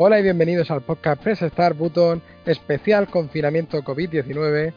Hola y bienvenidos al podcast Press Start Button especial confinamiento COVID-19.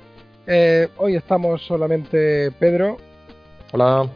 Eh, hoy estamos solamente Pedro. Hola.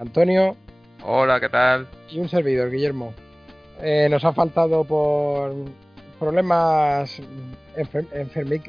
Antonio. Hola, ¿qué tal? Y un servidor, Guillermo. Eh, nos ha faltado por problemas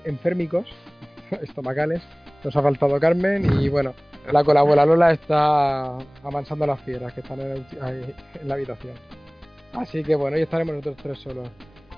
enfermicos, estomacales. Nos ha faltado Carmen y bueno, la colaboradora Lola está amansando las fieras que están en, en la habitación. Así que bueno, hoy estaremos nosotros tres solos.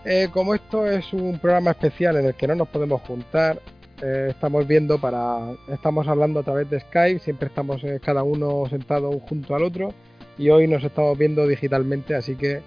Eh, como esto es un programa especial en el que no nos podemos juntar, eh, estamos viendo para. Estamos hablando a través de Skype, siempre estamos eh, cada uno sentado junto al otro y hoy nos estamos viendo digitalmente, así que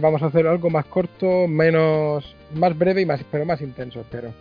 vamos a hacer algo más corto, menos. más breve y más, pero más intenso, espero.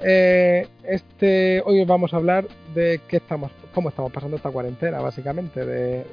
este hoy vamos a hablar de qué estamos cómo estamos pasando esta cuarentena básicamente de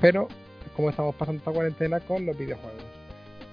pero cómo estamos pasando esta cuarentena con los videojuegos.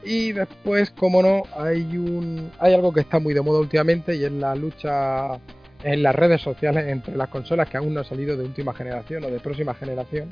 Y después, como no, hay un hay algo que está muy de moda últimamente y es la lucha en las redes sociales entre las consolas que aún no han salido de última generación o de próxima generación.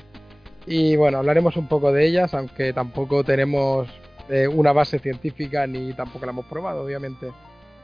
Y bueno, hablaremos un poco de ellas, aunque tampoco tenemos eh, una base científica ni tampoco la hemos probado, obviamente.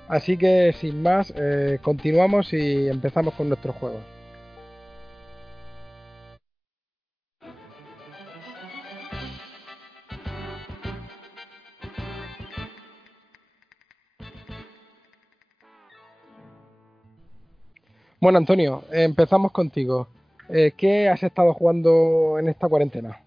Así que sin más, eh, continuamos y empezamos con nuestros juegos. Bueno, Antonio, empezamos contigo. Eh, ¿Qué has estado jugando en esta cuarentena?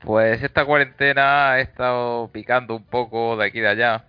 Pues esta cuarentena he estado picando un poco de aquí y de allá,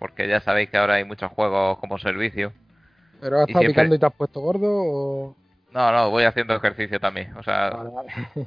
porque ya sabéis que ahora hay muchos juegos como servicio. ¿Pero has estado picando y te has puesto gordo o...? No, no, voy haciendo ejercicio también. O sea,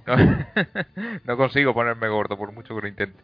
no, consigo ponerme gordo por mucho que lo intente.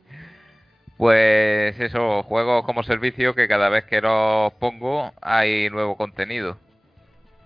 Pues eso, juegos como servicio que cada vez que los pongo hay nuevo contenido.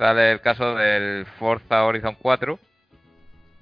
Tal es el caso del Forza Horizon 4,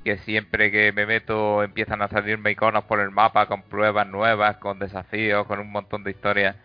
que siempre que me meto empiezan a salirme iconos por el mapa con pruebas nuevas, con desafíos, con un montón de historias.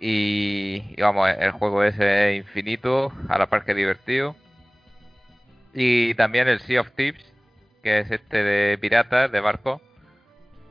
Y, vamos, el juego ese es infinito, a la par que divertido. Y también el Sea of Tips, que es este de piratas, de barco,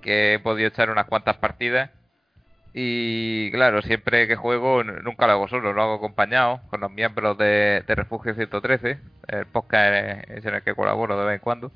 que he podido echar unas cuantas partidas y claro, siempre que juego nunca lo hago solo, lo hago acompañado con los miembros de, Refugio 113, el podcast es en el que colaboro de vez en cuando.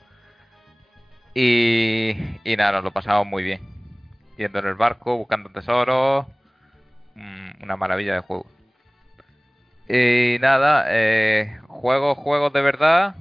Y, y nada, nos lo pasamos muy bien. Yendo en el barco, buscando tesoros, mm, una maravilla de juego. Y nada, eh, juegos, juegos de verdad.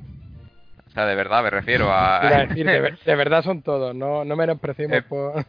O sea, de verdad me refiero a... de, verdad son todos, no, no menospreciemos eh, por,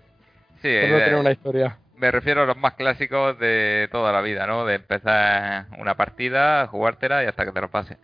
sí, por no tener una historia me refiero a los más clásicos de toda la vida, ¿no? De empezar una partida, jugártela y hasta que te lo pase.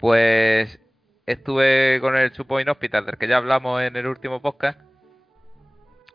Pues estuve con el Chupo Hospital, del que ya hablamos en el último podcast.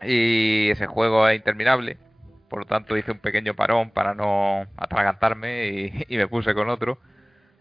Y ese juego es interminable. Por lo tanto, hice un pequeño parón para no atragantarme y, me puse con otro.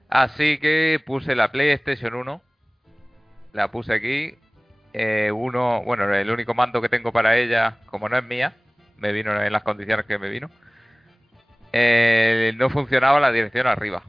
Así que puse la PlayStation 1. La puse aquí. Eh, uno, bueno, el único mando que tengo para ella, como no es mía, me vino en las condiciones que me vino, eh, no funcionaba la dirección arriba.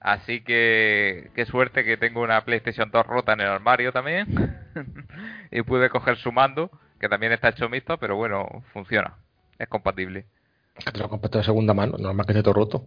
Así que qué suerte que tengo una PlayStation 2 rota en el armario también. y pude coger su mando, que también está hecho mixto, pero bueno, funciona. Es compatible. Que te lo compraste de segunda mano, normal que esté todo roto.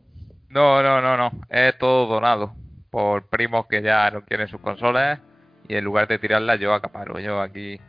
No, no, no, no. Es todo donado por primos que ya no quieren sus consolas y en lugar de tirarla yo acaparo. Yo aquí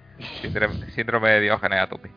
síndrome de Diógenes a tope.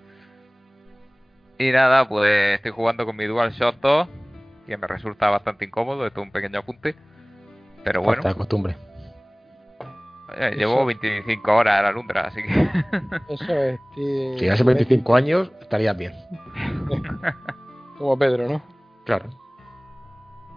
Y nada, pues estoy jugando con mi DualShock 2, que me resulta bastante incómodo, esto es un pequeño apunte. Pero bueno. Falta costumbre. llevo 25 horas a la Lundra, así que. Eso es. Si hace 25 años, estaría bien. Como Pedro, ¿no? Claro.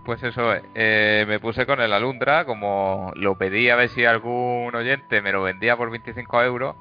Pues eso, eh, me puse con el Alundra, como lo pedí a ver si algún oyente me lo vendía por 25 euros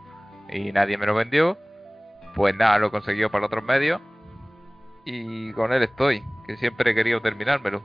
y nadie me lo vendió. Pues nada, lo he conseguido para otros medios y con él estoy, que siempre he querido terminármelo.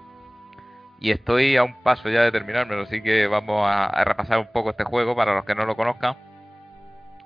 Y estoy a un paso ya de terminármelo, así que vamos a, repasar un poco este juego para los que no lo conozcan.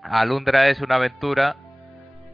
Alundra es una aventura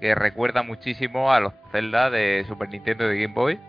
que recuerda muchísimo a los Zelda de Super Nintendo y de Game Boy,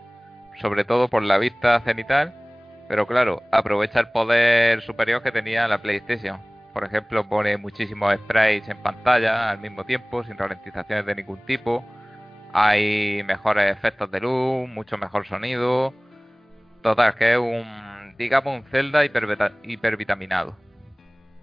sobre todo por la vista cenital, pero claro, aprovecha el poder superior que tenía la PlayStation. Por ejemplo, pone muchísimos sprites en pantalla al mismo tiempo, sin ralentizaciones de ningún tipo Hay mejores efectos de luz, mucho mejor sonido. Total, que es un, digamos, un Zelda hipervita- hipervitaminado.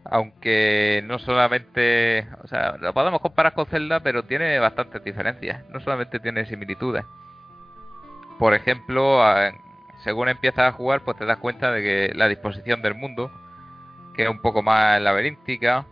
Aunque no solamente, o sea, lo podemos comparar con Zelda, pero tiene bastantes diferencias. No solamente tiene similitudes. Por ejemplo, según empiezas a jugar, pues te das cuenta de que la disposición del mundo, que es un poco más laberíntica,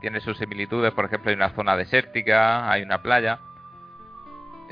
tiene sus similitudes. Por ejemplo, hay una zona desértica, hay una playa.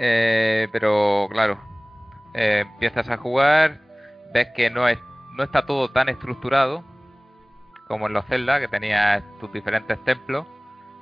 Eh, pero claro, eh, empiezas a jugar, ves que no, es, no está todo tan estructurado como en los Zelda, que tenías tus diferentes templos.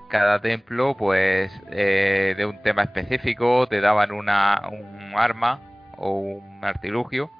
Cada templo, pues, eh, de un tema específico, te daban una, un arma o un artilugio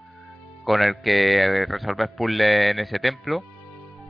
con el que resolver puzzles en ese templo.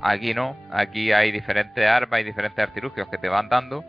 Aquí no, aquí hay diferentes armas y diferentes artilugios que te van dando,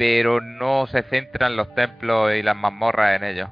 pero no se centran los templos y las mazmorras en ellos.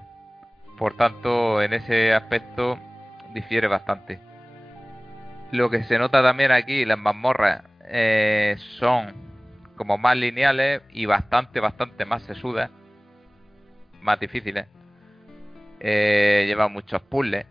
Por tanto, en ese aspecto difiere bastante. Lo que se nota también aquí, las mazmorras eh, son como más lineales y bastante, bastante más sesudas, más difíciles. Eh, lleva muchos puzzles,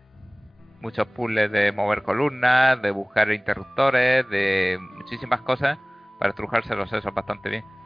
muchos puzzles de mover columnas, de buscar interruptores, de muchísimas cosas para estrujarse los sesos bastante bien.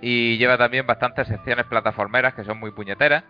Y lleva también bastantes secciones plataformeras que son muy puñeteras.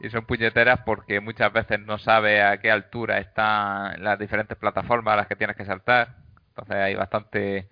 Y son puñeteras porque muchas veces no sabes a qué altura están las diferentes plataformas a las que tienes que saltar. Entonces hay bastante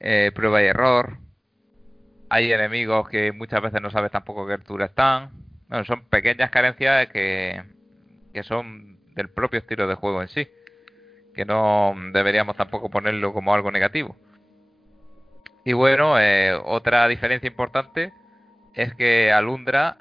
eh, prueba y error. Hay enemigos que muchas veces no sabes tampoco a qué altura están. Bueno, son pequeñas carencias que, que son del propio estilo de juego en sí. Que no deberíamos tampoco ponerlo como algo negativo. Y bueno, eh, otra diferencia importante es que Alundra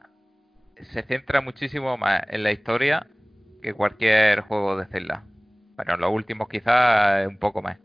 se centra muchísimo más en la historia que cualquier juego de Zelda. Bueno, en los últimos quizás un poco más.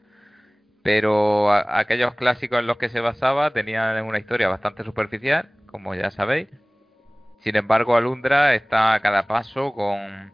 Pero aquellos clásicos en los que se basaba tenían una historia bastante superficial, como ya sabéis. Sin embargo, Alundra está a cada paso con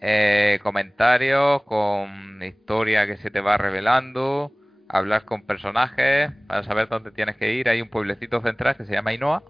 eh, comentarios, con historia que se te va revelando, hablar con personajes para saber dónde tienes que ir. Hay un pueblecito central que se llama Inoa,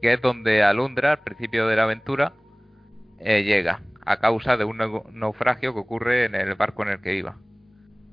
que es donde Alundra, al principio de la aventura, eh, llega a causa de un nau- naufragio que ocurre en el barco en el que iba.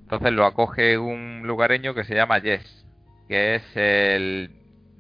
Entonces lo acoge un lugareño que se llama Jess, que es el,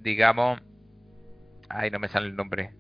digamos, ay, no me sale el nombre,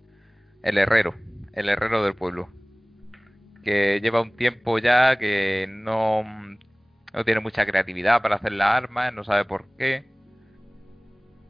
el herrero, el herrero del pueblo, que lleva un tiempo ya que no, no tiene mucha creatividad para hacer las armas, no sabe por qué.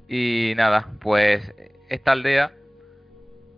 Y nada, pues esta aldea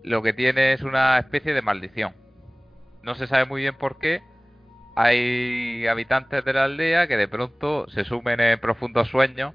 lo que tiene es una especie de maldición. No se sabe muy bien por qué. Hay habitantes de la aldea que de pronto se sumen en profundos sueños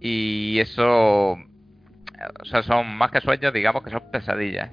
y eso, o sea, son más que sueños, digamos que son pesadillas.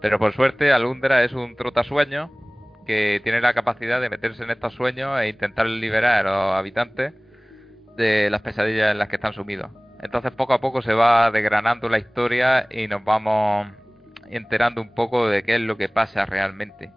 Pero por suerte Alundra es un trotasueño que tiene la capacidad de meterse en estos sueños e intentar liberar a los habitantes de las pesadillas en las que están sumidos. Entonces poco a poco se va desgranando la historia y nos vamos enterando un poco de qué es lo que pasa realmente.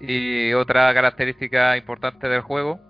Y otra característica importante del juego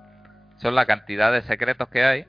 son la cantidad de secretos que hay.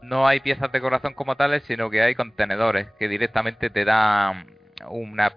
No hay piezas de corazón como tales, sino que hay contenedores que directamente te dan una,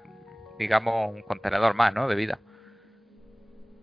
digamos, un contenedor más, ¿no? De vida.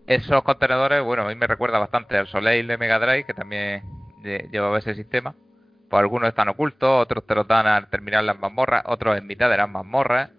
Esos contenedores, bueno, a mí me recuerda bastante al Soleil de Mega Drive, que también lle- llevaba ese sistema. Pues algunos están ocultos, otros te los dan al terminar las mazmorras, otros en mitad de las mazmorras.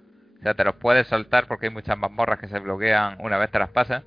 O sea, te los puedes saltar porque hay muchas mazmorras que se bloquean una vez te las pasas.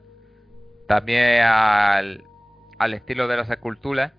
También al, al estilo de las esculturas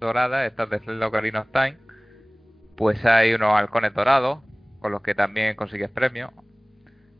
doradas, estas de Zelda Ocarina of pues hay unos halcones dorados con los que también consigues premios.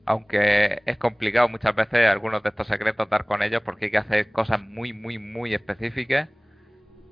Aunque es complicado muchas veces algunos de estos secretos dar con ellos porque hay que hacer cosas muy, muy, muy específicas.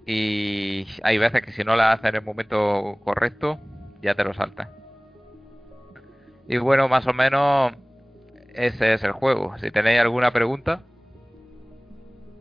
Y hay veces que si no las haces en el momento correcto, ya te lo saltan. Y bueno, más o menos ese es el juego. Si tenéis alguna pregunta,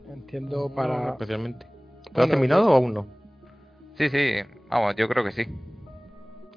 Entiendo No, para. especialmente. ¿Lo Bueno, has terminado o aún no? sí, sí, vamos, yo creo que sí.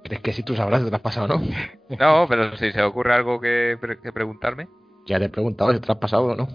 ¿Crees que sí tú sabrás si te lo has pasado o no? No, pero si se ocurre algo que, pre- que preguntarme. Ya te he preguntado si te lo has pasado o no.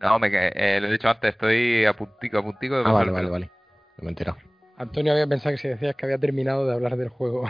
No, me, eh, lo he dicho antes, estoy a puntico, a puntico de Ah, vale, vale, vale. No me he enterado. Antonio había pensado que si decías que había terminado de hablar del juego.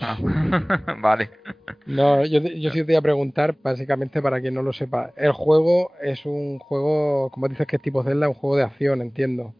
Ah, vale. No, yo, yo sí te iba a preguntar, básicamente para quien no lo sepa. El juego es un juego, como dices que es tipo Zelda, un juego de acción, entiendo.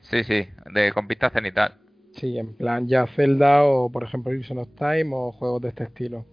Sí, sí, de con vista cenital. Sí, en plan ya Zelda o por ejemplo Illusion of Time o juegos de este estilo.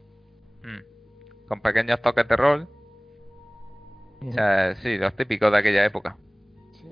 Mm. Con pequeños toques de rol. O sea, sí, los típicos de aquella época. Sí.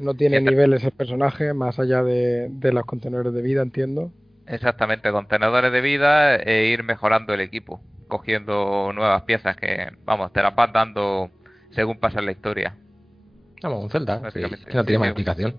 No tiene niveles el personaje, más allá de, de los contenedores de vida, entiendo. Exactamente, contenedores de vida e ir mejorando el equipo, cogiendo nuevas piezas que, vamos, te las vas dando según pasa la historia. Vamos, un Zelda. sí, que no tiene sí, más sí. explicación.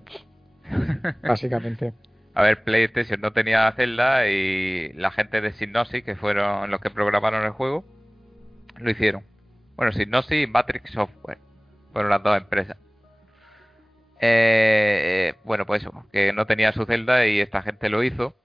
Básicamente. A ver, PlayStation no tenía Zelda y la gente de Synosis, que fueron los que programaron el juego, lo hicieron. Bueno, Synosis y Matrix Software fueron las dos empresas. Eh, eh, bueno, pues eso, que no tenía su Zelda y esta gente lo hizo.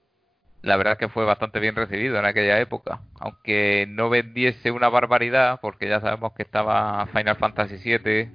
La verdad es que fue bastante bien recibido en aquella época, aunque no vendiese una barbaridad, porque ya sabemos que estaba Final Fantasy VII,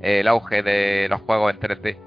el auge de los juegos en 3D,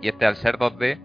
y este al ser 2D,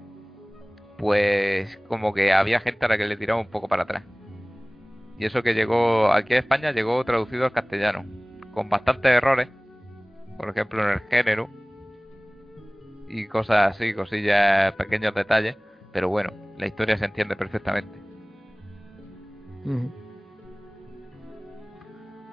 pues como que había gente a la que le tiraba un poco para atrás. Y eso que llegó aquí a España llegó traducido al castellano, con bastantes errores, por ejemplo en el género y cosas así, cosillas, pequeños detalles, pero bueno, la historia se entiende perfectamente.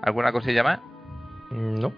¿Alguna cosilla más? Mm, No.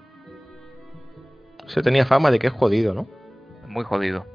Se tenía fama de que es jodido, ¿no? Muy jodido,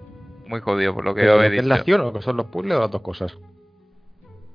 muy jodido por lo que lo he que es la dicho. acción o que son los puzzles o las dos cosas.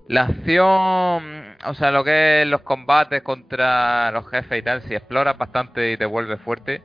La acción, o sea, lo que es los combates contra los jefes y tal, si exploras bastante y te vuelves fuerte,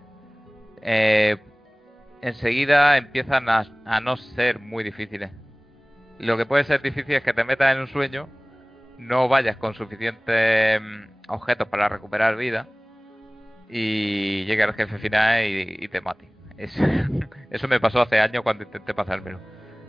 eh, enseguida empiezan a, a no ser muy difíciles. Lo que puede ser difícil es que te metas en un sueño, no vayas con suficientes mm, objetos para recuperar vida y llegue al jefe final y, y te mate. Es- eso me pasó hace años cuando intenté pasármelo.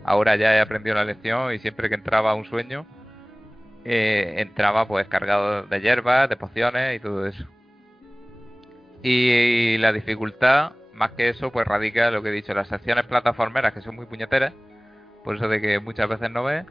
Ahora ya he aprendido la lección y siempre que entraba a un sueño, eh, entraba pues cargado de hierbas, de pociones y todo eso. Y, la dificultad, más que eso, pues radica en lo que he dicho, las secciones plataformeras que son muy puñeteras, por eso de que muchas veces no ves,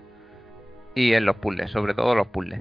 y en los puzzles, sobre todo los puzzles.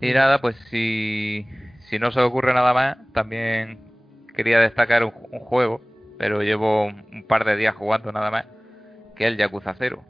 Y nada, pues si, si no se ocurre nada más, también quería destacar un, juego, pero llevo un, par de días jugando nada más, que es el Yakuza 0.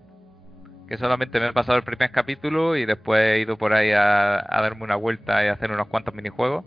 Que solamente me he pasado el primer capítulo y después he ido por ahí a, a darme una vuelta y a hacer unos cuantos minijuegos.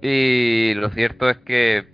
Y lo cierto es que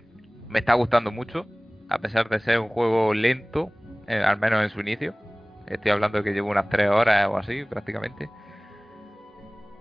me está gustando mucho, a pesar de ser un juego lento, eh, al menos en su inicio. Estoy hablando de que llevo unas 3 horas o así, prácticamente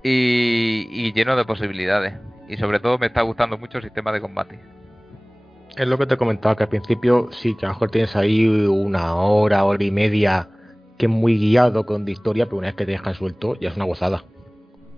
y, y lleno de posibilidades. Y sobre todo me está gustando mucho el sistema de combate. Es lo que te comentaba, que al principio sí, que a lo mejor tienes ahí una hora, hora y media, que es muy guiado con de historia, pero una vez que te dejan suelto, ya es una gozada.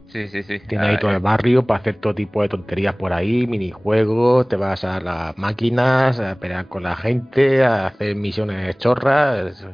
Sí, sí, sí. Tienes Ah, ahí todo eh, el barrio para hacer todo tipo de tonterías por ahí, minijuegos, te vas a las máquinas, a pelear con la gente, a hacer misiones chorras.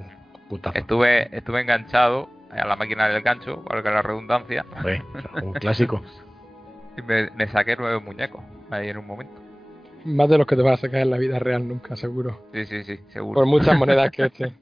putazo. estuve, estuve enganchado a la máquina del gancho, valga la redundancia, un clásico. y me, me saqué nueve muñecos ahí en un momento. Más de los que te vas a sacar en la vida real nunca, seguro. Sí, sí, sí, seguro. Por muchas monedas que eche.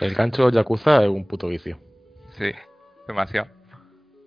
El gancho Yakuza es un puto vicio. Sí, demasiado.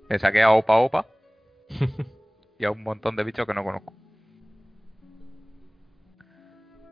Me saqué a Opa Opa y a un montón de bichos que no conozco.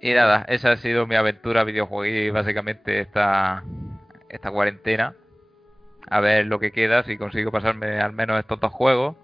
Y nada, esa ha sido mi aventura videojuegos básicamente esta, esta cuarentena. A ver lo que queda, si consigo pasarme al menos estos dos juegos.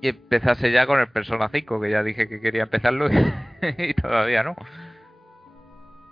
Y empezase ya con el Persona 5, que ya dije que quería empezarlo y todavía no.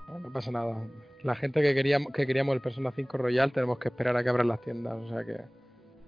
No, no pasa nada. La gente que queríamos, que queríamos el Persona 5 Royal tenemos que esperar a que abran las tiendas. O sea que.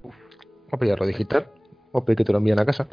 Vamos a pillarlo digital. O pedir que te lo envíen a casa.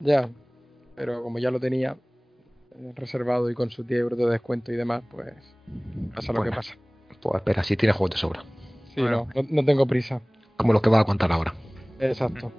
Ya. Pero como ya lo tenía eh, reservado y con sus 10 euros de descuento y demás, pues pasa lo Bueno. que pasa. Pues espera, si tienes juegos de sobra. Sí, Bueno. no, no, tengo prisa. Como los que vas a contar ahora. Exacto.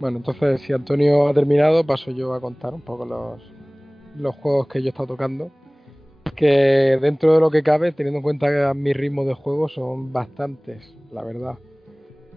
Bueno, entonces si Antonio ha terminado, paso yo a contar un poco los, los juegos que yo he estado tocando. Que dentro de lo que cabe, teniendo en cuenta que mi ritmo de juego son bastantes, la verdad.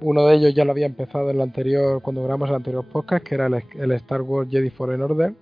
Uno de ellos ya lo había empezado en el anterior, cuando grabamos el anterior podcast, que era el, el Star Wars Jedi Fallen Order.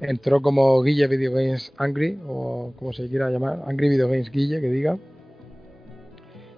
Entró como Guille Video Games Angry, o como se quiera llamar, Angry Video Games Guille, que diga.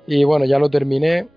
Y bueno, ya lo terminé.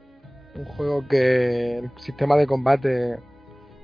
Un juego que el sistema de combate,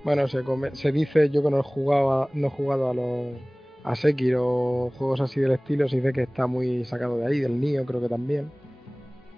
bueno, se, se dice, yo que no he jugado a, no he jugado a los a Sekiro o juegos así del estilo, se dice que está muy sacado de ahí, del Nio creo que también.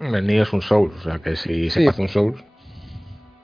El Nio es un Soul, o sea que si se hace un Soul.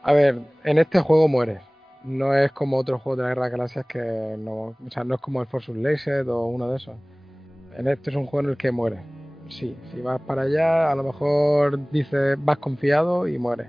A ver, en este juego mueres. No es como otros juegos de la Guerra de Galaxias que no, o sea, no es como el Force Unleashed o uno de esos. En este es un juego en el que mueres. Sí, si vas para allá, a lo mejor dices vas confiado y mueres.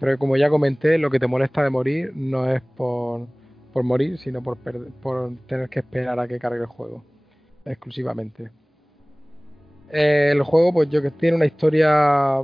Pero como ya comenté, lo que te molesta de morir no es por, por morir, sino por, por tener que esperar a que cargue el juego. Exclusivamente. el juego, pues yo que tiene una historia.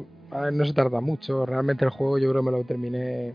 no se tarda mucho. Realmente el juego yo creo que me lo terminé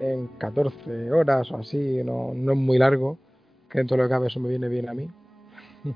en 14 horas o así. No, no es muy largo. Que dentro de lo que cabe eso me viene bien a mí.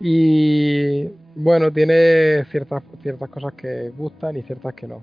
y bueno, tiene ciertas, ciertas cosas que gustan y ciertas que no.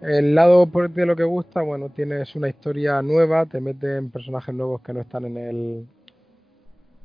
El lado de lo que gusta, bueno, tienes una historia nueva, te meten personajes nuevos que no están en el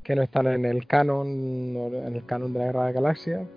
que no están en el canon, en el canon de la Guerra de Galaxias,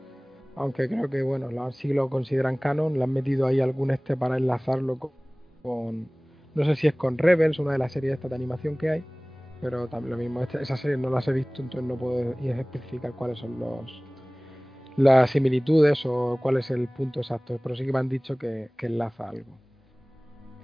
aunque creo que bueno, sí lo consideran canon, le han metido ahí algún este para enlazarlo con, no sé si es con Rebels, una de las series esta de animación que hay, pero también lo mismo, esa esas series no las he visto, entonces no puedo especificar cuáles son los las similitudes o cuál es el punto exacto, pero sí que me han dicho que, enlaza algo.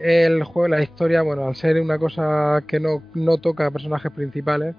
El juego, la historia, bueno, al ser una cosa que no, no toca a personajes principales,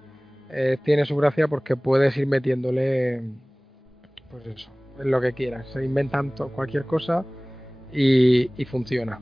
eh, tiene su gracia porque puedes ir metiéndole, pues eso, lo que quieras. Se inventan cualquier cosa y, funciona.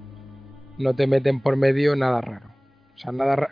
No te meten por medio nada raro. O sea, nada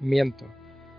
miento.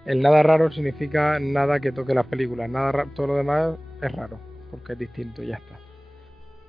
El nada raro significa nada que toque las películas. Nada todo lo demás es raro porque es distinto y ya está.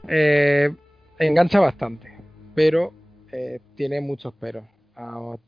Eh, engancha bastante, pero eh, tiene muchos peros.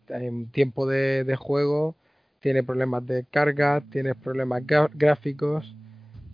En tiempo de, juego tiene problemas de carga, tiene problemas gráficos,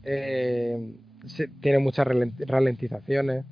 eh, tiene muchas ralentizaciones,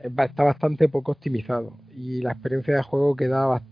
está bastante poco optimizado y la experiencia de juego queda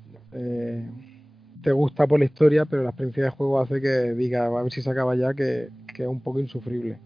te gusta por la historia, pero la experiencia de juego hace que diga a ver si se acaba ya que es un poco insufrible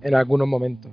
en algunos momentos.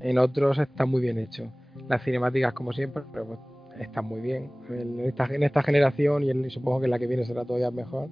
En otros está muy bien hecho. Las cinemáticas, como siempre, pues, están muy bien. En esta, en esta generación, y, supongo que en la que viene será todavía mejor,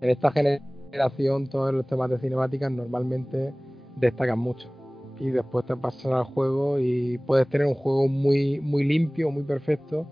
en esta generación todos los temas de cinemáticas normalmente destacan mucho. Y después te pasas al juego y puedes tener un juego muy, muy limpio, muy perfecto,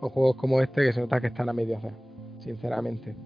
o juegos como este que se nota que están a medio hacer, sinceramente.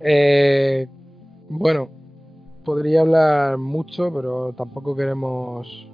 Eh, bueno, podría hablar mucho, pero tampoco queremos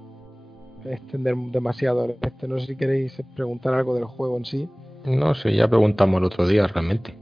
extender demasiado este. No sé si queréis preguntar algo del juego en sí. No sé, ya preguntamos el otro día realmente.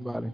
Vale,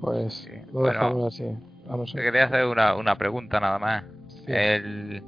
pues lo dejamos así. Te quería hacer una, una pregunta nada más. El,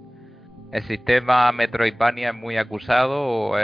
¿El sistema Metroidvania es muy acusado o,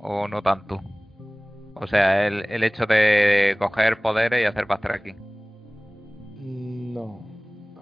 o no tanto? O sea, el, el hecho de coger poderes y hacer backtracking. No,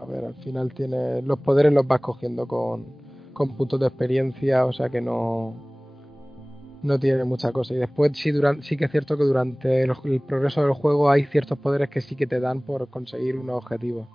a ver, al final tiene los poderes los vas cogiendo con, puntos de experiencia, o sea que no no tiene mucha cosa. Y después sí, durante, sí que es cierto que durante el, progreso del juego hay ciertos poderes que sí que te dan por conseguir unos objetivos,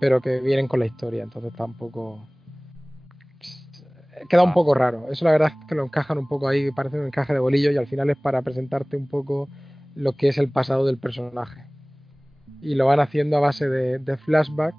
pero que vienen con la historia, entonces tampoco queda un ah. poco raro. Eso la verdad es que lo encajan un poco ahí, parece un encaje de bolillo y al final es para presentarte un poco lo que es el pasado del personaje. Y lo van haciendo a base de, de flashback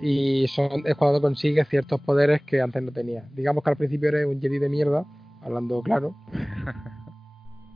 y son, es cuando consigues ciertos poderes que antes no tenía. Digamos que al principio eres un Jedi de mierda, hablando claro.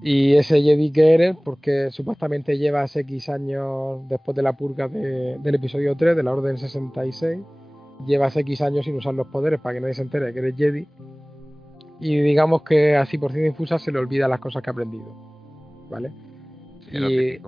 y ese Jedi que eres, porque supuestamente llevas X años después de la purga del episodio 3, de la Orden 66, llevas X años sin usar los poderes para que nadie se entere que eres Jedi. Y digamos que así por ciencia infusa se le olvida las cosas que ha aprendido. ¿Vale? y,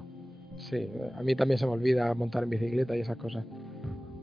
sí, a mí también se me olvida montar en bicicleta y esas cosas.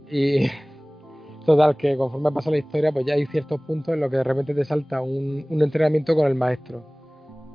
Y total, que conforme pasa la historia, pues ya hay ciertos puntos en los que de repente te salta un, entrenamiento con el maestro.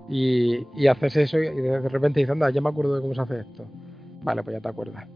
Y, y, haces eso y de repente dices, anda, ya me acuerdo de cómo se hace esto. Vale, pues ya te acuerdas.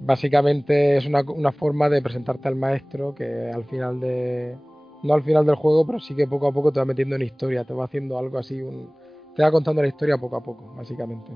Básicamente es una, una forma de presentarte al maestro que al final de... No al final del juego, pero sí que poco a poco te va metiendo en historia, te va haciendo algo así, un, te va contando la historia poco a poco, básicamente.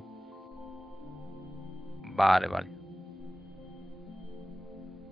Vale, vale.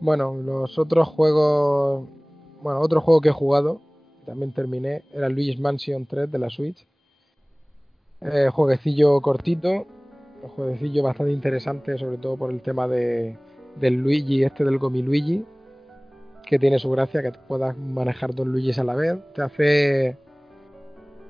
Bueno, los otros juegos. Bueno, otro juego que he jugado, también terminé, era Luigi's Mansion 3 de la Switch. Eh, jueguecillo cortito, un jueguecillo bastante interesante, sobre todo por el tema de, del Luigi, este del Gomi Luigi, que tiene su gracia, que puedas manejar dos Luigis a la vez. Te hace.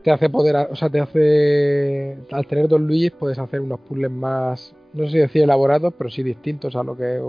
Te hace poder. O sea, te hace. Al tener dos Luigis puedes hacer unos puzzles más. No sé si decir elaborados, pero sí distintos a lo que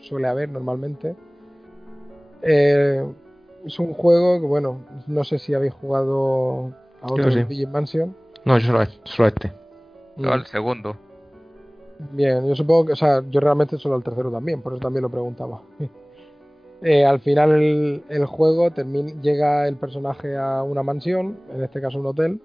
suele haber normalmente. Eh, es un juego que, bueno, no sé si habéis jugado a otro. Luigi Mansion. No, yo solo, solo este. Yo al segundo. Bien, yo supongo que, o sea, yo realmente solo al tercero también, por eso también lo preguntaba. Eh, al final el, el juego termina, llega el personaje a una mansión, en este caso un hotel,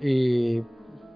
y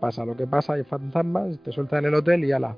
pasa lo que pasa, hay fantasmas, te sueltan en el hotel y ala,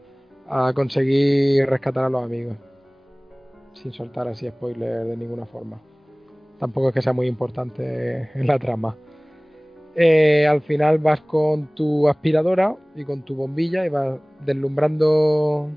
a conseguir rescatar a los amigos. Sin soltar así spoiler de ninguna forma. Tampoco es que sea muy importante en la trama. Eh, al final vas con tu aspiradora y con tu bombilla y vas deslumbrando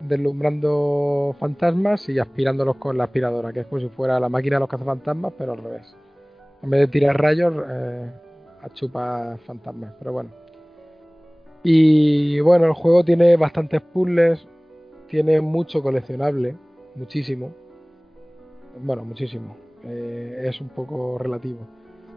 deslumbrando fantasmas y aspirándolos con la aspiradora, que es como si fuera la máquina de los cazafantasmas, pero al revés. En vez de tirar rayos, eh, a chupar fantasmas, pero bueno. Y bueno, el juego tiene bastantes puzzles, tiene mucho coleccionable, muchísimo. Bueno, muchísimo. Eh, es un poco relativo.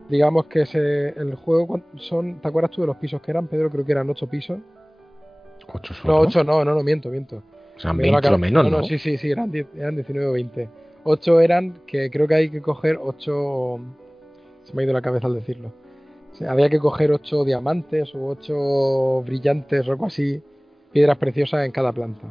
Digamos que ese, el juego son, ¿te acuerdas tú de los pisos que eran, Pedro? Creo que eran 8 pisos. ¿Ocho solo? No, 8 no, no, no, miento, miento. O sea, Me 20 acabo- lo menos, ¿no? no, sí, sí, sí, eran, 10 eran 19 o 20. 8 eran que creo que hay que coger 8. Se me ha ido la cabeza al decirlo. O sea, había que coger 8 diamantes o 8 brillantes o algo así, piedras preciosas en cada planta.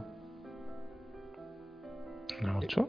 ¿No, ocho?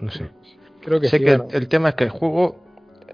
No sé. Creo que sé sí. que bueno, el tema es que el juego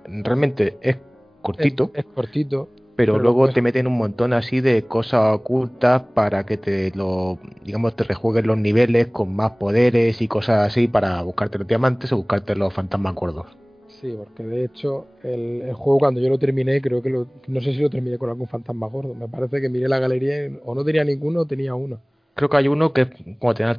realmente es cortito, Es, es cortito. pero pero luego te meten un montón así de cosas ocultas para que te lo, digamos, te rejueguen los niveles con más poderes y cosas así para buscarte los diamantes o buscarte los fantasmas gordos. Sí, porque de hecho el, el juego cuando yo lo terminé, creo que lo, no sé si lo terminé con algún fantasma gordo. Me parece que miré la galería y o no tenía ninguno o tenía uno. Creo que hay uno que es como te dan el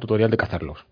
tutorial de cazarlos.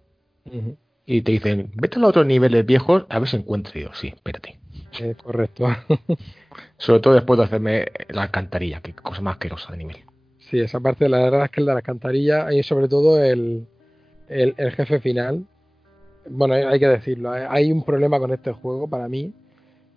Y te dicen, vete a los otros niveles viejos a ver si encuentro. Yo, sí, espérate. Eh, correcto. Sobre todo después de hacerme la alcantarilla, que cosa más asquerosa de nivel. Sí, esa parte, la verdad es que el de la alcantarilla y sobre todo el, el, el jefe final. Bueno, hay que decirlo, hay- hay un problema con este juego para mí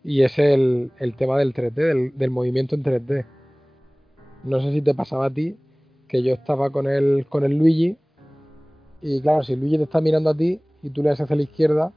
y es el, el tema del 3D, del, del movimiento en 3D. No sé si te pasaba a ti que yo estaba con el, con el Luigi y claro, si Luigi te está mirando a ti y tú le das hacia la izquierda,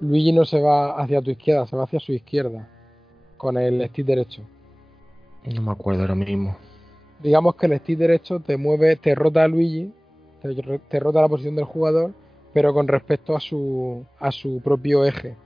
Luigi no se va hacia tu izquierda, se va hacia su izquierda con el stick derecho. No me acuerdo ahora mismo. digamos que el stick derecho te mueve, te rota a Luigi, te, te rota la posición del jugador, pero con respecto a su, a su propio eje.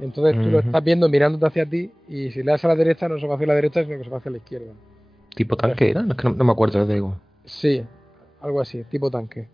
Entonces tú lo estás viendo mirándote hacia ti y si le das a la derecha no se va hacia la derecha, sino que se va hacia la izquierda. ¿Tipo tanque era? Es que no, no me acuerdo, te digo. Sí, algo así, tipo tanque.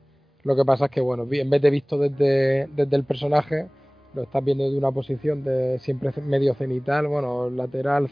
Lo que pasa es que, bueno, en vez de visto desde, desde el personaje, lo estás viendo desde una posición de siempre medio cenital, bueno, lateral,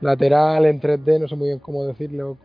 lateral en 3D, no sé muy bien cómo decirlo.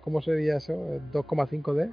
¿Cómo sería eso? Eh, 2,5D.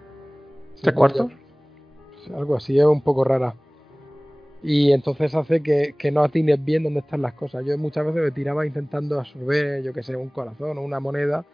Se ¿Tres cuartos? Algo así, es un poco rara. Y entonces hace que, que no atines bien dónde están las cosas. Yo muchas veces me tiraba intentando absorber, yo que sé, un corazón o una moneda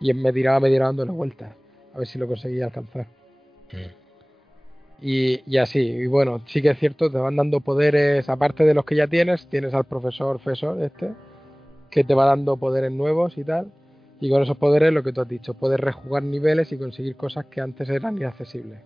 y me tiraba, me tiraba dándole vueltas a ver si lo conseguía alcanzar. Y, y así, y bueno, sí que es cierto, te van dando poderes, aparte de los que ya tienes, tienes al profesor Fesor este, que te va dando poderes nuevos y tal. Y con esos poderes, lo que tú has dicho, puedes rejugar niveles y conseguir cosas que antes eran inaccesibles.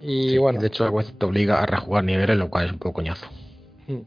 Y Sí, bueno, De hecho, a veces te obliga a rejugar niveles, lo cual es un poco coñazo. Hmm.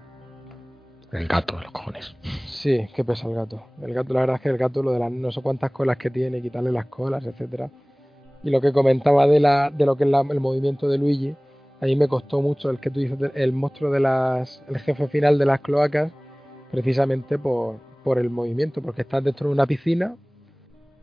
El gato de los cojones. Sí, que pesa el gato. El gato, la verdad es que el gato, lo de las no sé cuántas colas que tiene, quitarle las colas, etcétera. Y lo que comentaba de la, de lo que es la- el movimiento de Luigi, a mí me costó mucho el que tú dices, el monstruo de las, el jefe final de las cloacas, precisamente por, por el movimiento, porque estás dentro de una piscina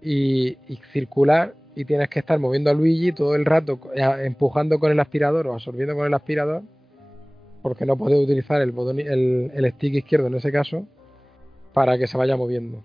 y, y circular y tienes que estar moviendo a Luigi todo el rato, eh, empujando con el aspirador o absorbiendo con el aspirador, porque no puedes utilizar el botón, el, el stick izquierdo en ese caso, para que se vaya moviendo.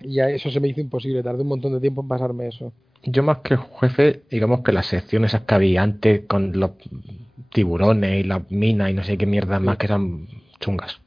Y a eso se me hizo imposible, tardé un montón de tiempo en pasarme eso. Yo más que jefe, digamos que las secciones esas que había antes con los tiburones y las minas y no sé qué mierdas más que eran chungas.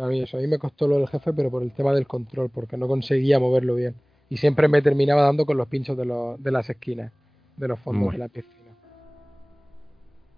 A mí eso, a mí me costó lo del jefe, pero por el tema del control, porque no conseguía moverlo bien. Y siempre me terminaba dando con los pinchos de, los, de las esquinas, de los fondos de la piscina.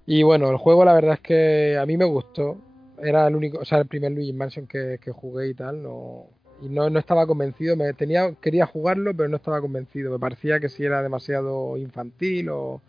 Y bueno, el juego la verdad es que a mí me gustó. Era el único, o sea, el primer Luigi Mansion que, que jugué y tal, no, y no, no estaba convencido. Me tenía, quería jugarlo, pero no estaba convencido. Me parecía que si era demasiado infantil o,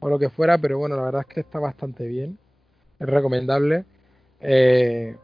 o lo que fuera, pero bueno, la verdad es que está bastante bien. Es recomendable. Eh,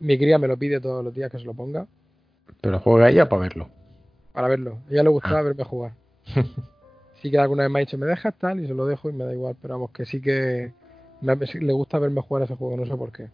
mi cría me lo pide todos los días que se lo ponga. Pero juega ella para verlo. Para verlo. A ella le gustaba verme jugar. sí que alguna vez me ha dicho, me dejas tal, y se lo dejo y me da igual. Pero vamos, que sí que me- le gusta verme jugar a ese juego, no sé por qué.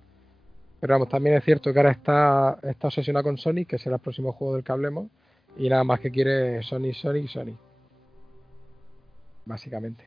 Pero vamos, también es cierto que ahora está, está obsesionada con Sonic, que será el próximo juego del que hablemos. Y nada más que quiere Sonic, Sonic, Sonic. Básicamente.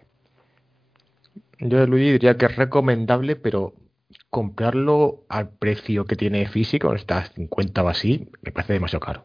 Yo de Luigi diría que es recomendable, pero comprarlo al precio que tiene físico, está a 50 o así, me parece demasiado caro.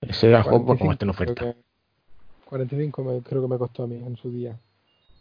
Ese era el juego como está en 45 creo oferta. que- 45 me- creo que me costó a mí en su día.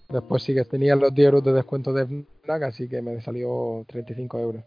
Después sí que tenía los 10 euros de descuento de FNAC, así que me salió 35 euros.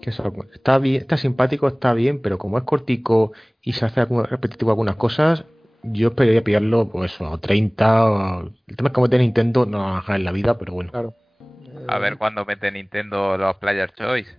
Que eso, está bien, está simpático, está bien, pero como es cortico y se hace repetitivo algunas cosas, yo esperaría pillarlo pues eso, a 30. o- El tema es que como de Nintendo no lo van a dejar en la vida, pero bueno. Claro. A Eh, ver cuándo mete Nintendo los Player Choice.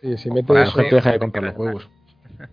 Sí, si mete eso, gente deja de comprar los juegos.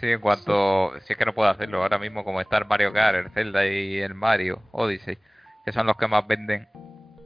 Sí, en cuanto. Si es que no puedo hacerlo ahora mismo, como está el Mario Kart, el Zelda y el Mario Odyssey, que son los que más venden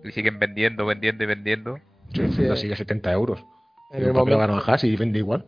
y siguen vendiendo, vendiendo y vendiendo. Sí, Sí, sí, eh. sigue a 70 euros. En el, momento, naranjas y vende igual.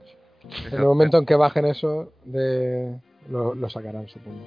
en el momento en que bajen eso, de, lo, lo sacarán, supongo.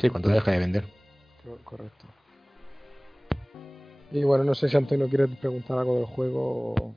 Sí, cuando deja de vender. Co- Correcto. Y bueno, no sé si Antonio quiere preguntar algo del juego. o-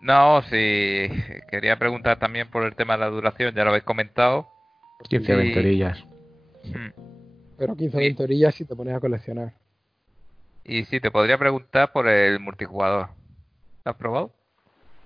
No, sí. Quería preguntar también por el tema de la duración, ya lo habéis comentado. 15 Sí. ventorillas. Mm. Pero 15 Sí. 20 orillas si te pones a coleccionar. Y sí, te podría preguntar por el multijugador. ¿Lo has probado?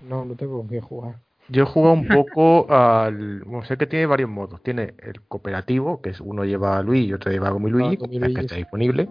No, no tengo con quién jugar. Yo he jugado un poco al. Bueno, sé que tiene varios modos. Tiene el cooperativo, que es uno lleva a Luigi y otro lleva a Gomi Luigi, Ah, que está disponible.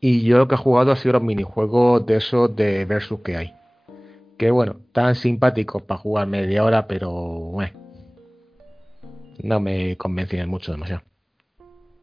Y yo lo que he jugado ha sido los minijuegos de esos de versus que hay. Que bueno, tan simpáticos para jugar media hora, pero bueno, no me convencen mucho demasiado.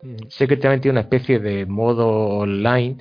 Ujú. Sé que también tiene una especie de modo online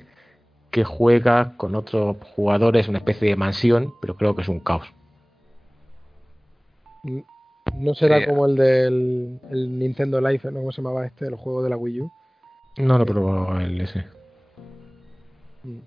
que juega con otros jugadores, una especie de mansión, pero creo que es un caos. No será Sí. como el del el Nintendo Life, ¿no? ¿Cómo se llamaba este? El juego de la Wii U. No lo he probado el ese. Mm.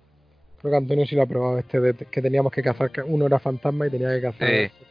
Creo que Antonio sí lo ha probado este de que teníamos que cazar, que uno era fantasma y tenía que cazar.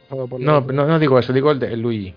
Por los No, no, no digo eso, digo el de el Luigi.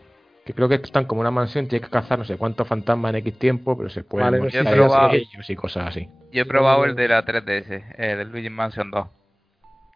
Que creo que están como una mansión, tienes que cazar no sé cuántos fantasmas en X tiempo, pero se pueden Vale, pero va- ellos y cosas así. Yo he probado el de la 3DS, el del Luigi Mansion 2.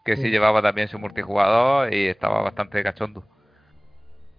Que sí Sí. llevaba también su multijugador y estaba bastante cachondo.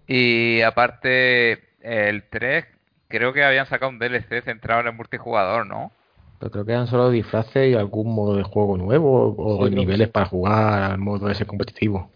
Y aparte, el 3, creo que habían sacado un DLC centrado en el multijugador, ¿no? Pero creo que eran solo disfraces y algún modo de juego nuevo o Sí, niveles sí. para jugar al modo ese competitivo.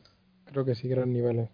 Creo que sí que eran niveles.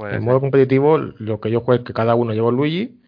Puede el ser. modo competitivo, lo que yo juego es que cada uno lleva un Luigi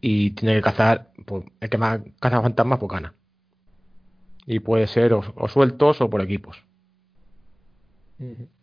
y tiene que cazar, pues, el que más caza fantasmas, pues gana. Y puede ser o, o sueltos o por equipos.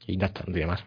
Y ya está, no tiene más.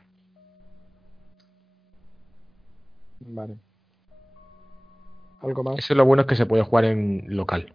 Vale. ¿Algo más? Eso lo bueno es que se puede jugar en local.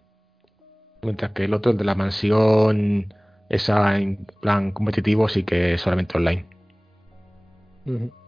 Mientras que el otro, el de la mansión, esa en plan competitivo, sí que es solamente online. No,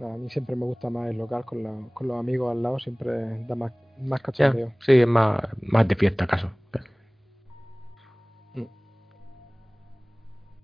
a mí siempre me gusta más el local con, la- con los amigos al lado, siempre da más, más cachondeo. sí, es más, más de fiesta acaso.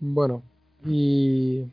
Bueno, y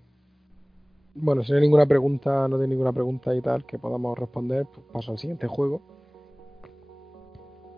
bueno, si no hay ninguna pregunta, no hay ninguna pregunta y tal que podamos responder, pues paso al siguiente juego.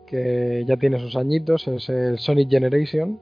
Que ya tiene sus añitos, es el Sonic Generation.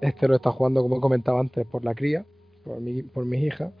Este lo está jugando, como he comentado antes, por la cría, por mi, por mis hijas,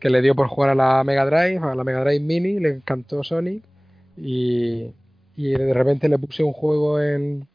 que le dio por jugar a la Mega Drive, a la Mega Drive Mini, le encantó Sonic y, y de repente le puse un juego en.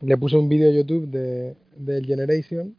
Le puse un vídeo YouTube de, del Generation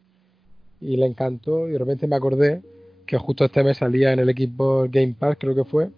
y le encantó y de repente me acordé que justo este mes salía en el equipo Game Pass, creo que fue.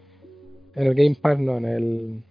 En el Game Pass, no, en el.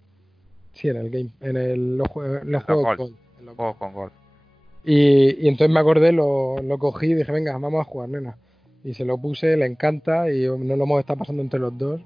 Sí, en el Game. En el, los, los juegos Gold. Gold, en los Juego con gol. Y, y entonces me acordé, lo, lo cogí y dije, venga, vamos a jugar, nena. Y se lo puse, le encanta y no lo hemos estado pasando entre los dos.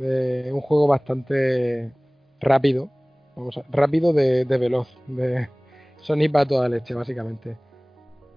Es un juego bastante rápido, vamos a, rápido de, de veloz, de Sonic para toda leche, básicamente.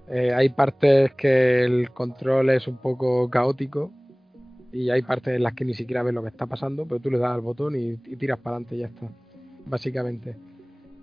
Eh, hay partes que el control es un poco caótico y hay partes en las que ni siquiera ves lo que está pasando, pero tú le das al botón y, y tiras para adelante y ya está, básicamente.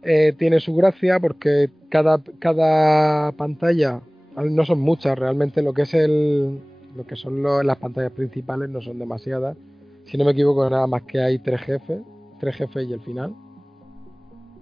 Eh, tiene su gracia porque cada, cada pantalla, no son muchas realmente, lo que es el, lo que son lo, las pantallas principales no son demasiadas. Si no me equivoco, nada más que hay tres jefes, tres jefes y el final.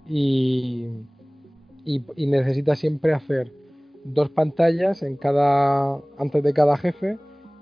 Y, y, y necesitas siempre hacer dos pantallas en cada antes de cada jefe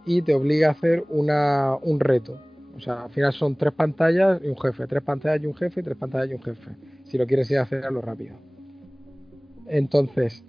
y te obliga a hacer una, un reto. O sea, al final son tres pantallas y un jefe, tres pantallas y un jefe, tres pantallas y un jefe. Si lo quieres ir a hacerlo rápido. Entonces,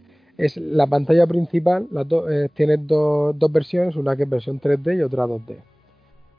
es la pantalla principal, eh, tienes do, dos versiones, una que es versión 3D y otra 2D.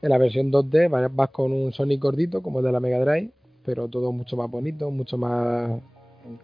En la versión 2D vas, con un Sonic gordito, como el de la Mega Drive, pero todo mucho más bonito, mucho más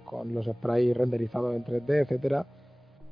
con los sprites renderizados en 3D, etcétera.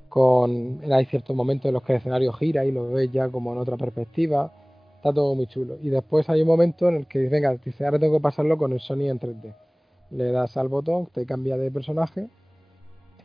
Con hay ciertos momentos en los que el escenario gira y lo ves ya como en otra perspectiva. Está todo muy chulo. Y después hay un momento en el que venga dice ahora tengo que pasarlo con el Sonic en 3D le das al botón te cambia de personaje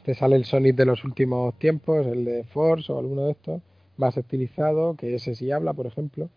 te sale el Sonic de los últimos tiempos el de Force o alguno de estos más estilizado que ese sí habla por ejemplo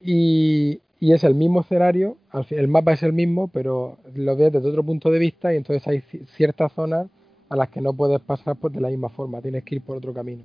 y, y es el mismo escenario el mapa es el mismo pero lo ves desde otro punto de vista y entonces hay ciertas zonas a las que no puedes pasar pues, de la misma forma, tienes que ir por otro camino.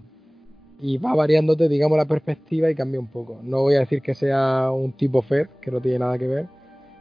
Y va variándote, digamos, la perspectiva y cambia un poco. No voy a decir que sea un tipo Fed, que no tiene nada que ver,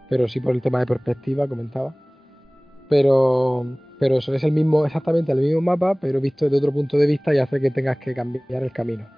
pero sí por el tema de perspectiva, comentaba. Pero, pero eso es el mismo, exactamente el mismo mapa, pero visto desde otro punto de vista y hace que tengas que cambiar el camino.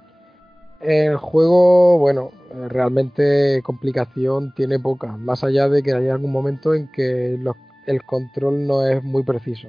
El juego, bueno, realmente complicación tiene poca, más allá de que hay algún momento en que los, el control no es muy preciso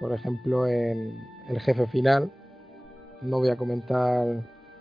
por ejemplo, en el jefe final, no voy a comentar,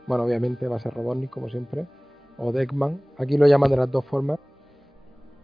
bueno, obviamente va a ser Robotnik, como siempre, o Deckman. Aquí lo llaman de las dos formas.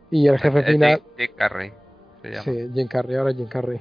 Y el jefe final. Jim Carrey. Se llama. Sí, Jim Carrey, ahora Jim Carrey.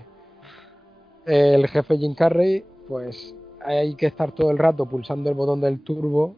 El jefe Jim Carrey, pues hay que estar todo el rato pulsando el botón del turbo.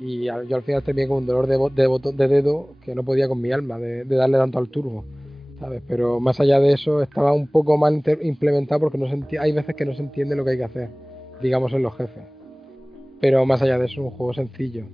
Y yo al final terminé con un dolor de, botón, de dedo que no podía con mi alma, de, darle tanto al turbo. ¿sabes? Pero más allá de eso estaba un poco mal implementado porque no hay veces que no se entiende lo que hay que hacer, digamos en los jefes. Pero más allá de eso es un juego sencillo.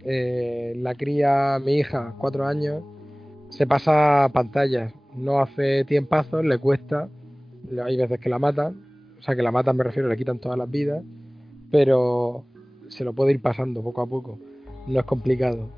Eh, la cría, mi hija, cuatro años, se pasa pantallas, no hace tiempazos, le cuesta, hay veces que la matan, o sea que la matan me refiero, le quitan todas las vidas, pero se lo puede ir pasando poco a poco, no es complicado.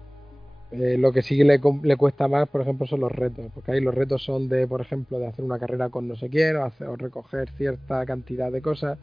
Eh, lo que sí le, le, cuesta más, por ejemplo, son los retos, porque ahí los retos son de, por ejemplo, de hacer una carrera con no sé quién o, hacer, o recoger cierta cantidad de cosas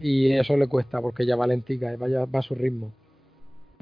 y eso le cuesta porque ya va lentica y vaya, va a su ritmo.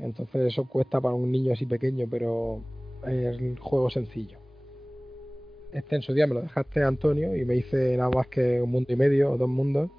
Entonces eso cuesta para un niño así pequeño, pero es un juego sencillo. Este en su día me lo dejaste Antonio y me hice nada más que un mundo y medio o dos mundos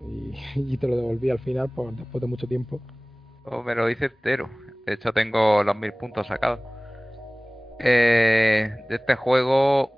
y, y te lo devolví al final por, después de mucho tiempo. Oh, me lo hice entero. De hecho, tengo los mil puntos sacados. Eh, de este juego,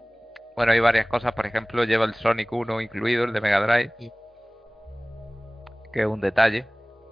bueno, hay varias cosas. Por ejemplo, lleva el Sonic 1 incluido, el de Mega Drive. Que es un detalle.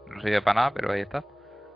No sirve para nada, pero ahí está.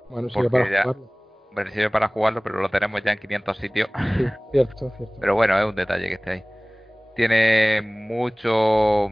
Bueno, sirve para ya, jugarlo. Bueno, sirve para jugarlo, pero lo tenemos ya en 500 sitios. Sí, cierto, cierto. Pero bueno, es un detalle que esté ahí. Tiene mucho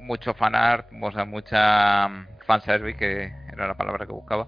mucho fanart, o sea, mucha fanservice, que era la palabra que buscaba.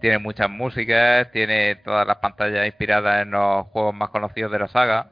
Tiene muchas músicas, tiene todas las pantallas inspiradas en los juegos más conocidos de la saga.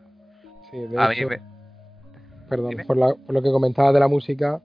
Sí, de A hecho, mí me- perdón, por, la- por lo que comentabas de la música,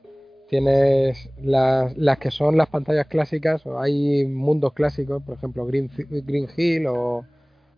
tienes las, las que son las pantallas clásicas, o hay mundos clásicos, por ejemplo Green, Green Hill o,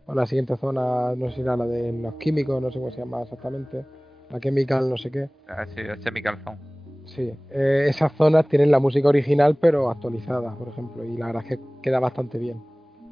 o la siguiente zona, no sé si era la de los químicos, no sé cómo se llama exactamente, la Chemical no sé qué. Ah, sí, el Chemical Zone. Sí, eh, esas zonas tienen la música original pero actualizada, por ejemplo, y la verdad es que queda bastante bien.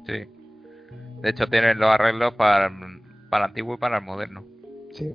Sí. De hecho, tienen los arreglos para, para el antiguo y para el moderno. Sí,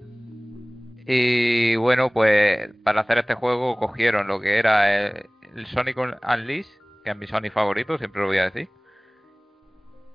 Y bueno, pues para hacer este juego cogieron lo que era el, el Sonic Unleashed, que es mi Sonic favorito, siempre lo voy a decir.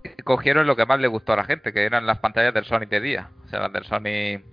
Y cogieron lo que más le gustó a la gente, que eran las pantallas del Sonic de día. O sea, las del Sonic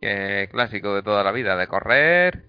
eh, clásico de toda la vida, de correr,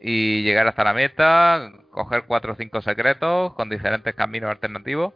y llegar hasta la meta, coger cuatro o cinco secretos con diferentes caminos alternativos.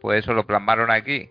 Pues eso lo plasmaron aquí.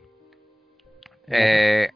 Eh,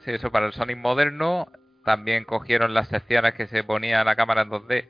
sí, eso para el Sonic moderno. También cogieron las secciones que se ponía la cámara en 2D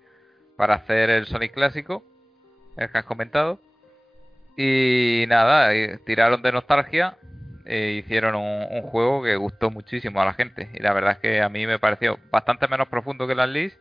para hacer el Sonic clásico, el que has comentado. Y nada, tiraron de nostalgia e hicieron un, juego que gustó muchísimo a la gente. Y la verdad es que a mí me pareció bastante menos profundo que las Leeds,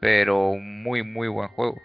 pero un muy, muy buen juego.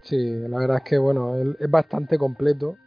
Sí, la verdad es que bueno, es bastante completo.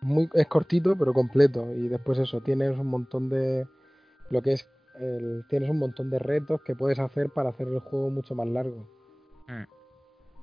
Muy, es cortito, pero completo. Y después eso, tienes un montón de. Lo que es. Tienes un montón de retos que puedes hacer para hacer el juego mucho más largo. Mm.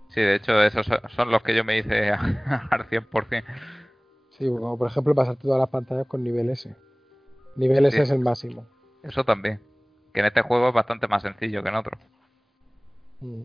Sí, de hecho, esos son los que yo me hice al 100%. Sí, como por ejemplo pasarte todas las pantallas con nivel S. Nivel S es el máximo. Eso también. Que en este juego es bastante más sencillo que en otro. Mm.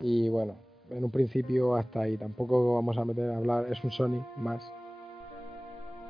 Y bueno, en un principio hasta ahí. Tampoco vamos a meter a hablar. Es un Sonic más.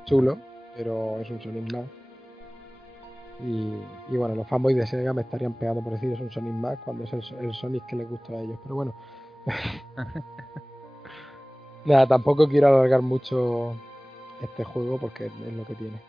Chulo, pero es un Sonic más. Y, bueno, los fanboys de Sega me estarían pegando por decir es un Sonic más cuando es el, Sonic que les gusta a ellos. Pero bueno. Nada, tampoco quiero alargar mucho este juego porque es lo que tiene.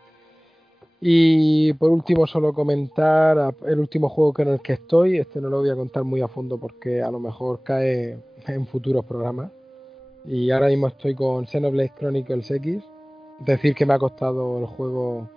Y por último, solo comentar el último juego que en el que estoy. Este no lo voy a contar muy a fondo porque a lo mejor cae en futuros programas. Y ahora mismo estoy con Xenoblade Chronicles X. Decir que me ha costado el juego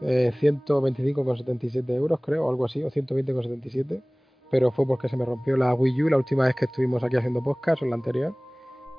eh, 125,77 euros, creo, o algo así, o 120,77. Pero fue porque se me rompió la Wii U la última vez que estuvimos aquí haciendo podcast, o la anterior,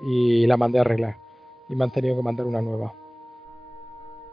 y la mandé a arreglar. Y me han tenido que mandar una nueva.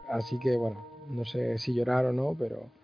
Así que bueno, no sé si llorar o no, pero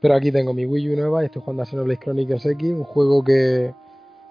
pero aquí tengo mi Wii U nueva y estoy jugando a Xenoblade Chronicles X, un juego que,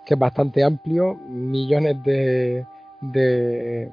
que es bastante amplio, millones de, de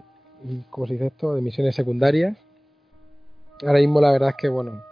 ¿cómo se dice esto? de misiones secundarias Ahora mismo la verdad es que, bueno,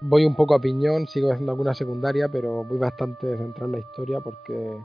voy un poco a piñón, sigo haciendo alguna secundaria, pero voy bastante centrado en la historia porque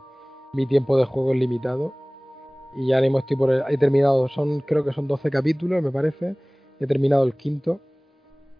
mi tiempo de juego es limitado. Y ya mismo estoy por he terminado, son creo que son 12 capítulos, me parece. He terminado el quinto.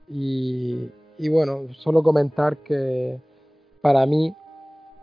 Y, y bueno, solo comentar que para mí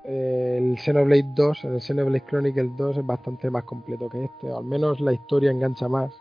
eh, el Xenoblade 2, el Xenoblade Chronicles 2 es bastante más completo que este, o al menos la historia engancha más.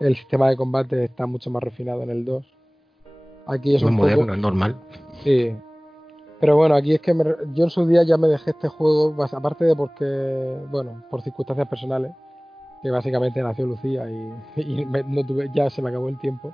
El sistema de combate está mucho más refinado en el 2. Aquí es, un moderno, es normal. Sí. Pero bueno, aquí es que yo en su día ya me dejé este juego, aparte de porque, bueno, por circunstancias personales, que básicamente nació Lucía y, no tuve, ya se me acabó el tiempo.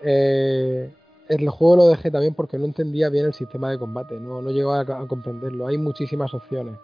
Eh, el juego lo dejé también porque no entendía bien el sistema de combate, no, no llegaba a, comprenderlo. Hay muchísimas opciones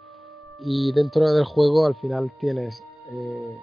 y dentro del juego al final tienes, eh,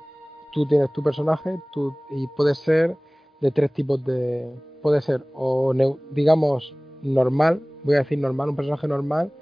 tú tienes tu personaje tú, y puedes ser de tres tipos de, puede ser o digamos normal, voy a decir normal, un personaje normal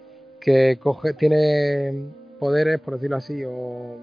que coge, tiene poderes, por decirlo así, o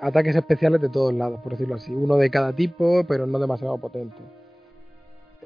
ataques especiales de todos lados, por decirlo así, uno de cada tipo, pero no demasiado potente.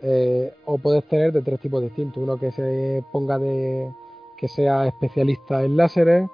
Eh, o puedes tener de tres tipos distintos, uno que se ponga de que sea especialista en láseres,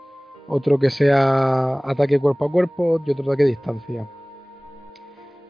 otro que sea ataque cuerpo a cuerpo y otro ataque distancia.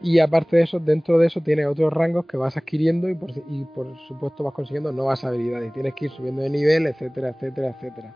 Y aparte de eso, dentro de eso tienes otros rangos que vas adquiriendo y por, y por supuesto vas consiguiendo nuevas habilidades. Tienes que ir subiendo de nivel, etcétera, etcétera, etcétera.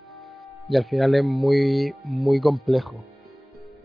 Y al final es muy, muy complejo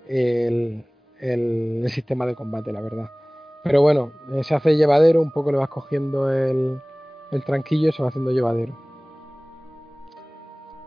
el, el, sistema de combate, la verdad. Pero bueno, eh, se hace llevadero, un poco le vas cogiendo el, el tranquillo y se va haciendo llevadero.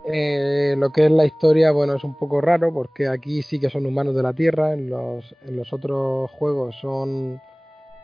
Eh, lo que es la historia, bueno, es un poco raro porque aquí sí que son humanos de la Tierra, en los, en los otros juegos son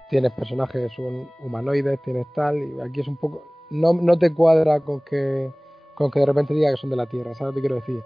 tienes personajes son humanoides, tienes tal, y aquí es un poco no, no te cuadra con que con que de repente diga que son de la Tierra, ¿sabes lo que quiero decir?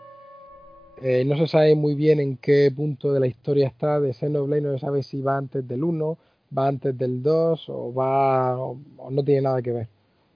Eh, no se sabe muy bien en qué punto de la historia está de Xenoblade, no se sabe si va antes del 1, va antes del 2 o va o no tiene nada que ver.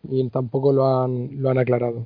Y tampoco lo han, lo han aclarado.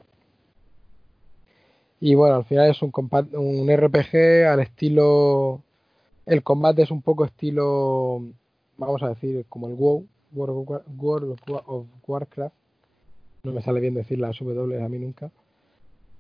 Y bueno, al final es un, un RPG al estilo. El combate es un poco estilo. Vamos a decir, como el WoW, World of, Warcraft. No me sale bien decir las W a mí nunca.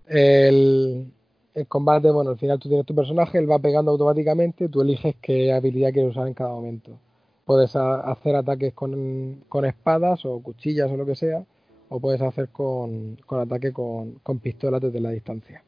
El, el combate, bueno, al final tú tienes tu personaje, él va pegando automáticamente, tú eliges qué habilidad quieres usar en cada momento. Puedes hacer ataques con, con, espadas o cuchillas o lo que sea, o puedes hacer con, con ataque con, con pistolas desde la distancia.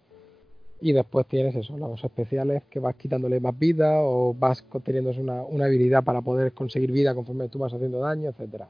Y después tienes eso, los especiales que vas quitándole más vida o vas teniendo una, una habilidad para poder conseguir vida conforme tú vas haciendo daño, etcétera.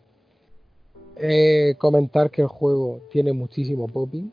Eh, comentar que el juego tiene muchísimo popping,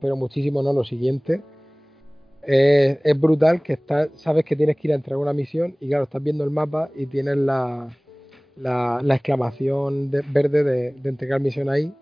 pero muchísimo no lo siguiente. Eh, es brutal que está, sabes que tienes que ir a entregar una misión y claro, estás viendo el mapa y tienes la, la, exclamación de, verde de, de, entregar misión ahí,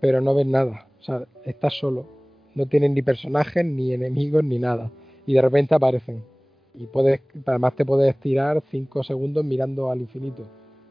pero no ves nada. O sea, estás solo. No tienes ni personajes, ni enemigos, ni nada. Y de repente aparecen. Y puedes, además te puedes tirar 5 segundos mirando al infinito,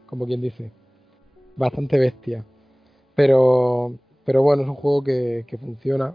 como quien dice. Bastante bestia. Pero, pero bueno, es un juego que, que funciona.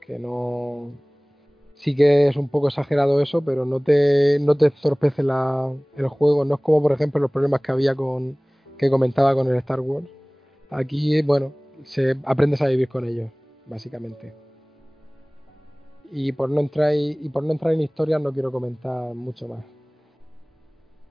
Que no, sí que es un poco exagerado eso, pero no te, no te el juego. No es como, por ejemplo, los problemas que había con que comentaba con el Star Wars. Aquí, bueno, se aprendes a vivir con ellos, básicamente. Y por no entrar y por no entrar en historias no quiero comentar mucho más.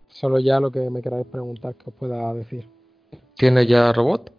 Solo ya lo que me queráis preguntar que os pueda decir. ¿Tienes ya robot?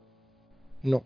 No,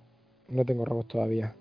no tengo robot todavía.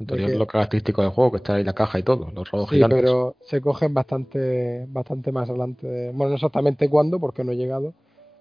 Entonces, lo característico del juego, que está ahí la caja y todo, los robots sí, gigantes. pero se cogen bastante, bastante más adelante. De... Bueno, no exactamente cuándo, porque no he llegado,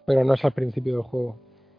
pero no es al principio del juego.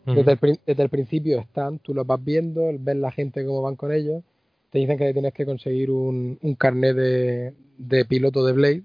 Uh -huh. desde, el, desde, el, principio están, tú los vas viendo, ves la gente cómo van con ellos, te dicen que tienes que conseguir un, un carnet de, de, piloto de Blade,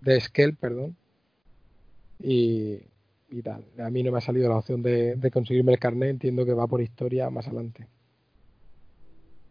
de Skell, perdón, y, y, tal. A mí no me ha salido la opción de, de conseguirme el carnet, entiendo que va por historia más adelante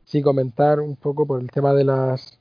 sí comentar un poco por el tema de las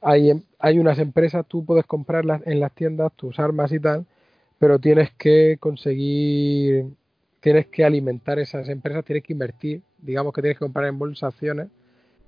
hay, hay unas empresas, tú puedes comprarlas en las tiendas, tus armas y tal, pero tienes que conseguir, tienes que alimentar esas empresas, tienes que invertir, digamos que tienes que comprar en bolsa acciones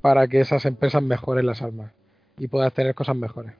para que esas empresas mejoren las armas y puedas tener cosas mejores.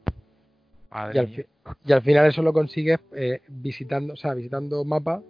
Y al, y al, final eso lo consigues eh, visitando, o sea, visitando mapas,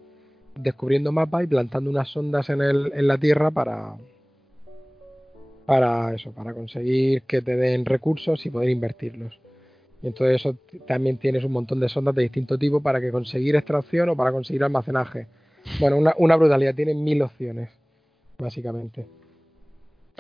descubriendo mapas y plantando unas sondas en, el, en la tierra para, para eso, para conseguir que te den recursos y poder invertirlos. Y entonces eso también tienes un montón de sondas de distinto tipo para que conseguir extracción o para conseguir almacenaje. Bueno, una, una brutalidad, tiene mil opciones, básicamente.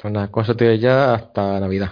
Una cosa tiene ya hasta Navidad.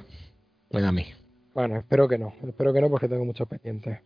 Ven a mí. Bueno, espero que no, espero que no porque tengo muchos pendientes.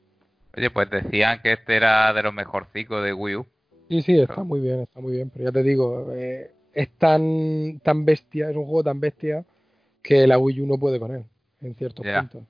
Oye, pues decían que este era de los mejorcicos de Wii U. Sí, sí, está muy bien, está muy bien, pero ya te digo, eh, es tan, tan bestia, es un juego tan bestia que la Wii U no puede con él, en ciertos Ya. puntos.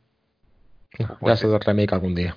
Ya se lo remake algún día.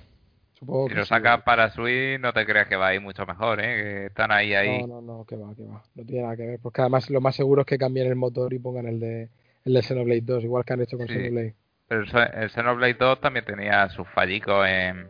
Supongo Si que lo sí. sacas para Switch, no te creas que va a ir mucho mejor, ¿eh? Que están ahí, ahí. No, no, no, que va, que va. No tiene nada que ver. Porque además lo más seguro es que cambien el motor y pongan el de el de Xenoblade 2, igual que han hecho con Sí. Xenoblade. Pero el, Xe- el Xenoblade 2 también tenía sus fallicos en...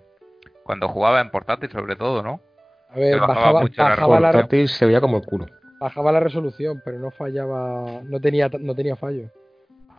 Cuando jugaba en portátil, sobre todo, ¿no? A ver, Que bajaba bajaba, mucho la bajaba, la, Portátil se veía como el culo. bajaba la resolución, pero no fallaba, no tenía, no tenía fallo.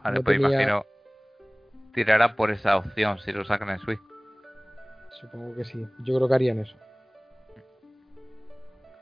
Vale, No pues tenía- imagino... Tirará por esa opción si lo sacan en Switch. Supongo que sí. Yo creo que harían eso.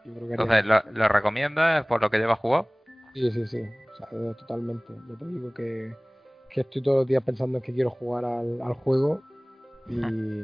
Yo creo que harían Entonces, ¿lo, lo recomiendas por lo que llevas jugado? Sí, sí, sí. O sea, eh, totalmente. Yo te digo que, que estoy todos los días pensando en que quiero jugar al, al juego y.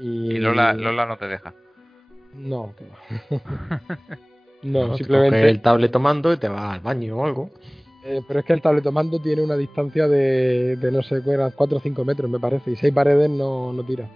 Y, Y Lola, Lola no te deja. No, que va. no, Te simplemente. el tablet tomando y te vas al baño o algo. eh, pero es que el tabletomando tiene una distancia de, de no sé, 4 o 5 metros, me parece. Y 6 paredes no, no tira.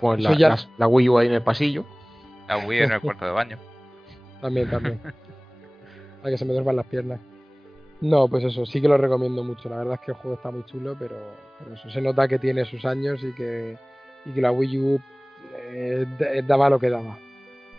Pues la, ya- la- la Wii U ahí en el pasillo. la Wii en el cuarto de baño. También, también. Para que se me duerman las piernas. No, pues eso, sí que lo recomiendo mucho. La verdad es que el juego está muy chulo, pero, pero eso se nota que tiene sus años y que, y que la Wii U eh, d- daba lo que daba.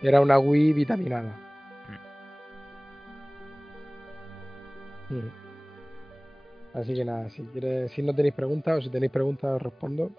Era una Wii vitaminada. Mm. Así que nada, si quieres, si no tenéis preguntas o si tenéis preguntas os respondo.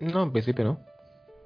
No, en principio no.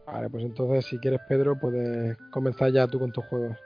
Vale, pues entonces si quieres Pedro puedes comenzar ya tú con tus juegos.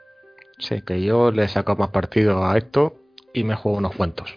Sí, que yo le saco más partido a esto y me juego unos cuantos.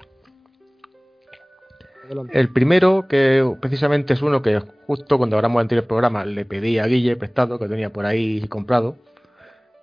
Adelante. El primero, que precisamente es uno que justo cuando grabamos el anterior programa le pedí a Guille prestado, que tenía por ahí comprado,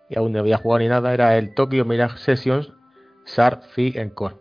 y aún no había jugado ni nada, era el Tokyo Mirage Sessions SAR Fi Encore.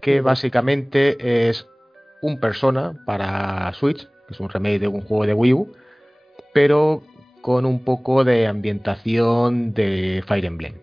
Que básicamente es un persona para Switch, es un remake de un juego de Wii U, pero con un poco de ambientación de Fire Emblem.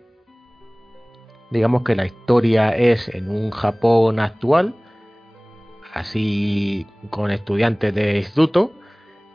Digamos que la historia es en un Japón actual, así con estudiantes de instituto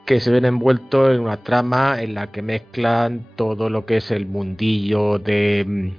que se ven envueltos en una trama en la que mezclan todo lo que es el mundillo de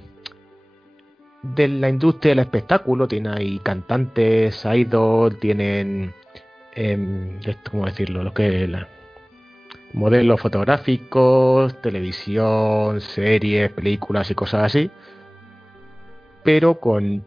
de la industria del espectáculo. Tiene ahí cantantes, idols, tienen esto, ¿cómo decirlo? Lo que la- modelos fotográficos, televisión, series, películas y cosas así. Pero con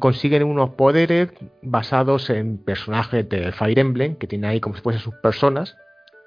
consiguen unos poderes basados en personajes de Fire Emblem que tiene ahí como si fuesen sus personas.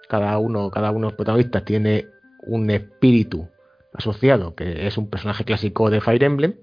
Cada uno, cada uno de los protagonistas tiene un espíritu asociado que es un personaje clásico de Fire Emblem.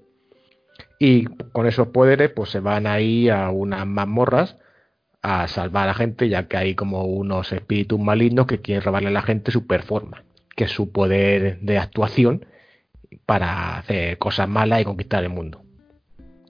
Y con esos poderes, pues se van ahí a unas mazmorras a salvar a la gente, ya que hay como unos espíritus malignos que quieren robarle a la gente su performance, que es su poder de actuación para hacer cosas malas y conquistar el mundo.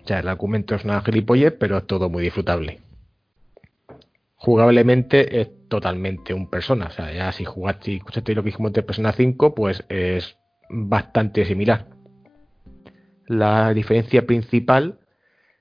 O sea, el argumento es una gilipollez, pero es todo muy disfrutable. Jugablemente es totalmente un persona. O sea, ya si jugaste, si escuchaste lo que dijimos de Persona 5, pues es bastante similar. La diferencia principal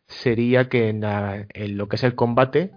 sería que en lo que es el combate,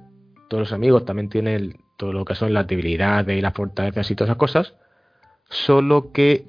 todos los amigos también tienen todo lo que son las debilidades y las fortalezas y todas esas cosas, solo que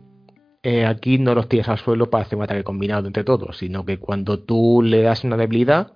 eh, aquí no los tiras al suelo para hacer un ataque combinado entre todos, sino que cuando tú le das una debilidad,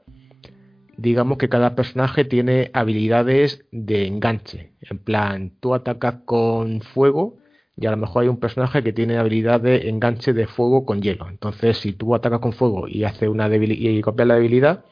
digamos que cada personaje tiene habilidades de enganche. En plan, tú atacas con fuego y a lo mejor hay un personaje que tiene habilidad de enganche de fuego con hielo. Entonces, si tú atacas con fuego y hace una y copias la debilidad,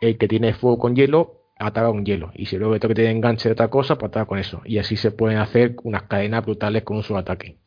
el que tiene fuego con hielo ataca con hielo. Y si luego otro que tiene enganche de otra cosa, pues ataca con eso. Y así se pueden hacer unas cadenas brutales con un solo ataque.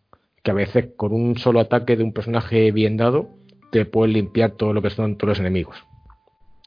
Que a veces con un solo ataque de un personaje bien dado, te puedes limpiar todo lo que son todos los enemigos.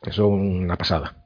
Eso es una pasada.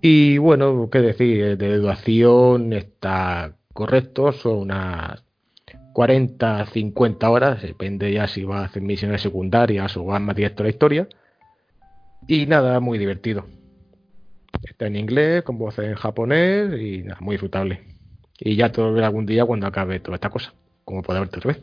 Y bueno, qué decir, de duración está correcto, son unas 40, 50 horas, depende ya si vas a hacer misiones secundarias o vas más directo a la historia. Y nada, muy divertido. Está en inglés, con voces en japonés y nada, muy disfrutable. Y ya te lo veré algún día cuando acabe toda esta cosa, como puede verte otra vez.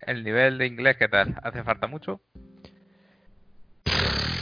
El nivel de inglés, ¿qué tal? ¿Hace falta mucho?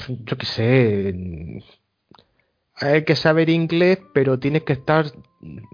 Yo qué sé. Hay que saber inglés, pero tienes que estar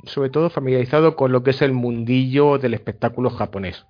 sobre todo familiarizado con lo que es el mundillo del espectáculo japonés.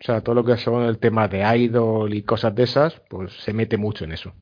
O sea, todo lo que son el tema de idol y cosas de esas, pues se mete mucho en eso.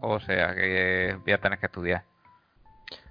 O sea, que voy a tener que estudiar.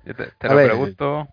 Yo te, lo ver, pregunto.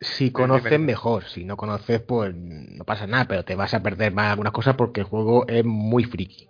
Si conoces, mejor. Si no conoces, pues no pasa nada, pero te vas a perder más algunas cosas porque el juego es muy friki.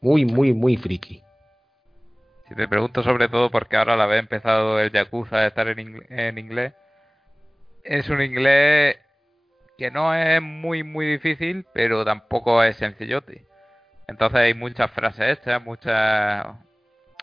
Muy, muy, muy friki. Si te pregunto sobre todo porque ahora la vez empezado el Yakuza a estar en, ing- en inglés, es un inglés que no es muy muy difícil, pero tampoco es sencillote. Entonces hay muchas frases hechas, muchas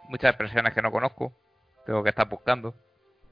muchas expresiones que no conozco, tengo que estar buscando.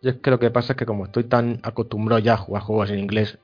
Yo es que lo que pasa es que como estoy tan acostumbrado ya a jugar juegos en inglés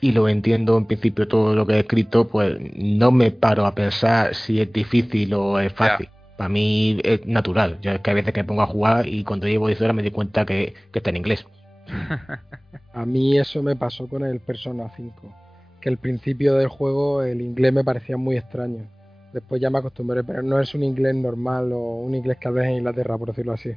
y lo entiendo en principio todo lo que he escrito, pues no me paro a pensar si es difícil o es fácil. Para mí es natural. Yo es que a veces que me pongo a jugar y cuando llevo 10 horas me doy cuenta que, que está en inglés. A mí eso me pasó con el Persona 5. Que al principio del juego el inglés me parecía muy extraño. Después ya me acostumbré, pero no es un inglés normal o un inglés que hablas en Inglaterra, por decirlo así.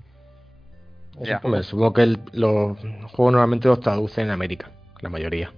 Ya. Hombre, supongo que el- los juegos normalmente los traducen en América, la mayoría.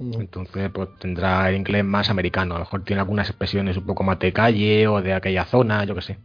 Ujú. Entonces, pues tendrá el inglés más americano. A lo mejor tiene algunas expresiones un poco más de calle o de aquella zona, yo que sé.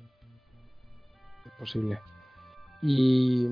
Es posible. ¿Y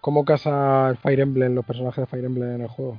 cómo casa el Fire Emblem, los personajes de Fire Emblem en el juego?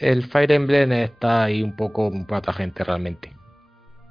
El Fire Emblem está ahí un poco para otra gente realmente.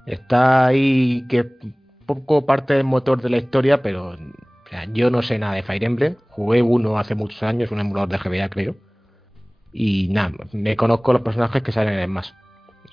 Está ahí que poco parte del motor de la historia, pero yo no sé nada de Fire Emblem. Jugué uno hace muchos años, un emulador de GBA creo. Y nada, me conozco los personajes que salen en el más.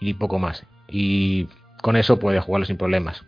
Y poco más. Y con eso puedes jugarlo sin problemas.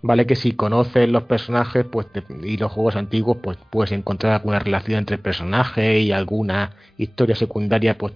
Vale que si conoces los personajes pues y los juegos antiguos, pues puedes encontrar alguna relación entre personajes y alguna historia secundaria, pues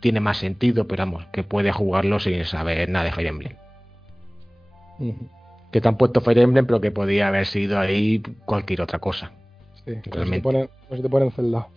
tiene más sentido, pero vamos, que puedes jugarlo sin saber nada de Fire Emblem. Que te han puesto Fire Emblem, pero que podía haber sido ahí cualquier otra cosa. Sí, como si te ponen, como si te ponen Zelda.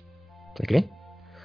¿De qué?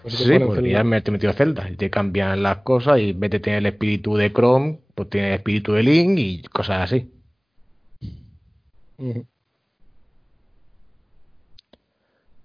Pues si Sí, metido Zelda y te cambian las cosas y en vez de tener el espíritu de Chrome, pues tiene el espíritu de Link y cosas así.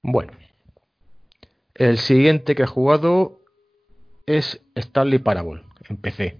Bueno, el siguiente que he jugado es Stanley Parable en PC.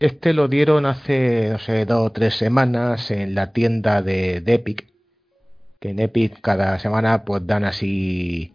Este lo dieron hace, no sé, dos o tres semanas en la tienda de, de Epic. Que en Epic cada semana pues dan así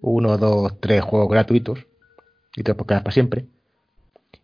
uno, dos, tres juegos gratuitos. Y te quedar para siempre.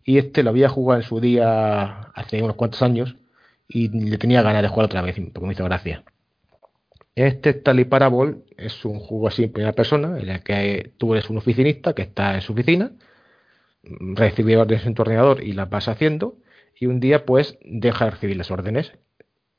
Y este lo había jugado en su día hace unos cuantos años. Y le tenía ganas de jugar otra vez, porque me hizo gracia. Este Stanley Parable es un juego así en primera persona, en el que tú eres un oficinista que está en su oficina, recibe órdenes en tu ordenador y las vas haciendo, y un día pues deja de recibir las órdenes,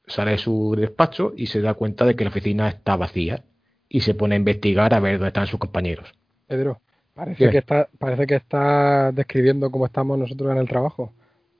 sale de su despacho y se da cuenta de que la oficina está vacía, y se pone a investigar a ver dónde están sus compañeros. Pedro, parece ¿Qué? que está, parece que está describiendo cómo estamos nosotros en el trabajo.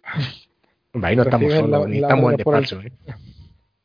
Ahí no estamos solos, la- ni la estamos en por el- despacho. ¿eh?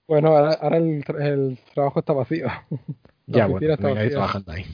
Bueno, ahora, ahora el, tra- el trabajo está vacío. La Ya, bueno, está trabajando ahí.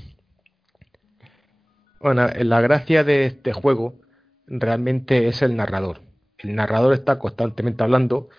Bueno, la gracia de este juego realmente es el narrador. El narrador está constantemente hablando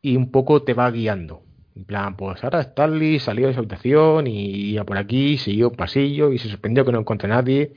y un poco te va guiando. En plan, pues ahora Stanley salió de su habitación y iba por aquí, siguió un pasillo y se sorprendió que no encontré a nadie.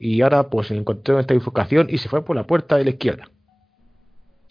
Y ahora pues encontró esta bifurcación y se fue por la puerta de la izquierda.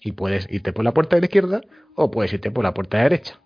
Y puedes irte por la puerta de la izquierda o puedes irte por la puerta de la derecha.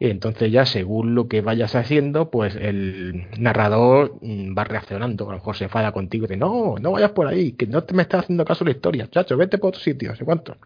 Y entonces ya según lo que vayas haciendo, pues el narrador mm, va reaccionando. A lo mejor se enfada contigo y dice, no, no vayas por ahí, que no te me estás haciendo caso la historia, chacho, vete por otro sitio, no sé cuánto.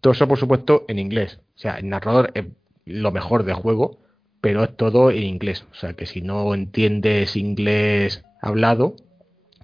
Todo eso, por supuesto, en inglés. O sea, el narrador es lo mejor del juego, pero es todo en inglés. O sea, que si no entiendes inglés hablado,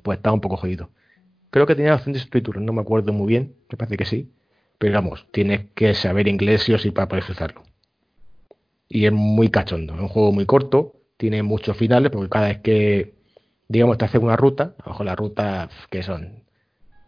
pues está un poco jodido. Creo que tenía bastantes subtítulos, no me acuerdo muy bien, me parece que sí. Pero vamos, tienes que saber inglés sí o sí para poder usarlo y es muy cachondo. Es un juego muy corto, tiene muchos finales, porque cada vez que, digamos, te haces una ruta, a lo mejor la ruta que son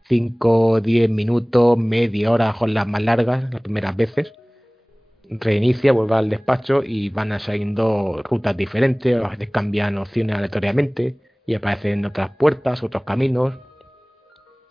5, 10 minutos, media hora, mejor las más largas, las primeras veces, reinicia, vuelve al despacho y van saliendo rutas diferentes, a veces cambian opciones aleatoriamente y aparecen otras puertas, otros caminos.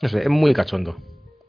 No sé, es muy cachondo.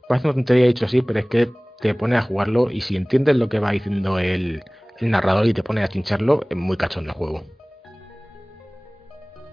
Parece una tontería dicho así, pero es que te pones a jugarlo y si entiendes lo que va diciendo el narrador y te pones a chincharlo, es muy cachondo el juego.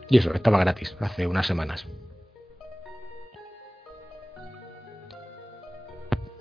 Y eso, estaba gratis hace unas semanas.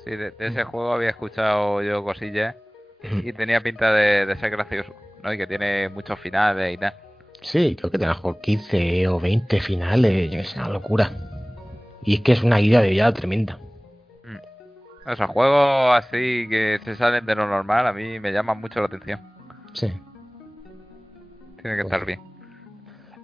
Sí, de, de ese juego había escuchado yo cosillas y tenía pinta de, de ser gracioso, ¿no? Y que tiene muchos finales y tal. Sí, creo que mejor 15 o 20 finales, es una locura. Y es que es una idea de ya tremenda. Esos juegos así que se salen de lo normal a mí me llaman mucho la atención. Sí. Tiene que Pues estar bien.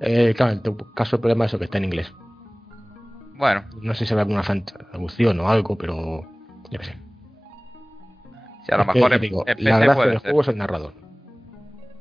Eh, claro, en tu caso el problema es eso que está en inglés. Bueno, No sé si habrá alguna traducción o algo, pero yo qué sé. si a lo Es que, mejor ya en, digo, en la gracia del ser. juego es el narrador.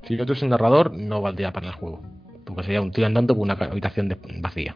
Si yo tuviese un narrador, no valdría para el juego. Porque sería un tío andando por una habitación de- vacía.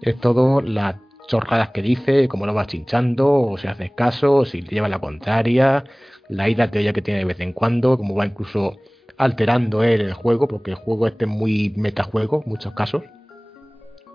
Es todo las chorradas que dice, cómo lo vas chinchando, o si haces caso, o si te lleva la contraria, la ida de ella que tiene de vez en cuando, como va incluso alterando él el juego, porque el juego este es muy metajuego en muchos casos.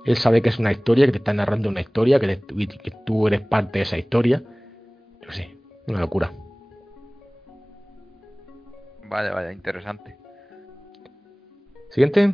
Él sabe que es una historia, que te está narrando una historia, que, te- que tú eres parte de esa historia. Yo sé, una locura. Vaya, vaya, interesante. Siguiente.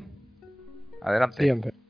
Adelante. Siguiente.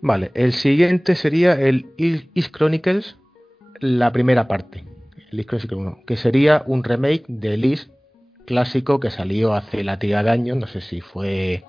Vale, el siguiente sería el Is Chronicles, la primera parte, el Is Chronicles 1, que sería un remake del Is clásico que salió hace la tira de años, no sé si fue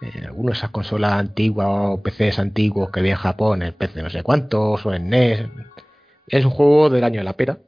eh, alguna de esas consolas antiguas o PCs antiguos que había en Japón, el PC no sé cuántos, o en NES. Es un juego del año de la pera,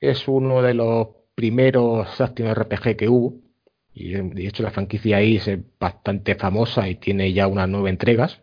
es uno de los primeros Action RPG que hubo, y de hecho la franquicia ahí es bastante famosa y tiene ya unas nueve entregas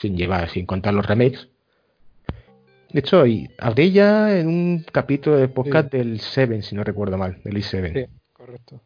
sin llevar, sin contar los remakes. De hecho, y hablé ya en un capítulo de podcast del 7, si no recuerdo mal, del i7. Sí, correcto.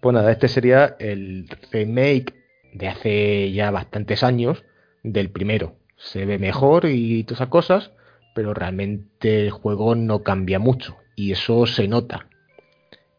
Pues nada, este sería el remake de hace ya bastantes años del primero. Se ve mejor y todas esas cosas, pero realmente el juego no cambia mucho y eso se nota.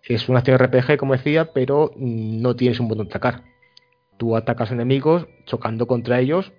Es una acción RPG, como decía, pero no tienes un botón de atacar. Tú atacas enemigos chocando contra ellos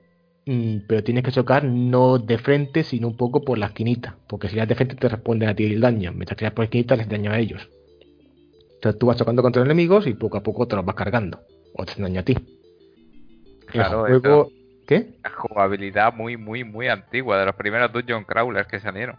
pero tienes que chocar no de frente, sino un poco por la esquinita, porque si tiras de frente te responden a ti el daño, mientras tiras por la esquinita les daño a ellos. Entonces tú vas chocando contra los enemigos y poco a poco te los vas cargando, o te hacen daño a ti. Claro, el juego... ¿Qué? La jugabilidad muy, muy, muy antigua, de los primeros Dungeon Crawlers que salieron.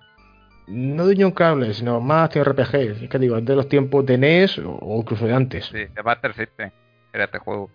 No Dungeon Crawler, sino más RPG. Es que digo, de los tiempos de NES o incluso de antes. Sí, de Master System era este juego.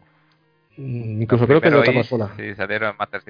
Mm, incluso creo que de otra consola. Sí, salieron en Master.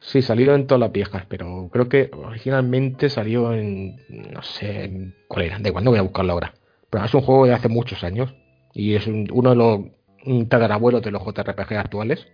Sí, salieron en todas las viejas, pero creo que originalmente salió en. No sé cuál era, de igual, no voy a buscarlo ahora. Pero es un juego de hace muchos años y es uno de los un tatarabuelos de los JRPG actuales.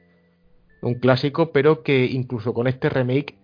Un clásico, pero que incluso con este remake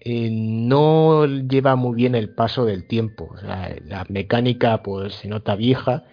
eh, no lleva muy bien el paso del tiempo. la mecánica pues se nota vieja.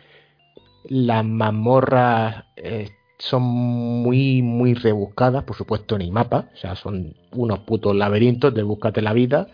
Las mazmorras eh, son muy, muy rebuscadas, por supuesto el mapa. O sea, son unos putos laberintos de búscate la vida.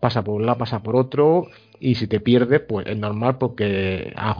Pasa por un lado, pasa por otro. Y si te pierdes, pues es normal porque a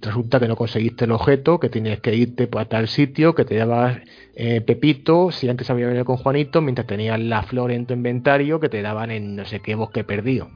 resulta que no conseguiste el objeto, que tienes que irte pues, a tal sitio, que te llevas eh, Pepito, si antes había venido con Juanito, mientras tenías la flor en tu inventario que te daban en no sé qué bosque perdido.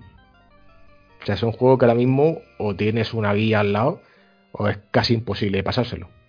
O sea, es un juego que ahora mismo o tienes una guía al lado o es casi imposible pasárselo.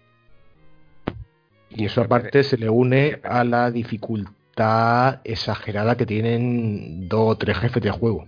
Y eso aparte se le une a la dificultad exagerada que tienen dos o tres jefes de juego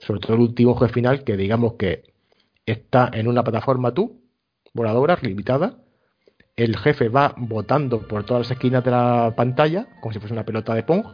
sobre todo el último jefe final, que digamos que está en una plataforma tú, voladora, limitada. El jefe va botando por todas las esquinas de la pantalla, como si fuese una pelota de pong.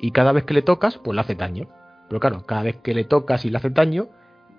Y cada vez que le tocas, pues le hace daño. Pero claro, cada vez que le tocas y le hace daño,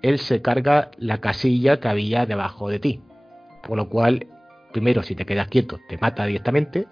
él se carga la casilla que había debajo de ti. Por lo cual, primero, si te quedas quieto, te mata directamente.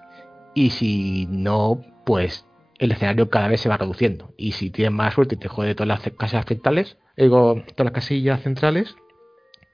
Y si no, pues el escenario cada vez se va reduciendo. Y si tienes más suerte y te jode todas las casas centrales, digo, todas las casillas centrales,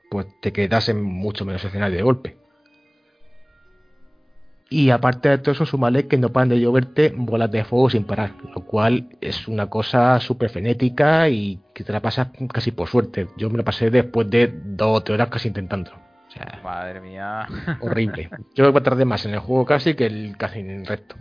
pues te quedas en mucho menos escenario de golpe. Y aparte de todo eso, sumale que no paran de lloverte bolas de fuego sin parar, lo cual es una cosa súper frenética y que te la pasas casi por suerte. Yo me la pasé después de dos o tres horas casi intentando. Madre mía. Horrible. Yo tardé más en el juego casi que el, casi en el resto.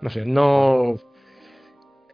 No sé, no.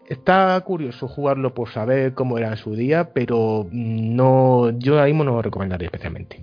Está curioso jugarlo por saber cómo era en su día, pero no. Yo ahora mismo no lo recomendaría especialmente.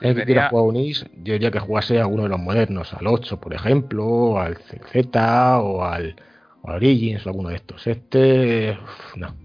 Si que quiera jugar un Is, yo diría que jugase a alguno de los modernos, al 8, por ejemplo, al CZ o al, Origins o alguno de estos. Este. no.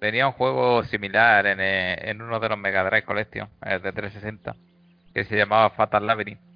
Venía un juego similar en, eh, en uno de los Mega Drive Collection, el de 360, que se llamaba Fatal Labyrinth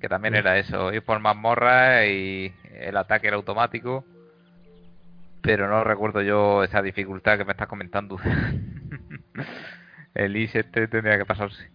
que también era eso, ir por mazmorra y el ataque era automático, pero no recuerdo yo esa dificultad que me estás comentando. el IS este tendría que pasarse.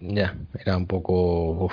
Ya, era un poco... Uf.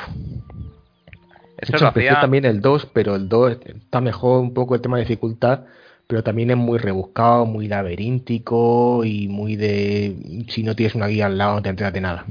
Eso lo hacía... también el 2, pero el 2 está mejor un poco el tema de dificultad, pero también es muy rebuscado, muy laberíntico y muy de... Si no tienes una guía al lado no te enteras de nada.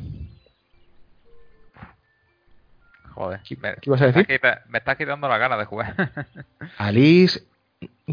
Joder. ¿Qué, me, ibas a decir? Me estás quitando la gana de jugar. Alice,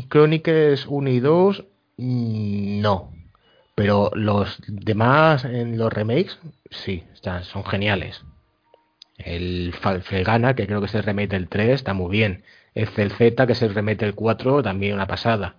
Chronicles 1 y 2, mm, no. Pero los demás en los remakes, sí, están, son geniales. El Falfegana, que creo que es el remake del 3, está muy bien. El Z, que es el remake del 4, también una pasada.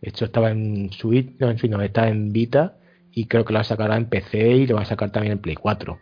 Hecho, estaba en Switch, no, en fin, no, está en Vita y creo que lo va a sacar en PC y lo va a sacar también en Play 4.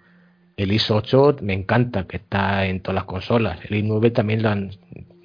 El IS 8 me encanta, que está en todas las consolas. El IS 9 también lo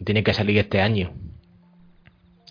tiene que salir este año.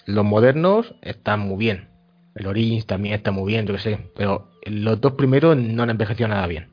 Los modernos están muy bien. El Origins también está muy bien, yo qué sé. Pero los dos primeros no han envejecido nada bien.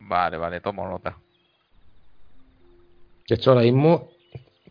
Vale, vale, tomo nota. De hecho, ahora mismo,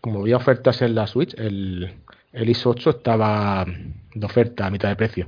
como había ofertas en la Switch, el, el IS 8 estaba de oferta a mitad de precio.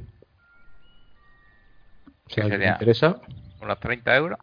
Si a alguien le interesa. ¿Unos 30 euros?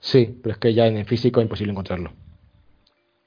Sí, pero es que ya en el físico es imposible encontrarlo.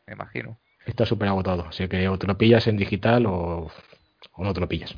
Me imagino. Está súper agotado, así que o te lo pillas en digital o, no te lo pillas.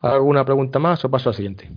¿Alguna pregunta más o paso al siguiente?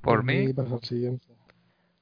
Por mí.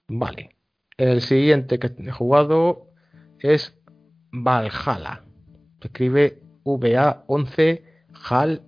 Vale. El siguiente que he jugado es Valhalla. Se escribe VA11 HAL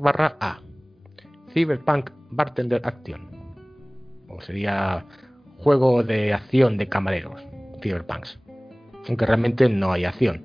barra A. Cyberpunk Bartender Action. o sería juego de acción de camareros, Cyberpunks. Aunque realmente no hay acción.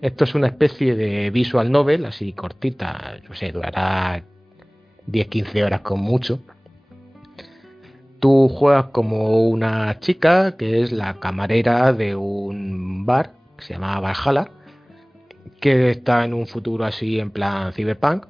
Esto es una especie de visual novel, así cortita, no sé, durará 10-15 horas con mucho. Tú juegas como una chica que es la camarera de un bar que se llama Valhalla, que está en un futuro así en plan cyberpunk,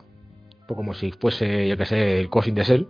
pues como si fuese, yo que sé, el Cosin de Cell,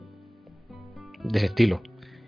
de ese estilo.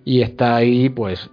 Y está ahí, pues,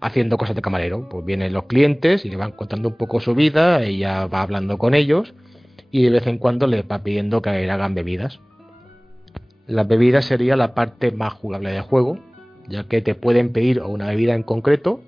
haciendo cosas de camarero. Pues vienen los clientes y le van contando un poco su vida, ella va hablando con ellos y de vez en cuando les va pidiendo que hagan bebidas. Las bebidas sería la parte más jugable del juego, ya que te pueden pedir una bebida en concreto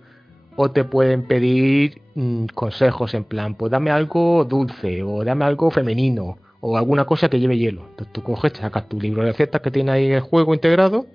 o te pueden pedir mm, consejos en plan, pues dame algo dulce o dame algo femenino o alguna cosa que lleve hielo. Entonces tú coges, sacas tu libro de recetas que tiene ahí el juego integrado,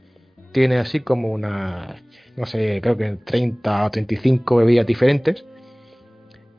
tiene así como una, no sé, creo que 30 o 35 bebidas diferentes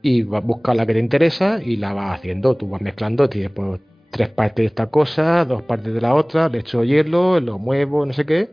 y vas a buscar la que te interesa y la vas haciendo. Tú vas mezclando, tienes pues, tres partes de esta cosa, dos partes de la otra, le echo hielo, lo muevo, no sé qué,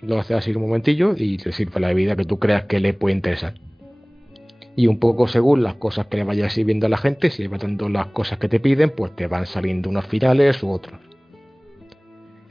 lo haces así un momentillo y te sirve la bebida que tú creas que le puede interesar y un poco según las cosas que le vayas sirviendo a la gente, si va dando las cosas que te piden, pues te van saliendo unos finales u otros.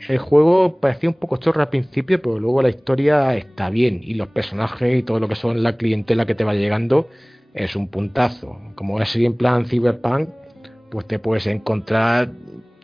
El juego parecía un poco chorro al principio, pero luego la historia está bien y los personajes y todo lo que son la clientela que te va llegando es un puntazo. Como es en plan cyberpunk, pues te puedes encontrar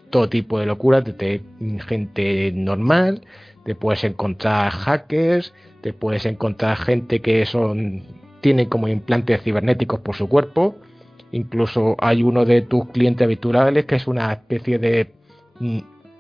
todo tipo de locuras, de gente normal, te puedes encontrar hackers, te puedes encontrar gente que son tiene como implantes cibernéticos por su cuerpo. Incluso hay uno de tus clientes habituales que es una especie de mm,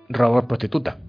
robot prostituta.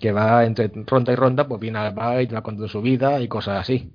Que va entre ronda y ronda, pues viene al bar y va con su vida y cosas así.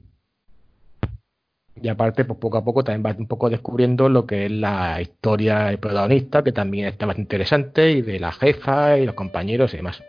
Y aparte, pues poco a poco también vas un poco descubriendo lo que es la historia del protagonista, que también está bastante interesante, y de la jefa y los compañeros y demás.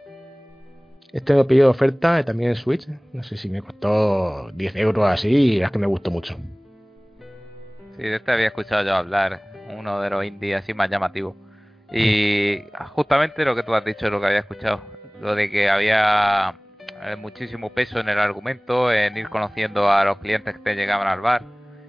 Este me pedido oferta también en Switch. No sé si me costó 10 euros así y es que me gustó mucho. Sí, de este había escuchado yo hablar. Uno de los indies así más llamativos. Y mm. justamente lo que tú has dicho es lo que había escuchado. Lo de que había eh, muchísimo peso en el argumento, en ir conociendo a los clientes que te llegaban al bar.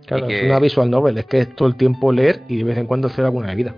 Claro, es una visual novel, es que es todo el tiempo leer y de vez en cuando hacer alguna vida.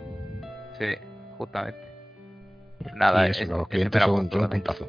Sí, justamente. Nada, y los clientes son un puntazo.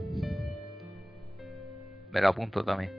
Me lo apunto también.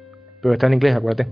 Pero está en inglés, acuérdate.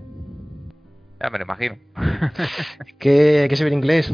Ya me lo imagino. es que hay que saber inglés.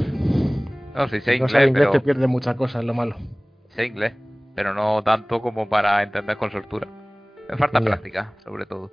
No, si sé inglés, inglés te pierde muchas cosas, lo malo. Sé inglés, pero no tanto como para entender con soltura. Me falta práctica, sobre todo.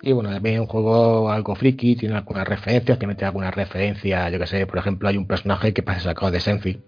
Y bueno, también es un juego algo friki, tiene algunas referencias, te mete alguna referencia, yo que sé, por ejemplo, hay un personaje que pasa sacado de Senfi,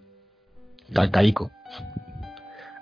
tal Caico.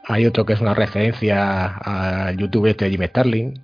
Hay otro que es una referencia al YouTube este de Jimmy Starling.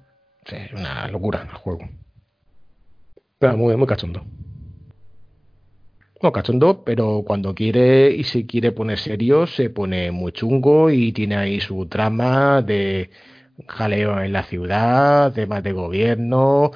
es una locura el juego. Pero muy, muy cachondo. No, cachondo, pero cuando quiere y si quiere poner serio, se pone muy chungo y tiene ahí su trama de jaleo en la ciudad, temas de gobierno,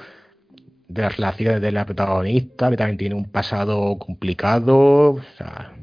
de las relaciones de la protagonista, que también tiene un pasado complicado. O sea,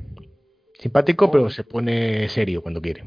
simpático, pero se pone serio cuando quiere.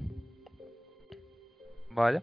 Vale.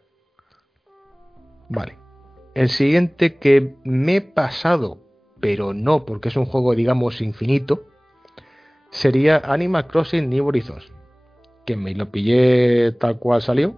Vale. El siguiente que me he pasado, pero no porque es un juego, digamos, infinito, sería Animal Crossing New Horizons. Que me lo pillé tal cual salió.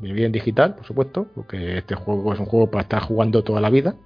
Me vi en digital, por supuesto, porque este juego es un juego para estar jugando toda la vida.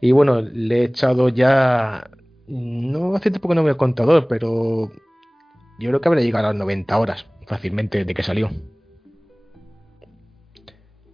Y bueno, le he echado ya. No hace tiempo que no veo el contador, pero yo creo que habrá llegado a las 90 horas fácilmente de que salió.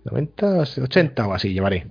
90, 80 o así llevaré.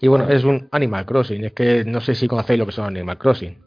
Y bueno, es un Animal Crossing. Es que no sé si conocéis lo que son Animal Crossing.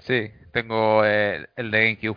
Sí, tengo el, de GameCube.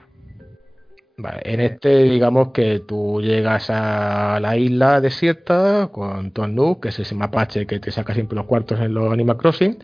Vale, en este digamos que tú llegas a la isla desierta con Tonu, que es ese mapache que te saca siempre los cuartos en los Animal Crossing,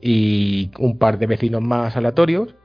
y un par de vecinos más aleatorios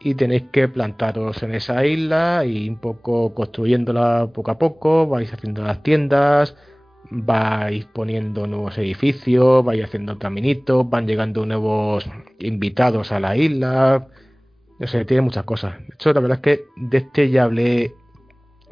y tenéis que plantaros en esa isla y un poco construyéndola poco a poco, vais haciendo las tiendas, vais poniendo nuevos edificios, vais haciendo caminitos, van llegando nuevos invitados a la isla, no sé, tiene muchas cosas. De hecho, la verdad es que de este ya hablé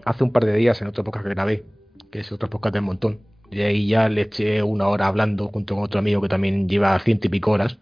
hace un par de días en otra época que grabé, que es otro podcast del montón. Y ahí ya le eché una hora hablando junto con otro amigo que también lleva ciento y pico horas.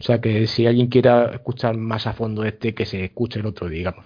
O sea que si alguien quiera escuchar más a fondo este, que se escuche el otro, digamos.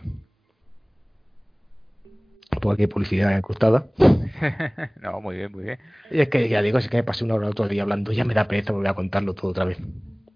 Por aquí hay publicidad incrustada. no, muy bien, muy bien. Y es que ya digo, si que me pasé una hora el otro día hablando, ya me da pereza volver a contarlo todo otra vez.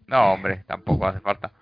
No, hombre, tampoco hace falta.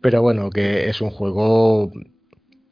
Pero bueno, que es un juego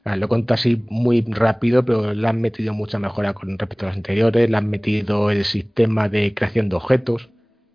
lo conto así muy rápido, pero le han metido mucha mejora con respecto a los anteriores. Le han metido el sistema de creación de objetos.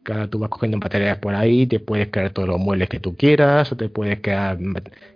Ahora tú vas cogiendo materiales por ahí, te puedes crear todos los muebles que tú quieras, o te puedes crear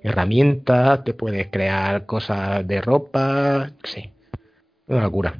herramientas, te puedes crear cosas de ropa. Sí, una locura.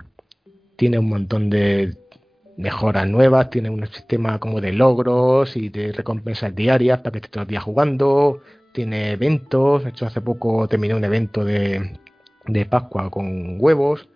Tiene un montón de mejoras nuevas, tiene un sistema como de logros y de recompensas diarias para que estés todos los días jugando tiene eventos. De hecho, hace poco terminé un evento de, de Pascua con huevos.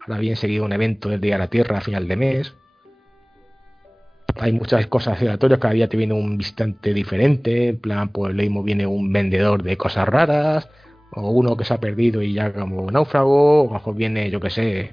Ahora bien seguido un evento del Día de la Tierra a final de mes. Hay muchas cosas aleatorias, cada día te viene un visitante diferente, en plan, por el Leimo viene un vendedor de cosas raras, o uno que se ha perdido y ya como náufrago, o a lo mejor viene, yo que sé,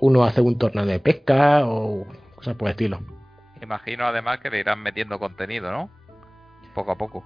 uno hace un torneo de pesca, o cosas por el estilo. Imagino además que le irán metiendo contenido, ¿no? Poco a poco.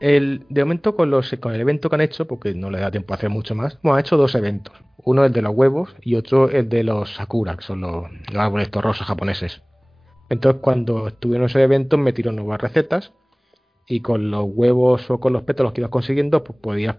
El, de momento con, los, con el evento que han hecho, porque no le da tiempo a hacer mucho más, bueno, han hecho dos eventos. Uno el de los huevos y otro el de los sakura, que son los, árboles torrosos japoneses. Entonces cuando estuvieron ese evento metieron nuevas recetas y con los huevos o con los pétalos que ibas consiguiendo, pues podías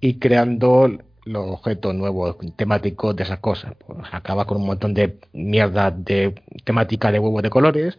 ir creando los objetos nuevos temáticos de esas cosas. Pues acaba con un montón de mierda de temática de huevos de colores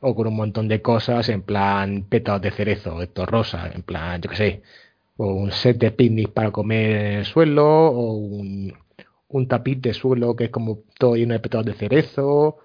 o con un montón de cosas en plan pétalos de cerezo, esto rosa, en plan, yo qué sé, o un set de picnic para comer en el suelo, o un, un tapiz de suelo que es como todo lleno de pétalos de cerezo,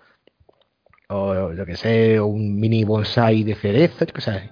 o yo que sé, un mini bonsai de cerezo, yo que sé.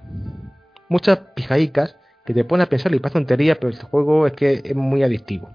Muchas pijadicas que te ponen a pensar y parece tontería, pero este juego es que es muy adictivo.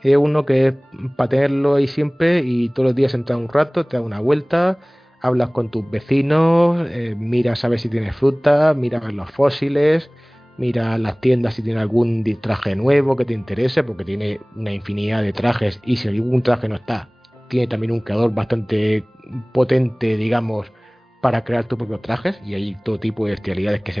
Es uno que es para tenerlo ahí siempre y todos los días entrar un rato, te da una vuelta, hablas con tus vecinos, eh, miras a ver si tienes fruta, mira ver los fósiles, mira las tiendas si tiene algún traje nuevo que te interese, porque tiene una infinidad de trajes y si algún traje no está, tiene también un creador bastante potente, digamos, para crear tus propios trajes y hay todo tipo de bestialidades que se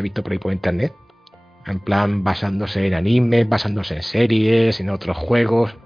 ha visto por ahí por internet. En plan, basándose en animes, basándose en series, en otros juegos.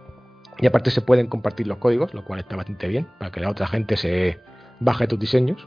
Y aparte se pueden compartir los códigos, lo cual está bastante bien, para que la otra gente se, baja tus diseños.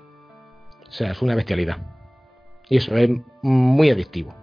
O sea, es una bestialidad. Y eso es muy adictivo.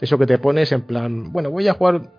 Eso que te pones en plan, bueno, voy a jugar,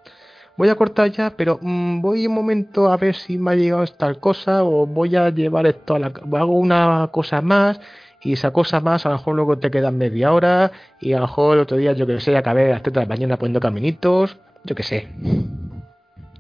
voy a cortar ya, pero mm, voy un momento a ver si me ha llegado tal cosa o voy a llevar esto a la... Hago una cosa más y esa cosa más a lo mejor luego te quedan media hora y a lo mejor el otro día yo que sé, acabé a las 3 de la mañana poniendo caminitos, yo que sé.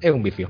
Es un vicio.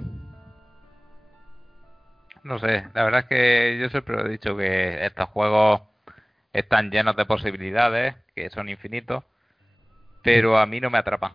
No sé, la verdad es que yo siempre he dicho que estos juegos están llenos de posibilidades, que son infinitos, pero a mí no me atrapan.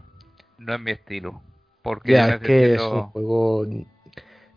No es mi estilo. Porque ya, es que es un juego.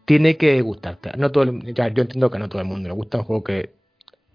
Tiene que gustarte. No todo ya, yo entiendo que no todo el mundo le gusta un juego que.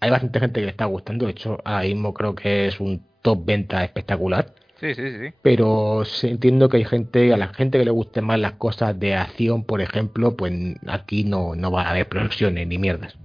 Hay bastante gente que le está gustando. De hecho, ahora mismo creo que es un top venta espectacular. Sí, sí, sí. Pero entiendo que hay gente, a la gente que le gusten más las cosas de acción, por ejemplo, pues aquí no, no va a haber explosiones ni mierdas.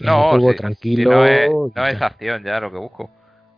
no, un juego tranquilo. no, es, acción ya lo que busco.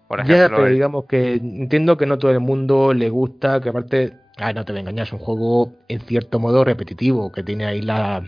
Por ejemplo, ya, pero digamos que entiendo que no todo el mundo le gusta, que aparte, ah, no te voy a engañar, es un juego en cierto modo repetitivo, que tiene ahí la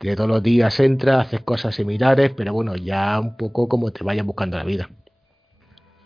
de todos los días entra, haces cosas similares, pero bueno, ya un poco como te vayas buscando la vida.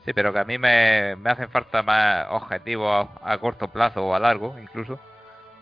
Sí, pero que a mí me, me hacen falta más objetivos a, corto plazo o a largo, incluso,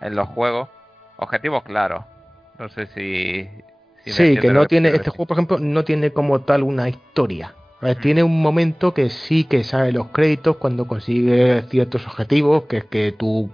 en los juegos. Objetivos claros. No sé si... sí, que no tiene... Este juego, por ejemplo, no tiene como tal una historia. Tiene un momento que sí que sale los créditos cuando consigue ciertos objetivos, que es que tu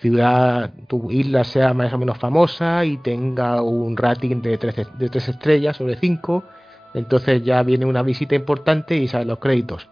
ciudad, tu isla sea más o menos famosa y tenga un rating de 3, de tres estrellas sobre 5. Entonces ya viene una visita importante y salen los créditos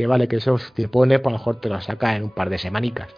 que vale que eso te pone, pues a lo mejor te lo saca en un par de semanicas.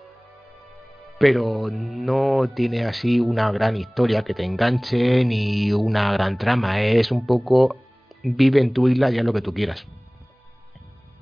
Pero no tiene así una gran historia que te enganche ni una gran trama. Es un poco vive en tu isla ya lo que tú quieras.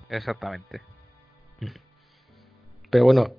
Exactamente. Pero bueno,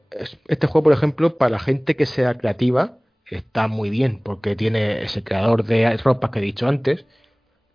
este juego, por ejemplo, para la gente que sea creativa, está muy bien porque tiene ese creador de ropas que he dicho antes,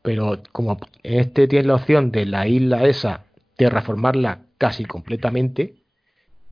pero como en este tiene la opción de la isla esa terraformarla casi completamente,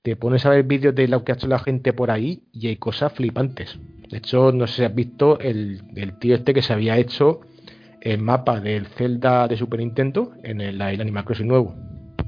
te pones a ver vídeos de lo que ha hecho la gente por ahí y hay cosas flipantes. De hecho, no sé si has visto el, el tío este que se había hecho el mapa del Zelda de Super Nintendo en el, el Animal Crossing nuevo.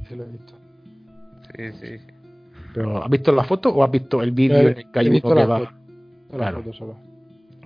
Sí, lo he visto. Sí, sí, sí. Pero ¿has visto la foto o has visto el vídeo Eh, en el que hay uno que la va? Claro.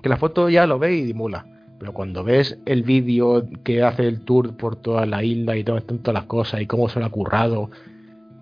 Que la foto ya lo ves y dimula. Pero cuando ves el vídeo que hace el tour por toda la isla y están todas las cosas y cómo se lo ha currado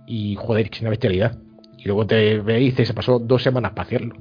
y joder, que es una bestialidad. Y luego te ves y dices, se pasó dos semanas para hacerlo.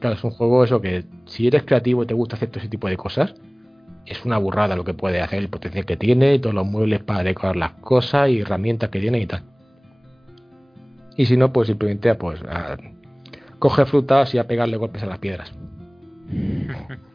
Claro, es un juego eso que si eres creativo y te gusta hacer todo ese tipo de cosas, es una burrada lo que puede hacer, el potencial que tiene, y todos los muebles para decorar las cosas y herramientas que tiene y tal. Y si no, pues simplemente pues a coger frutas y a pegarle golpes a las piedras.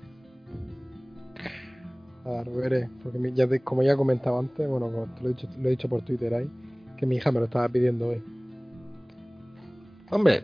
A ver, porque ya te- como ya comentaba antes, bueno, como te lo he, dicho, lo he dicho por Twitter ahí, que mi hija me lo estaba pidiendo hoy. Hombre,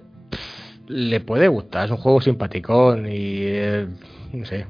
le puede gustar, es un juego simpaticón y eh, no sé.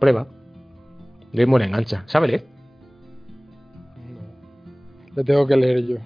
Prueba. De muy engancha. ¿Sabe leer? No. Le tengo que leer yo.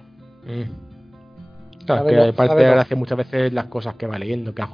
Claro, Sabe que lo- parte sabe de lo- gracia muchas veces las cosas que va leyendo, que a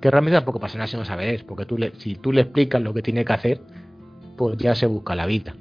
que realmente tampoco pasa nada si no sabes, porque tú le, si tú le explicas lo que tiene que hacer, pues ya se busca la vida.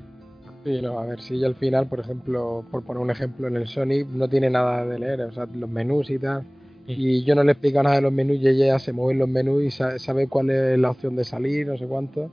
Sí, no, a ver, si al final, por ejemplo, por poner un ejemplo, en el Sonic no tiene nada de leer, o sea, los menús y tal. Y yo no le explico nada de los menús y ella se mueve en los menús y sa- sabe cuál es la opción de salir, no sé cuánto,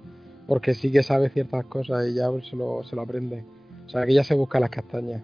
porque sí que sabe ciertas cosas y ya se lo, se lo aprende. O sea, que ella se busca las castañas.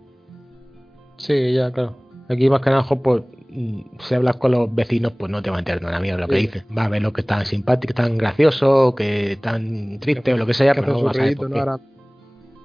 Sí, ya, claro. Aquí más que nada, pues mm, si hablas con los vecinos, pues no te va a enterar nada mierda lo que Sí. dicen. Va a ver lo que están simpáticos, tan graciosos, que tan triste o lo que sea, que pero no va su a por ¿no?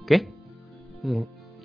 ¿Qué? Mm.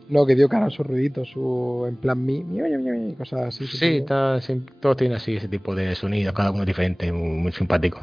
No, que dio cara a su ruidito, su en plan mi, mi, mi, cosas así. Sí, está, todos tienen así ese tipo de sonidos, cada uno diferente, muy, muy simpático.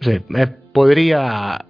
Sé, eh, podría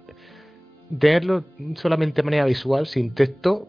tenerlo solamente de manera visual, sin texto,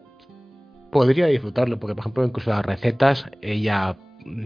podría disfrutarlo, porque por ejemplo incluso las recetas, ella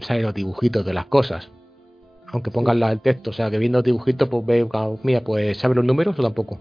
sabe los dibujitos de las cosas. Aunque pongan el texto, o sea que viendo los dibujitos, pues ve, ah, mira, pues sabe los números o tampoco.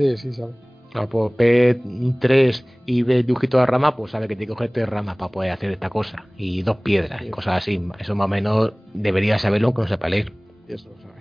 Sí, sí, sabe. Claro, pues ve tres y ve el dibujito de rama, pues sabe que tiene que coger tres ramas para poder hacer esta cosa. Y dos piedras y Sí. cosas así. Eso más o menos debería saberlo aunque no sepa leer. Eso lo sabe.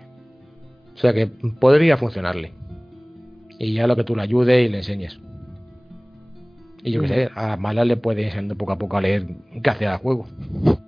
O sea que podría funcionarle. Y ya lo que tú le ayudes y le enseñes. Y yo qué Mm. sé, a Mala le puede enseñando poco a poco a leer qué hace al juego.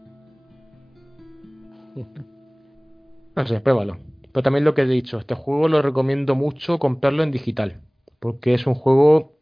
No sé, pruébalo. Pero también lo que he dicho, este juego lo recomiendo mucho comprarlo en digital. Porque es un juego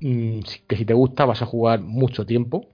mm, que si te gusta vas a jugar mucho tiempo.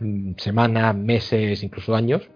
mm, Semanas, meses, incluso años.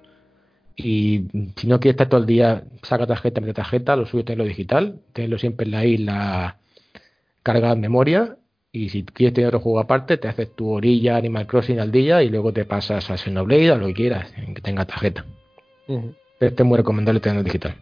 Y si no quieres estar todo el día, saca tarjeta, mete tarjeta, lo subes en lo digital, tenlo siempre en la isla cargada en memoria. Y si quieres tener otro juego aparte, te haces tu orilla Animal Crossing al día y luego te pasas a Xenoblade o lo que quieras, en que tenga tarjeta. Ujú. Este es muy recomendable tenerlo digital.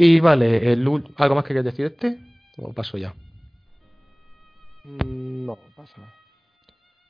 Y vale, el, ¿algo más que quieras decir de este? ¿O paso ya? Mm, No, pasa.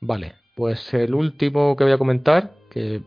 Vale, pues el último que voy a comentar, que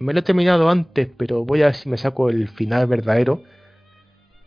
me lo he terminado antes, pero voy a ver si me saco el final verdadero,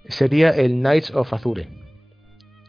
sería el Knights of Azure.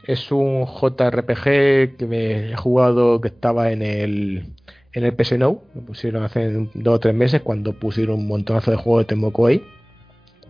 Es un JRPG que me he jugado que estaba en el en el PS Now, lo pusieron hace dos o tres meses cuando pusieron un montonazo de juegos de Temo Koei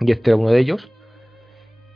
y este era uno de ellos.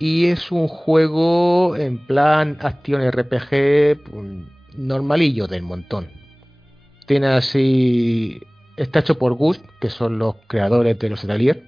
Y es un juego en plan acción RPG normalillo del montón. Tiene así. Está hecho por Gust, que son los creadores de los Atelier.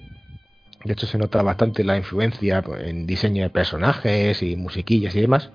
De hecho, se nota bastante la influencia en diseño de personajes y musiquillas y demás.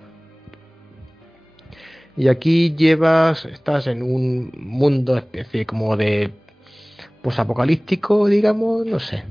Y aquí llevas. Estás en un mundo especie como de. Pues apocalíptico, digamos, no sé.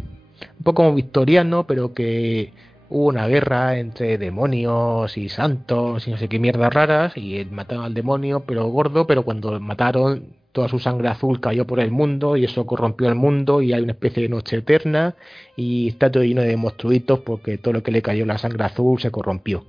Un poco como victoriano, pero que hubo una guerra entre demonios y santos y no sé qué mierdas raras y mataron al demonio pero gordo pero cuando mataron toda su sangre azul cayó por el mundo y eso corrompió el mundo y hay una especie de noche eterna y está todo lleno de monstruitos porque todo lo que le cayó la sangre azul se corrompió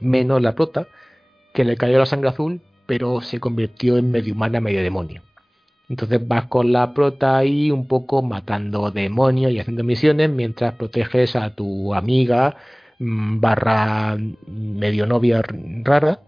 menos la prota que le cayó la sangre azul pero se convirtió en medio humana, medio demonio. Entonces vas con la prota ahí un poco matando demonios y haciendo misiones mientras proteges a tu amiga mm, barra medio novia rara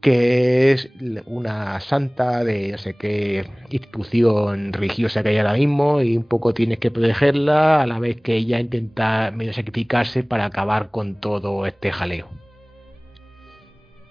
que es una santa de no sé qué institución religiosa que hay ahora mismo y un poco tienes que protegerla a la vez que ella intenta medio sacrificarse para acabar con todo este jaleo.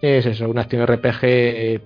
Es eso, una acción RPG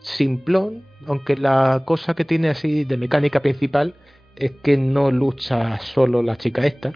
simplón, aunque la cosa que tiene así de mecánica principal es que no lucha solo la chica esta,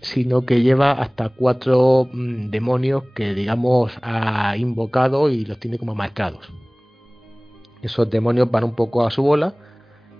sino que lleva hasta cuatro mm, demonios que digamos ha invocado y los tiene como marcados. Esos demonios van un poco a su bola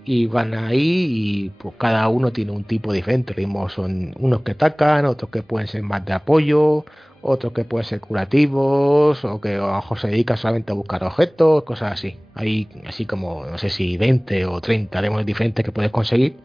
y van ahí y pues cada uno tiene un tipo diferente. son unos que atacan, otros que pueden ser más de apoyo, otros que pueden ser curativos o que a se dedica solamente a buscar objetos, cosas así. Hay así como no sé si 20 o 30 demonios diferentes que puedes conseguir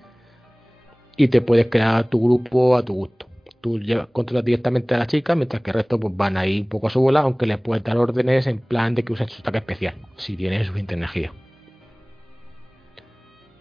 y te puedes crear tu grupo a tu gusto tú controlas directamente a la chica, mientras que el resto pues, van ahí un poco a su bola, aunque les puedes dar órdenes en plan de que usen su ataque especial, si tiene suficiente energía.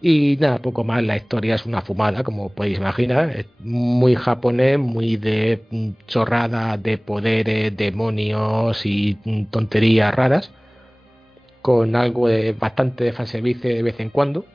Y nada, poco más, la historia es una fumada, como podéis imaginar, es muy japonés, muy de chorrada de poderes, demonios y tonterías raras, con algo de bastante de fanservice de vez en cuando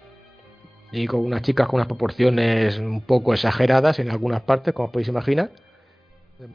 y con unas chicas con unas proporciones un poco exageradas en algunas partes, como podéis imaginar.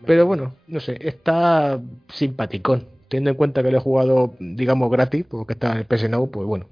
Pero bueno, no sé, está simpaticón. Teniendo en cuenta que lo he jugado, digamos, gratis, porque está en el PS Now, pues bueno.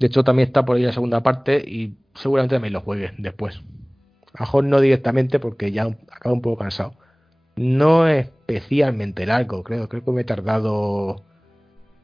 De hecho, también está por ahí la segunda parte y seguramente también lo juegue después. A mejor no directamente porque ya acabo un poco cansado. No especialmente largo, creo. Creo que me he tardado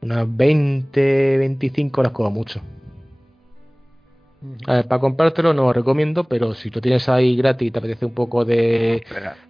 unas 20, 25 horas como mucho para comprártelo no lo recomiendo, pero si lo tienes ahí gratis y te apetece un poco de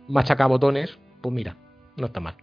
machacabotones, pues mira, no está mal.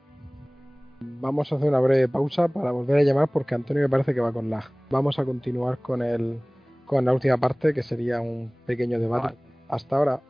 Vamos a hacer una breve pausa para volver a llamar porque Antonio me parece que va con lag. Vamos a continuar con el con la última parte que sería un pequeño debate. Hasta ahora.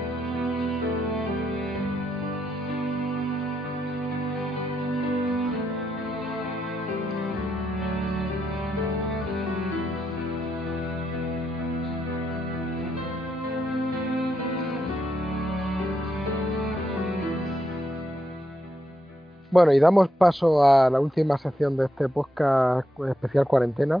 Bueno, y damos paso a la última sección de este podcast especial cuarentena,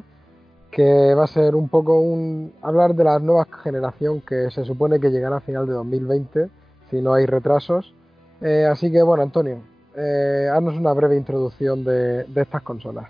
que va a ser un poco un hablar de la nueva generación que se supone que llegará a final de 2020, si no hay retrasos. Eh, así que bueno, Antonio, eh, haznos una breve introducción de, estas consolas.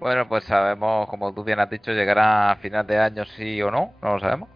Bueno, pues sabemos, como tú bien has dicho, llegará a final de año sí o no, no lo sabemos.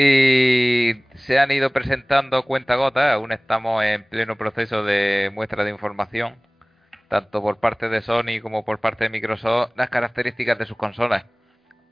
Y se han ido presentando cuenta gota, aún estamos en pleno proceso de muestra de información, tanto por parte de Sony como por parte de Microsoft, las características de sus consolas.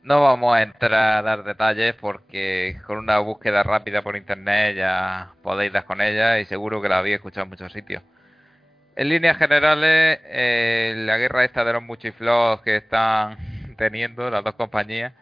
No vamos a entrar a dar detalles porque con una búsqueda rápida por internet ya podéis dar con ella y seguro que la habéis escuchado en muchos sitios. En líneas generales, eh, la guerra esta de los muchiflos que están teniendo las dos compañías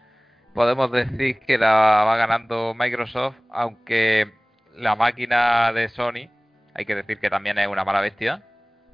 podemos decir que la va ganando Microsoft, aunque la máquina de Sony, hay que decir que también es una mala bestia,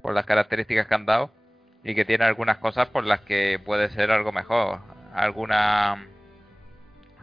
por las características que han dado, y que tiene algunas cosas por las que puede ser algo mejor. Algunas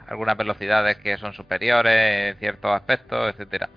algunas velocidades que son superiores en ciertos aspectos, etcétera.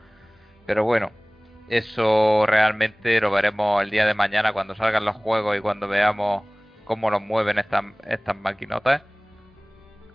Pero bueno, eso realmente lo veremos el día de mañana cuando salgan los juegos y cuando veamos cómo los mueven estas, estas maquinotas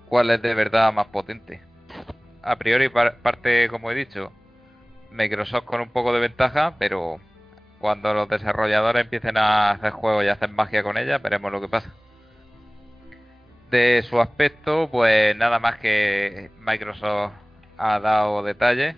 cuál es de verdad más potente. A priori parte, como he dicho, Microsoft con un poco de ventaja, pero cuando los desarrolladores empiecen a hacer juegos y a hacer magia con ella, veremos lo que pasa. De su aspecto, pues nada más que Microsoft ha dado detalles.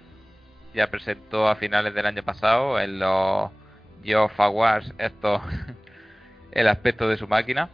Ya presentó a finales del año pasado en los Geoff Awards esto el aspecto de su máquina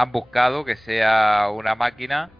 han buscado que sea una máquina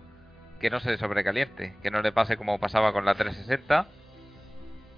que no se sobrecaliente, que no le pase como pasaba con la 360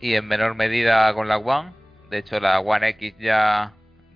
y en menor medida con la One, De hecho, la One X ya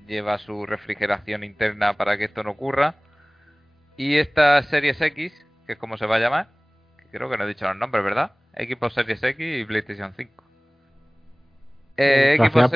lleva su refrigeración interna para que esto no ocurra. Y esta Series X, que es como se va a llamar, creo que no he dicho los nombres, ¿verdad? Equipo Series X y PlayStation 5. Eh, al final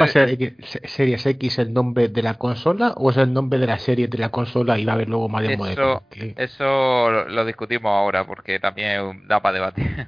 Series X el nombre de la consola o es el nombre de la serie de la consola y va a haber luego más de modelo? Eso lo discutimos ahora porque también da para debatir.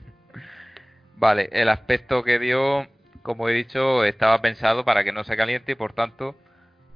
vale, el aspecto que dio, como he dicho, estaba pensado para que no se caliente y por tanto,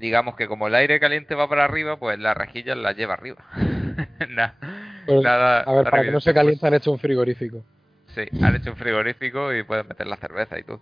digamos que como el aire caliente va para arriba, pues las rejillas las lleva arriba. nada, a ver, para que no se caliente han hecho un frigorífico. Sí, han hecho un frigorífico y pueden meter la cerveza y todo.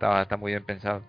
Está, muy bien pensado.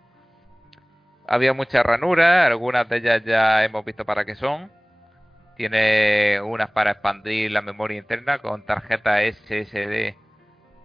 Había muchas ranuras, algunas de ellas ya hemos visto para qué son. Tiene unas para expandir la memoria interna con tarjeta SSD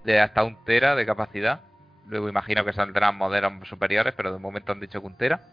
de hasta un tera de capacidad. Luego imagino que saldrán modelos superiores, pero de momento han dicho que un tera.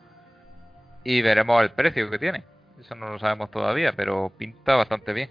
Y veremos el precio que tiene. Eso no lo sabemos todavía, pero pinta bastante bien.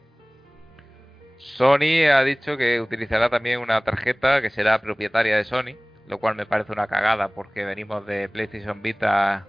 Sony ha dicho que utilizará también una tarjeta que será propietaria de Sony, lo cual me parece una cagada porque venimos de PlayStation Vita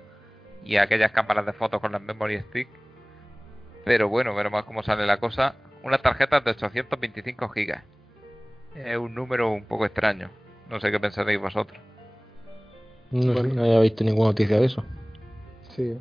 y aquellas cámaras de fotos con las memory stick. Pero bueno, veremos cómo sale la cosa. Una tarjeta de 825 gigas. Es un número un poco extraño. No sé qué pensaréis vosotros. No, sé, no había visto ninguna noticia de eso. Sí.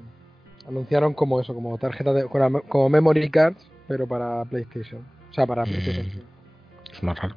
Anunciaron como eso, como tarjeta de, como memory cards, pero para PlayStation. O sea, para mm. PlayStation. Es más raro.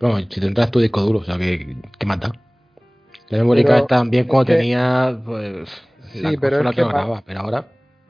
Bueno, si tendrás tu disco duro, o sea, que, que mata. La memoria card también cuando tenía, pues. Sí, pero es que pero ahora.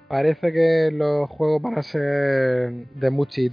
Parece que los juegos van a ser de muchas y,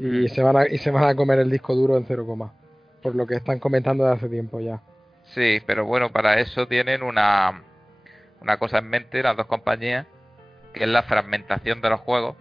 mm. se van a, y se van a comer el disco duro en 0, por lo que están comentando de hace tiempo ya. Sí, pero bueno, para eso tienen una, una cosa en mente las dos compañías, que es la fragmentación de los juegos,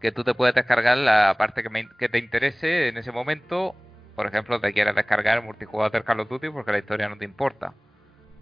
que tú te puedes descargar la parte que, que te interese en ese momento por ejemplo, te quieres descargar el multijugador de Call of Duty porque la historia no te importa.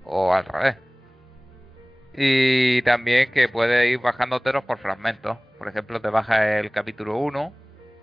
O al revés. Y también que puedes ir bajando teros por fragmentos. Por ejemplo, te bajas el capítulo 1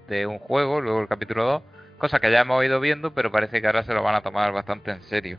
de un juego, luego el capítulo 2. Cosa que ya hemos ido viendo, pero parece que ahora se lo van a tomar bastante en serio.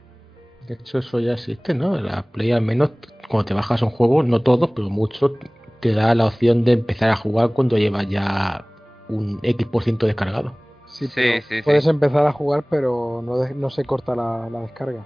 De hecho, eso ya existe, ¿no? La Play al menos, cuando te bajas un juego, no todos, pero muchos, te da la opción de empezar a jugar cuando llevas ya un X% descargado. Sí, sí, puedes empezar a jugar, pero no, no se corta la, descarga.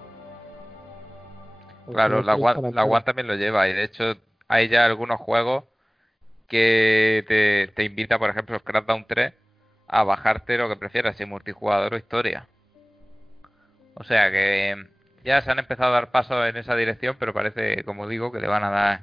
claro, la One, la también lo lleva y de hecho hay ya algunos juegos que te, te invita, por ejemplo, Crackdown 3 a bajarte lo que prefieras, si multijugador o historia. O sea que ya se han empezado a dar pasos en esa dirección, pero parece, como digo, que le van a dar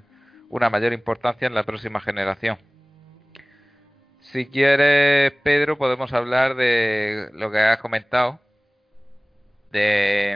una mayor importancia en la próxima generación. Si quieres, Pedro, podemos hablar de lo que has comentado. De.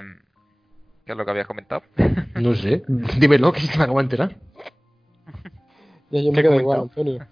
¿Qué es lo que habías comentado? No sé. Dímelo, que se me acabo de enterar. Ya yo me quedo igual, Antonio.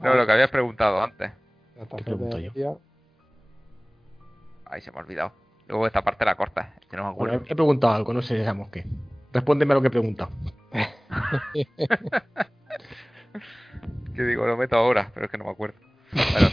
No, lo que habías preguntado antes. ¿Qué pregunto yo? Ay, se me ha olvidado. Luego esta parte la corta. Que no me acuerdo. he preguntado algo, no sé, digamos qué. Respóndeme a lo que he preguntado. que digo, lo meto ahora, pero es que no me acuerdo. Bueno,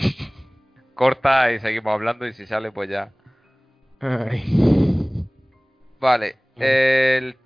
corta y seguimos hablando y si sale pues ya. Vale, el...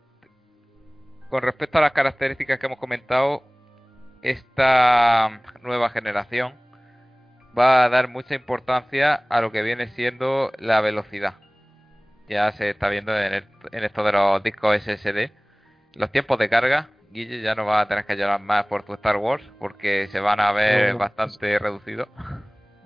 con respecto a las características que hemos comentado, esta nueva generación va a dar mucha importancia a lo que viene siendo la velocidad. Ya se está viendo en, en esto de los discos SSD. Los tiempos de carga Guille, ya no va a tener que llorar más por tu Star Wars porque se van a ver bastante reducidos.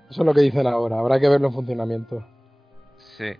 Eso es lo que dicen ahora, habrá que verlo en funcionamiento. Sí.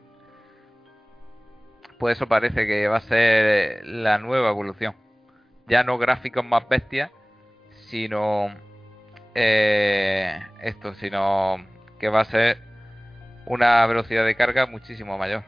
Pues eso parece que va a ser la nueva evolución. Ya no gráficos más bestias, sino eh, esto, sino que va a ser una velocidad de carga muchísimo mayor.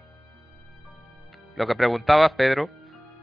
Lo que preguntabas, Pedro,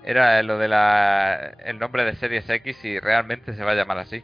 era lo de la, el nombre de Series X y realmente se va a llamar así.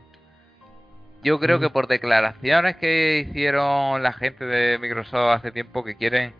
Yo creo que por declaraciones que hicieron la gente de Microsoft hace tiempo que quieren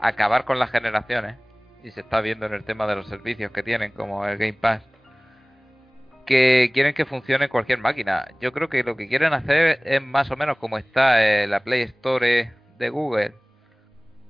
acabar con las generaciones, y se está viendo en el tema de los servicios que tienen, como el Game Pass, que quieren que funcione cualquier máquina. Yo creo que lo que quieren hacer es más o menos como está eh, la Play Store de Google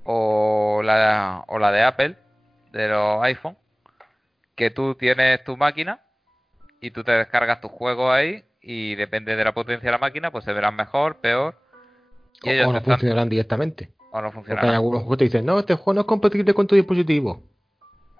o la, o la de Apple, de los iPhone, que tú tienes tu máquina y tú te descargas tus juegos ahí y depende de la potencia de la máquina, pues se verán mejor, peor. Y o, ellos o no están... funcionarán directamente. O no funcionarán. Porque algunos juegos te dicen, no, este juego no es compatible con tu dispositivo.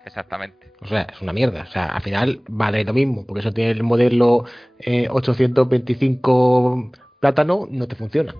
Exactamente. O sea, es una mierda. O sea, al final vale lo mismo, porque eso tiene el modelo eh, 825 plátano, no te funciona.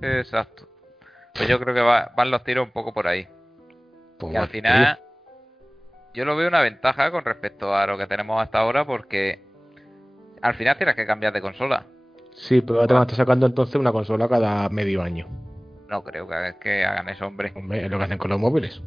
Exacto. Pues yo creo que va, van los tiros un poco por ahí. Pues y al final, yo lo veo una ventaja con respecto a lo que tenemos hasta ahora, porque al final tienes que cambiar de consola. Sí, pero ahora te van a estar sacando entonces una consola cada medio año. No creo que, que hagan eso, hombre. Hombre, es lo que hacen con los móviles.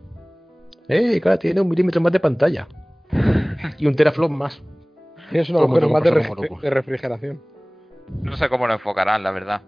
¡Eh! Claro, tiene un milímetro más de pantalla. y un teraflop más. Tienes un agujero más de, ref de refrigeración. No sé cómo lo enfocarán, la verdad.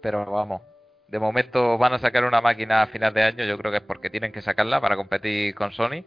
Pero vamos. De momento van a sacar una máquina a final de año, yo creo que es porque tienen que sacarla para competir con Sony.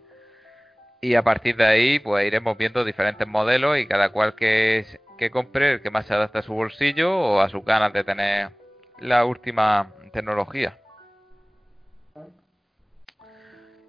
Y a partir de ahí, pues iremos viendo diferentes modelos y cada cual que, que compre, el que más se adapte a su bolsillo o a sus ganas de tener la última tecnología.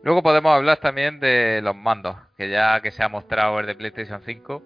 Luego podemos hablar también de los mandos, que ya que se ha mostrado el de PlayStation 5,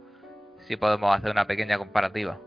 sí podemos hacer una pequeña comparativa.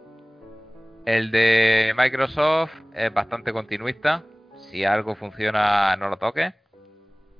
El de Microsoft es bastante continuista, si algo funciona no lo toques.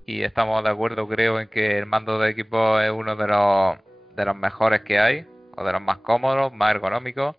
Y estamos de acuerdo creo en que el mando de equipo es uno de los, de los mejores que hay, o de los más cómodos, más ergonómicos.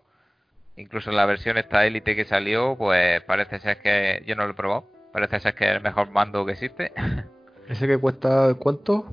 Incluso en la versión esta Elite que salió, pues parece ser que yo no lo he probado, parece ser que es el mejor mando que existe. ¿Ese que cuesta cuánto?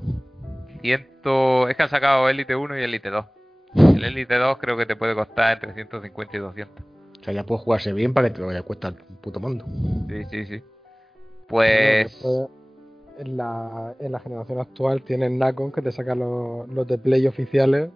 Ciento... Es que han sacado Elite 1 y Elite 2. El Elite 2 creo que te puede costar entre 150 y 200. O sea, ya puedes jugarse bien para que te vaya a costar un puto mundo. Sí, sí, sí. Pues... en, la, en la generación actual tienen Nacon que te saca los, los de Play oficiales.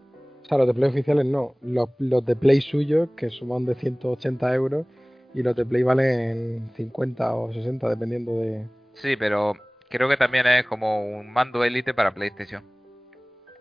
O sea, los de Play oficiales no. Los, los de Play suyos, que suman de 180 euros. Y los de Play valen 50 o 60, dependiendo de... Sí, pero creo que también es como un mando élite para PlayStation.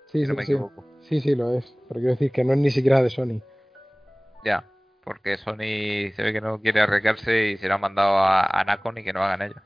Sí, sí, sí. Sí, sí, lo es. Pero quiero decir que no es ni siquiera de Sony. Ya, porque Sony se ve que no quiere arriesgarse y se lo han mandado a, a Nacon y que no hagan ellos.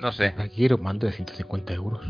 No sé. Quiero un mando de 150 euros.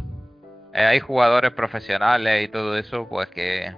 Eh, hay jugadores profesionales y todo eso, pues que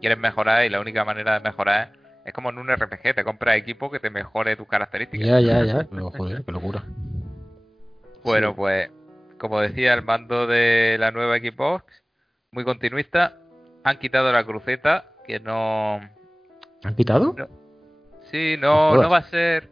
quieren mejorar y la única manera de mejorar es como en un RPG, te compras equipo que te mejore tus características. Ya, ya, ya. Joder, qué locura. Bueno, pues como decía, el mando de la nueva Xbox, muy continuista, han quitado la cruceta, que no... ¿Han quitado? Sí, no, no va a ser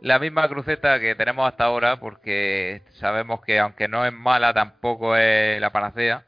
la misma cruceta que tenemos hasta ahora, porque sabemos que aunque no es mala, tampoco es la panacea.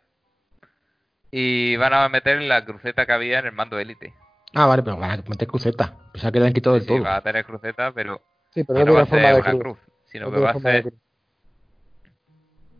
Y van a meter la cruceta que había en el mando Elite. Ah, vale, pero van a meter cruceta. Pensaba que le han quitado del sí, todo. va a tener cruceta, pero, sí, pero no va a ser una cruz. cruz, sino No que va a ser.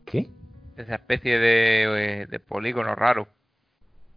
¿Qué? esa especie de, de polígono raro.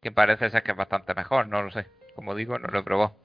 Que parece ser que es bastante mejor, no lo sé. Como digo, no lo he probado.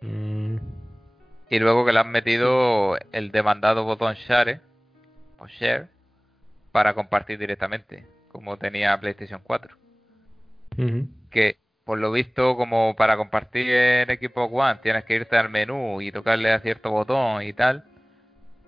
Mm, Y luego que le han metido el demandado botón share o share para compartir directamente, como tenía PlayStation 4. ujú. Que por lo visto, como para compartir en Xbox One tienes que irte al menú y tocarle a cierto botón y tal,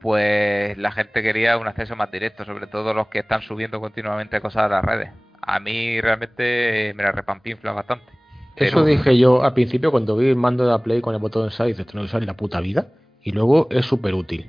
pues la gente quería un acceso más directo, sobre todo los que están subiendo continuamente cosas a las redes. A mí realmente me la repampinfla bastante. Eso dije yo al principio cuando vi el mando de la Play con el botón side, dices, esto no usar en la puta vida. Y luego es súper útil.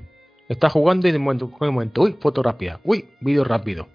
Estás jugando y de momento, momento, uy, foto rápida, uy, vídeo rápido.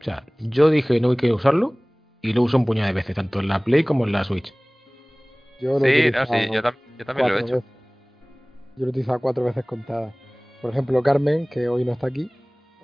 O sea, yo dije no hay que usarlo y lo uso un puñado de veces, tanto en la Play como en la Switch. Yo lo he Sí, no, sí, yo, tam- yo también lo he hecho. veces. Yo lo he utilizado cuatro veces contadas. Por ejemplo, Carmen, que hoy no está aquí,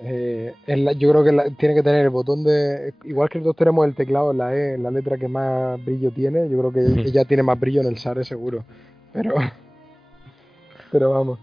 eh, es la- yo creo que la- tiene que tener el botón de. Igual que nosotros tenemos el teclado en la E, en la letra que más brillo tiene, yo creo que Ujú. ella tiene más brillo en el SARE, seguro. Pero. Pero vamos,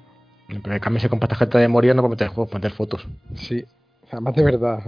Pero cambio se compra tarjeta de memoria no para meter juegos, para meter fotos. sí. O sea, más de verdad.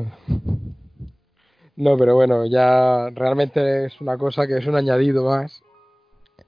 No, pero bueno, ya realmente es una cosa que es un añadido más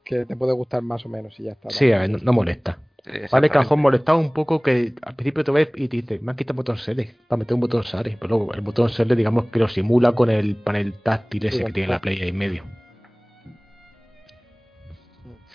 que te puede gustar más o menos y ya está. Sí, a ver, no, no molesta. Sí, Vale, que a lo exactamente. mejor molestaba un poco que al principio te ves y te dices, me han quitado el botón select para meter un botón sare. Pero luego el botón select, digamos que lo simula con el panel táctil ese Sí, que tiene la Play ahí en medio.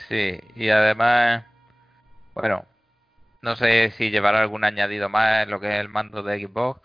Sí, y además, bueno, no sé si llevará algún añadido más en lo que es el mando de Xbox,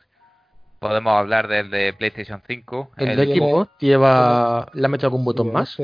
Podemos hablar del de PlayStation 5. El, el- de Xbox lleva. ¿Le han metido algún botón Sí, más?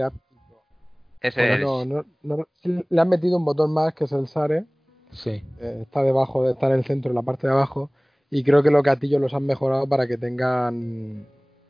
ese Bueno, es- no, no, no, le han metido un botón más que es el SARE. Sí. eh, está debajo, está en el centro, en la parte de abajo. Y creo que los gatillos los han mejorado para que tengan,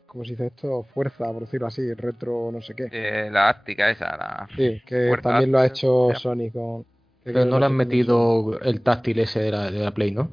¿cómo se dice esto? Fuerza, por decirlo así, retro, no sé qué. eh, la áptica esa. La... Sí, que Fuerza también lo ha hecho ya. Sony con. Pero no le han metido el táctil ese de la, de la Play, ¿no?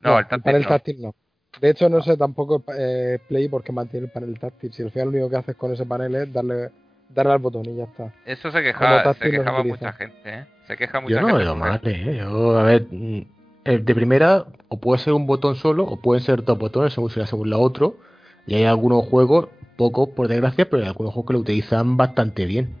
No, el táctil panel no. táctil no. De hecho, no sé tampoco eh, Play porque mantiene el panel táctil. Si al final lo único que haces con ese panel es darle, darle al botón y ya está. Eso se quejaba, táctil se no se quejaba mucha gente, ¿eh? Se queja mucha Yo no veo mal, eh. Yo, a ver, mm, el de primera, o puede ser un botón solo, o pueden ser dos botones, según sea según la otro. Y hay algunos juegos, pocos por desgracia, pero hay algunos juegos que lo utilizan bastante bien.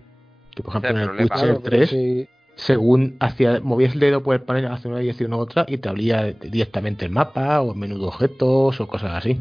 Que por ejemplo en el. Witcher Claro, pero 3, si- según hacia, movías el dedo por el panel hacia una dirección u otra y te abría directamente el mapa, o el menú de objetos, o cosas así.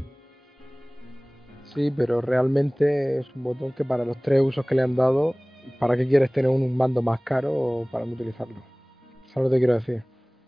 Sí, pero realmente es un botón que para los tres usos que le han dado, ¿para qué quieres tener un, mando más caro o para no utilizarlo? Eso es lo que te quiero decir.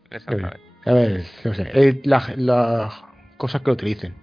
Exactamente. A ver, no sé, eh, la- las cosas que lo utilicen.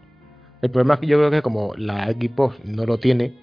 El problema es que yo creo que como la Xbox no lo tiene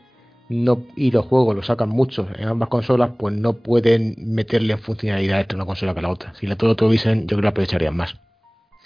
no y los juegos lo sacan muchos en ambas consolas, pues no pueden meterle funcionalidades entre una consola que la otra. Si la todo tuviesen, yo creo que la aprovecharían más.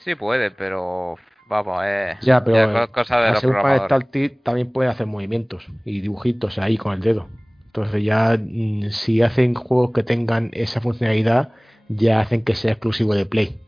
Sí puede, pero vamos, es Ya, pero ya cosa de los programadores. también pueden hacer movimientos y dibujitos ahí con el dedo. Entonces ya mm, si hacen juegos que tengan esa funcionalidad, ya hacen que sea exclusivo de Play.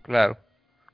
Claro.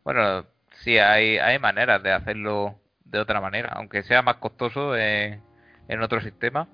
Bueno, sí, hay, hay maneras de hacerlo de otra manera, aunque sea más costoso eh, en otro sistema.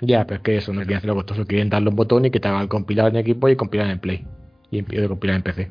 Ya, pero es que eso no quieren hacerlo costoso, quieren darle un botón y que te hagan compilar en equipo y compilar en Play. Y en de compilar en PC.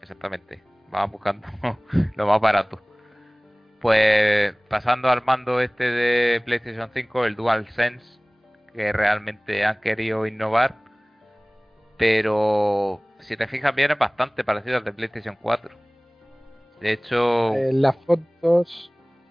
Exactamente. Vamos buscando lo más barato. Pues pasando al mando este de PlayStation 5, el DualSense, que realmente han querido innovar, pero si te fijas bien es bastante parecido al de PlayStation 4. De hecho, Eh, las fotos,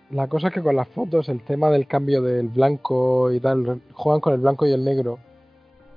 la cosa es que con las fotos el tema del cambio del blanco y tal, juegan con el blanco y el negro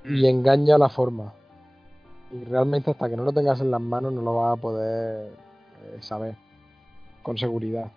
mm, y engaña la forma. Y realmente hasta que no lo tengas en las manos no lo vas a poder eh, saber con seguridad.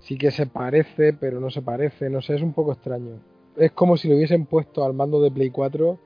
Sí que se parece, pero no se parece, no sé, es un poco extraño. Es como si le hubiesen puesto al mando de Play 4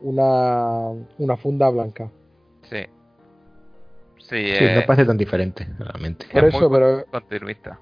una, una funda blanca. sí. Sí, Sí, eh, no parece tan diferente, realmente. Por es eso, muy pero continuista.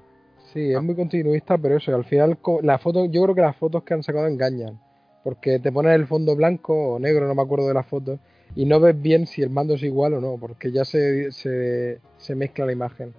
Sí, es muy continuista, pero eso, al final la foto, yo creo que las fotos que han sacado engañan, porque te ponen el fondo blanco o negro, no me acuerdo de las fotos, y no ves bien si el mando es igual o no, porque ya se, se, se mezcla la imagen.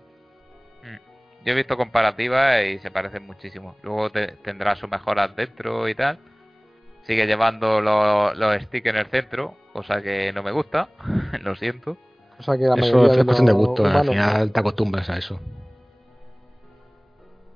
Yo he visto comparativas y se parecen muchísimo. Luego te- tendrá sus mejoras dentro y tal. Sigue llevando los, los sticks en el centro, cosa que no me gusta. Lo siento. O sea que la Eso es cuestión de gusto, al final te acostumbras a eso.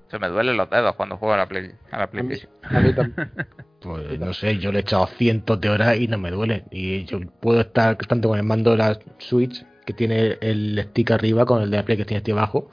Se me duelen los dedos cuando juego a la, Play, a la a mí, PlayStation. a mí también. Pues no sé, yo le he echado cientos de horas y no me duele. Y yo puedo estar tanto con el mando de la Switch, que tiene el stick arriba, con el de la Play que tiene este abajo,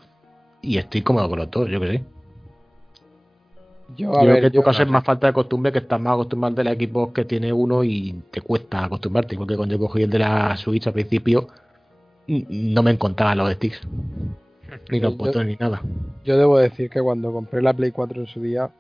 y estoy cómodo con los dos, yo que sé. Yo, Yo a creo ver, que en tu yo- caso es más falta de costumbre que estás más acostumbrado del equipo que tiene uno y te cuesta acostumbrarte. Igual que cuando yo cogí el de la Switch al principio, no me encontraban los sticks, ni los Yo- botones ni nada. yo debo decir que cuando compré la Play 4 en su día,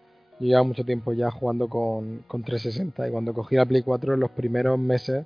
yo llevaba mucho tiempo ya jugando con, con 360 y cuando cogí la Play 4 en los primeros meses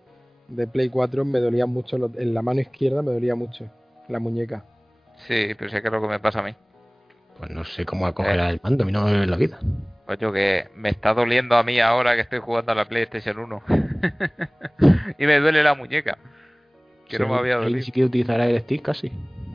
de Play 4 me dolía mucho, en la mano izquierda me dolía mucho, la muñeca. Sí, pero sé que es lo que me pasa a mí. Pues no sé cómo acoger el mando, a mí no me la vida. Pues yo que me está doliendo a mí ahora que estoy jugando a la PlayStation 1. y me duele la muñeca. Que no me había Ahí Ni dolido. siquiera utilizará el stick casi.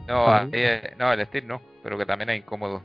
No, Ah. eh, no, el stick no, pero que también es incómodo.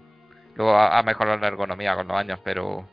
Luego ha, mejorado la ergonomía con los años, pero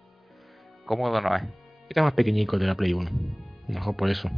cómodo no es. Era más pequeñico de la Play 1. Mejor por eso.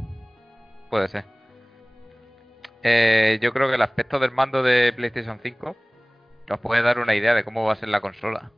Puede ser. Eh, yo creo que el aspecto del mando de PlayStation 5 nos puede dar una idea de cómo va a ser la consola.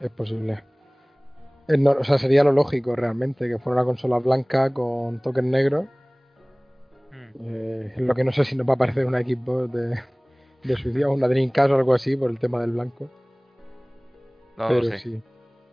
Es posible. Es no- o sea, sería lo lógico realmente, que fuera una consola blanca con toques negros. Eh, lo que no sé si nos va a parecer una Xbox de, de su día, una Dreamcast o algo así por el tema del blanco. No pero sí.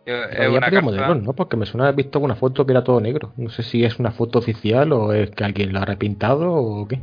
Yo- es una carta- modelos, ¿no? Porque me suena haber visto una foto que era todo negro. No sé si es una foto oficial o es que alguien lo ha repintado o qué.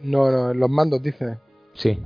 No, no, los mandos dice. Sí.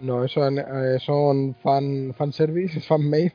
No, eso eh, son fan, fan service, fan made.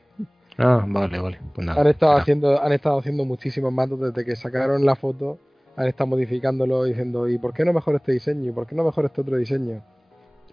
Ah, vale, vale. Pues nada. Han estado nada. haciendo, han estado haciendo muchísimos mandos desde que sacaron la foto. Han estado modificándolo diciendo, ¿y por qué no mejor este diseño? ¿Y por qué no mejor este otro diseño?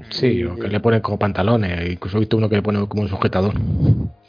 Sí, o que le ponen como pantalones. Incluso he visto uno que le pone como un sujetador.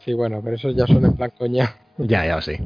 Sí, bueno, pero eso ya son en plan coña. Ya, ya sí.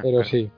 Pero sí.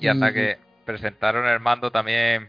Y hasta que presentaron el mando también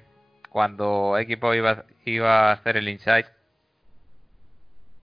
cuando equipo iba, iba a hacer el Insight.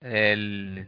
El,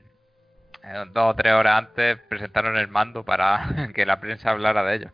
eh, dos o tres horas antes presentaron el mando para que la prensa hablara de ello.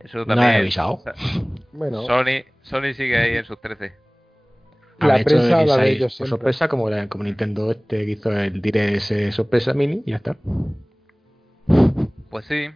Eso No también. he avisado. Bueno, Sony, Sony sigue ahí en sus 13. La Han prensa el habla de Inside ellos siempre. sorpresa, como, la- como Nintendo este que hizo el Direct ese sorpresa mini y ya está. Pues sí,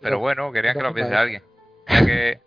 pero bueno, querían que lo viese alguien. Ya que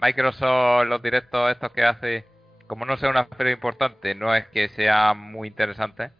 Microsoft, los directos estos que hace, como no sea una feria importante, no es que sea muy interesante.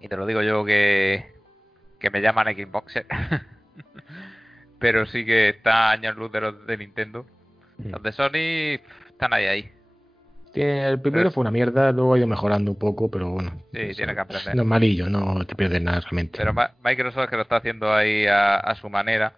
Y te lo digo yo que, que me llaman Xboxer. pero sí que está años luz de los de Nintendo. Los de Sony están ahí ahí. El primero Pero- fue una mierda, luego ha ido mejorando un poco, pero bueno. Sí, eso tiene que aprender. Normalillo, no te pierdes nada realmente. Pero Microsoft es que lo está haciendo ahí a, a su manera.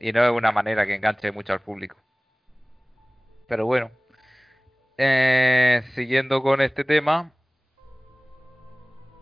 Y no es una manera que enganche mucho al público. Pero bueno. Eh, siguiendo con este tema.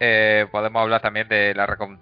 eh, podemos hablar también de la recom-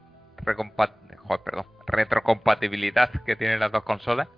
joder, retrocompatibilidad que tienen las dos consolas.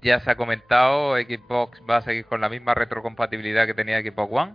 Ya se ha comentado, Xbox va a seguir con la misma retrocompatibilidad que tenía Xbox One.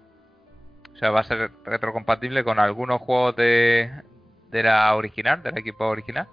O sea, va a ser retrocompatible con algunos juegos de, de la original, del equipo original.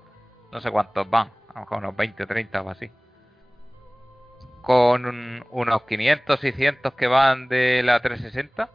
No sé cuántos van, a lo mejor unos 20 o 30 o así. Con un- unos 500, 600 que van de la 360.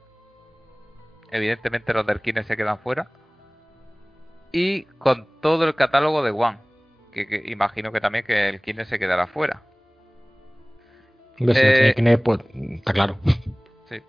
Evidentemente los del Kinect se quedan fuera. Y con todo el catálogo de One. Que, que imagino que también que el Kinect se quedará fuera. Si no eh, tiene Kinect, pues está claro. Sí.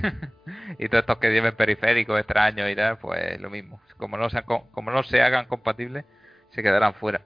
y todos estos que lleven periféricos extraños y tal, pues lo mismo. Como no, sean co- como no se hagan compatibles, se quedarán fuera.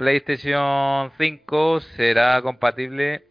PlayStation 5 será compatible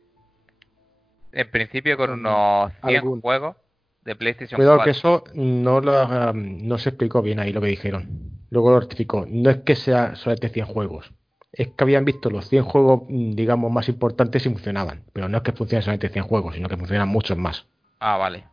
en principio con unos 100 algún. juegos de PlayStation Cuidado 4. que eso no, lo, no se explicó bien ahí lo que dijeron. Luego lo rectificó. No es que sea solamente 100 juegos. Es que habían visto los 100 juegos, mm, digamos, más importantes y funcionaban. Pero no es que funcionen solamente 100 juegos, sino que funcionan muchos más. Ah, vale.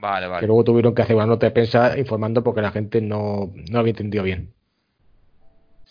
Vale, Que vale. luego tuvieron que hacer una nota de prensa informando porque la gente no, no había entendido bien.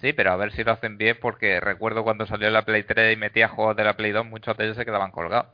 Sí, pero a ver si lo hacen bien porque recuerdo cuando salió la Play 3 y metía juegos de la Play 2, muchos de ellos se quedaban colgados.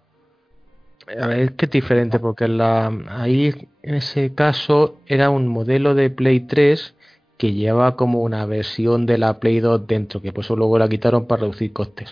A ver, es que es diferente porque la, ahí en ese caso era un modelo de Play 3 que llevaba como una versión de la Play 2 dentro, que por eso luego la quitaron para reducir costes.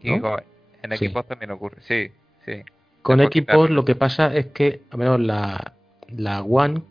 Y en Sí. equipos también ocurre. Sí, sí. Con equipos quitar. lo que pasa es que, al menos la, la One,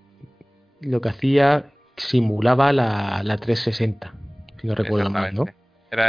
lo que hacía simulaba la, la 360, si no recuerdo mal, ¿no?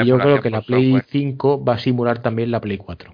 Y yo creo que la Play software. 5 va a simular también la Play 4,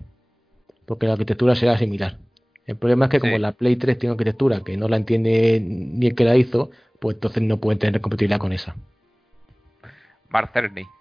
porque la arquitectura será similar. El problema es que como la Play 3 tiene arquitectura que no la entiende ni el que la hizo, pues entonces no pueden tener compatibilidad con esa.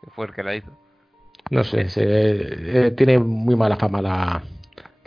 Que fue el que la hizo. No sé, se- eh, tiene muy mala fama la,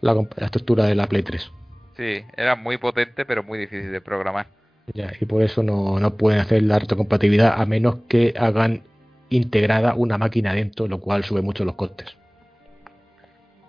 la, la estructura de la Play 3. Sí, era muy potente, pero muy difícil de programar. Ya, y por eso no, no pueden hacer la retrocompatibilidad a menos que hagan integrada una máquina dentro, lo cual sube mucho los costes.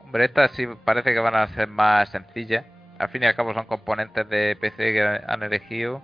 Hombre, estas sí parece que van a ser más sencillas. Al fin y al cabo son componentes de PC que han elegido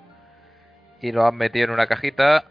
y lo han metido en una cajita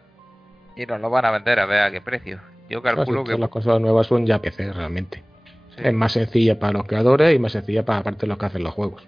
y nos lo van a vender a ver a qué precio. Yo calculo que las consolas nuevas son ya PC realmente. sí. Es más sencilla para los creadores y más sencilla para aparte los que hacen los juegos.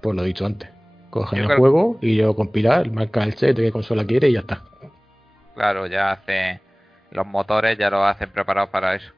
Pues lo dicho antes. Cogen Yo el creo- juego y yo compilar, marca el set de qué consola quiere y ya está. Claro, ya hacen los motores ya lo hacen preparados para eso.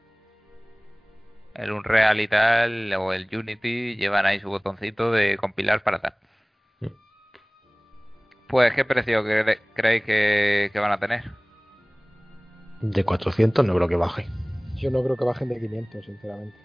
El Unreal y tal o el Unity llevan ahí su botoncito de compilar para tal. Pues, ¿qué precio cre- creéis que, que van a tener? De 400 no creo que baje. Yo no creo que bajen de 500, sinceramente.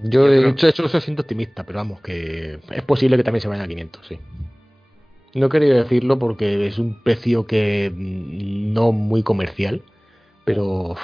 Yo, Yo de creo- hecho, eso soy siendo optimista, pero vamos, que es posible que también se vayan a 500, sí. No quería decirlo porque es un precio que mm, no muy comercial, pero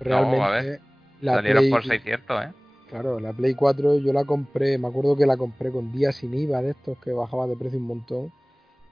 Realmente, a ver. la Salieron Play, por 600, ¿eh? Claro, la Play 4 yo la compré, me acuerdo que la compré con días sin IVA de estos que bajaba de precio un montón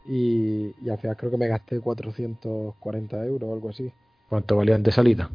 y, y al final creo que me gasté 440 euros o algo así. ¿Cuánto valían de salida?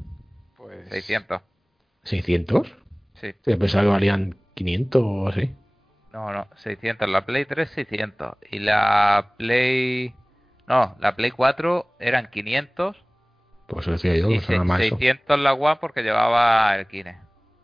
Pues 600. ¿600? Sí. Sí, pensaba que valían 500 o así. No, no, 600. La Play 3, 600. Y la Play... No, la Play 4 eran 500. Pues eso decía yo, y suena más eso. 600 la One porque llevaba el Kine.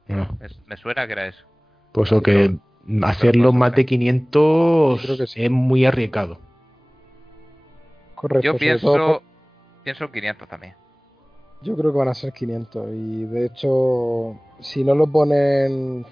No. Me, me suena que era eso. Pues eso que hacerlo más de 500 Yo creo que sí. es muy arriesgado. Correcto. Yo pienso... todo Pienso en 500 también. Yo creo que van a ser 500 y de hecho, si no lo ponen,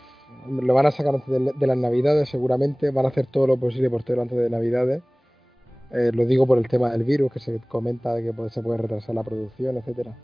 lo van a sacar antes de, las navidades seguramente, van a hacer todo lo posible por tenerlo antes de navidades. Eh, lo digo por el tema del virus, que se comenta de que puede- se puede retrasar la producción, etcétera.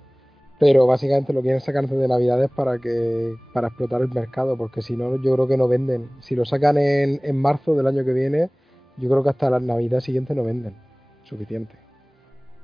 Pero básicamente lo quieren sacar antes de navidades para que para explotar el mercado, porque si no, yo creo que no venden. Si lo sacan en, en marzo del año que viene, yo creo que hasta la navidad siguiente no venden. Suficiente.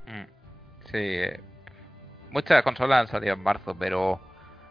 Mm, Sí. eh, Muchas consolas han salido en marzo, pero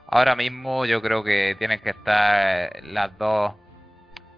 ahora mismo yo creo que tienen que estar las dos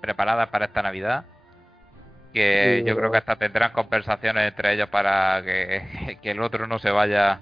preparadas para esta Navidad. Que Sí, yo creo que hasta tendrán conversaciones entre ellos para que, que el otro no se vaya,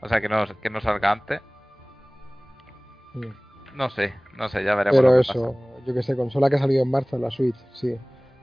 o sea, que no, que no salga antes. No sé, no sé, ya veremos. Pero eso, yo que sé, consola que ha salido en marzo, la Switch, sí.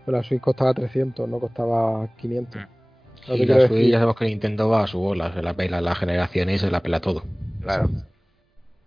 Pero la Switch costaba 300, no costaba 500. Mm. Y la Switch ya sabemos que Nintendo va a su bola, se la pela la generación y se la pela todo. Claro.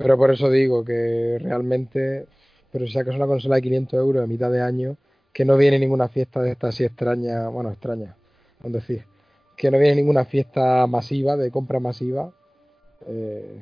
Pero por eso digo que realmente, pero si sacas una consola de 500 euros a mitad de año, que no viene ninguna fiesta de esta así extraña, bueno, extraña, es decir, que no viene ninguna fiesta masiva, de compra masiva, eh,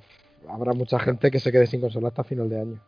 habrá mucha gente que se quede sin consola hasta final de año.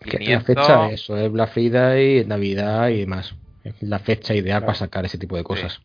Que la 500, fecha, eso es Black Friday, Navidad y demás. Es la fecha ideal Claro. para sacar ese tipo de cosas.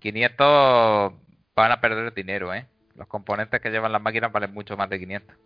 500 van a perder dinero, ¿eh? Los componentes que llevan las máquinas valen mucho más de 500.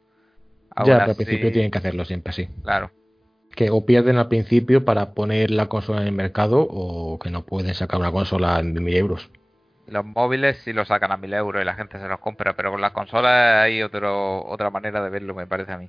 Aún ya, pero al principio tienen que hacerlo siempre así. Claro. Que o pierden al principio para poner la consola en el mercado o que no pueden sacar una consola de 1000 euros. Los móviles sí los sacan a 1000 euros y la gente se los compra, pero con las consolas hay otro, otra manera de verlo, me parece a mí.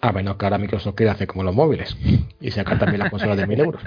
A menos que ahora Microsoft quiera hacer como los móviles y sacar también las consolas de 1000 euros.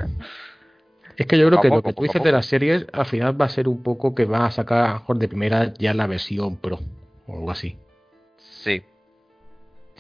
Es que yo creo que Poco lo que tú dices de las series al final va a ser un poco que van a sacar a lo mejor de primera ya la versión Pro o algo así. Sí.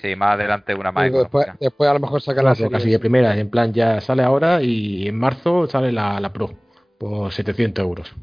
Sí, más adelante una más después, a lo mejor sacan la serie. casi de primera, en plan ya sale ahora y en marzo sale la, la Pro por 700 euros.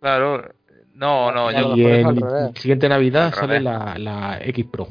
Claro. No, no, yo, lo Y en al revés. siguiente Navidad Al sale la, la X Pro.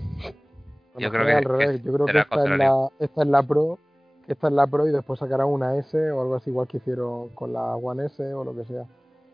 Yo creo que- al revés. que Yo creo que esta es, la, esta es la Pro, esta es la Pro y después sacarán una S o algo así igual que hicieron con la One S o lo que sea.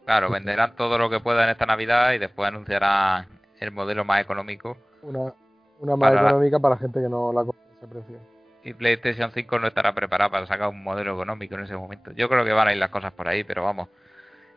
claro, venderán todo lo que puedan esta Navidad y después anunciarán el modelo más económico. Una, una más Para- económica para gente que no la compre a ese precio. Y PlayStation 5 no estará preparada para sacar un modelo económico en ese momento. Yo creo que van a ir las cosas por ahí, pero vamos,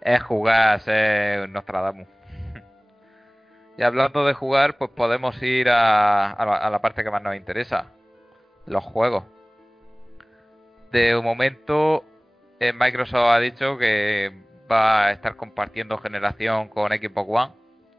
es jugar ser Nostradamus. y hablando de jugar, pues podemos ir a, a la, a la parte que más nos interesa, los juegos. De momento, eh, Microsoft ha dicho que va a estar compartiendo generación con Xbox One,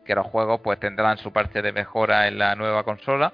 que los juegos pues tendrán su parte de mejora en la nueva consola.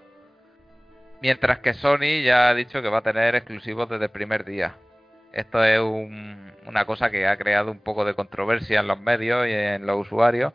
Mientras que Sony ya ha dicho que va a tener exclusivos desde el primer día. Esto es un- una cosa que ha creado un poco de controversia en los medios y en los usuarios.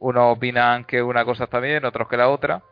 Unos opinan que una cosa está bien, otros que la otra.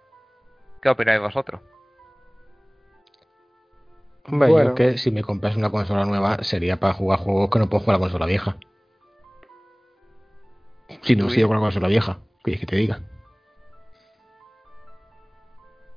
¿Qué opináis vosotros? Hombre, Bueno. yo que si me compras una consola nueva sería para jugar juegos que no puedo jugar a la consola vieja. Si no sigo con la consola vieja, ¿qué quieres que te diga?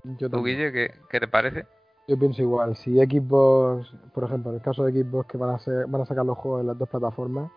Yo, ¿Tú. Guille, qué, qué te parece? Yo pienso igual. Si Xbox, por ejemplo, en el caso de Xbox que van a, ser, van a sacar los juegos en las dos plataformas,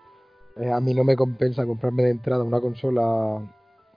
eh, a mí no me compensa comprarme de entrada una consola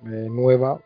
eh, nueva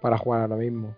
para jugar ahora mismo.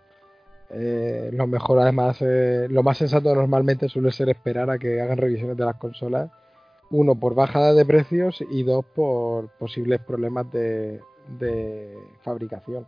Eh, lo mejor, además, eh, lo más sensato normalmente suele ser esperar a que hagan revisiones de las consolas. Uno, por bajada de precios y dos, por posibles problemas de, de fabricación.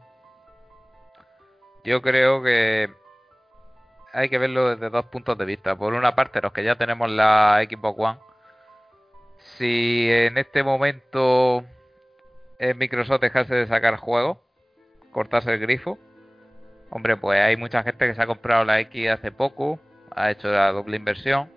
Yo creo que hay que verlo desde dos puntos de vista. Por una parte, los que ya tenemos la Xbox One, si en este momento Microsoft dejase de sacar juegos, cortase el grifo, hombre, pues hay mucha gente que se ha comprado la X hace poco, ha hecho la doble inversión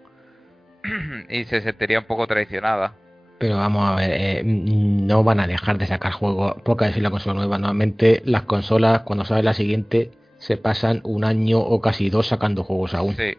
y se sentiría un poco traicionada. Pero vamos a ver, eh, no van a dejar de sacar juegos porque decir la consola nueva. Normalmente las consolas, cuando sale la siguiente, se pasan un año o casi dos sacando juegos aún. Sí,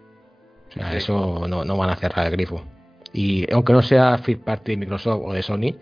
O sea, sí. eso no, no van a cerrar el grifo. Y aunque no sea First Party de Microsoft o de Sony,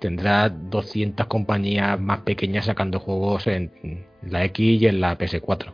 tendrá 200 compañías más pequeñas sacando juegos en la X y en la PS4.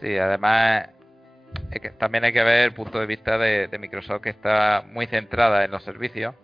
sí, además que también hay que ver el punto de vista de, Microsoft que está muy centrada en los servicios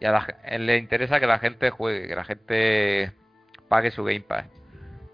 y a la eh, le interesa que la gente juegue, que la gente pague su Game Pass.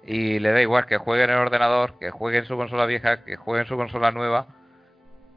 Y le da igual que juegue en el ordenador, que juegue en su consola vieja, que juegue en su consola nueva.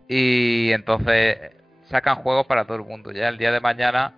Y entonces sacan juegos para todo el mundo. Ya el día de mañana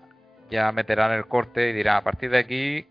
ya meterán el corte y dirán a partir de aquí,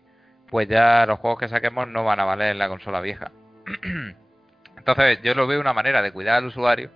pues ya los juegos que saquemos no van a valer en la consola vieja. Entonces yo lo veo una manera de cuidar al usuario.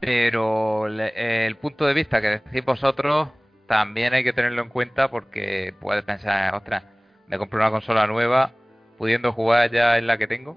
Pero le- el punto de vista que decís vosotros también hay que tenerlo en cuenta porque puedes pensar, ostras, me compro una consola nueva pudiendo jugar ya en la que tengo.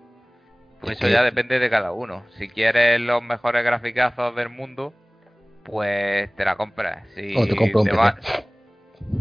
Pues eso ya depende de cada uno. Si quieres los mejores graficazos del mundo, pues te la compras. Si O te compras un PC. va-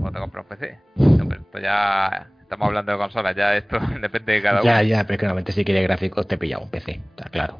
O te compras un PC. No, pero esto ya estamos hablando de consolas, ya esto depende de cada uno. Ya, ya, pero es que normalmente si quieres gráficos te pilla un PC, está claro.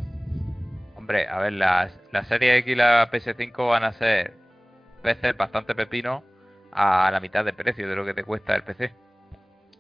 Hombre, a ver, las, la serie X y la PS5 van a ser PCs bastante pepino a la mitad de precio de lo que te cuesta el PC.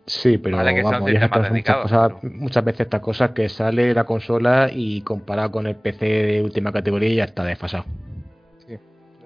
Sí, pero Vale, que son vamos, ya sistemas estas muchas, dedicados, cosas, pero- muchas veces estas cosas que sale la consola y comparado con el PC de última categoría ya está desfasado.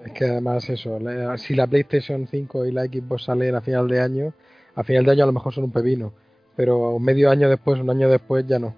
Es que además eso, la- si la PlayStation 5 y la Xbox salen a final de año, a final de año a lo mejor son un pepino, pero medio año después, un año después ya no,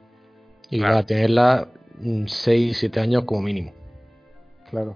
Y Claro. va a tenerla 6, 7 años como mínimo. claro.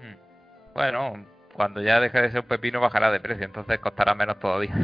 Hmm. Bueno, cuando ya deje de ser un pepino bajará de precio, entonces costará menos todavía.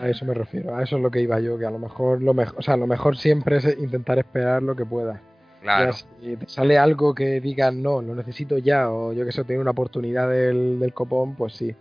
A eso me refiero, a eso es lo que iba yo, que a lo mejor lo mejor, o sea, lo mejor siempre es intentar esperar lo que puedas. claro. Ya si te sale algo que digas no, lo necesito ya, o yo que sé, tener una oportunidad del, del copón, pues sí.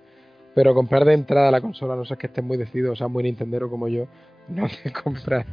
Pero comprar de entrada la consola, no sé que estés muy decidido, o sea, muy Nintendero como yo, no te compras.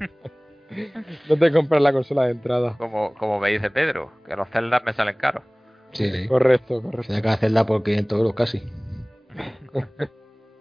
no te compras la consola de entrada. Como, como me dice Pedro, que los celdas me salen caros. Sí, sí. Correcto, correcto. Se que hacerla por 500 euros casi.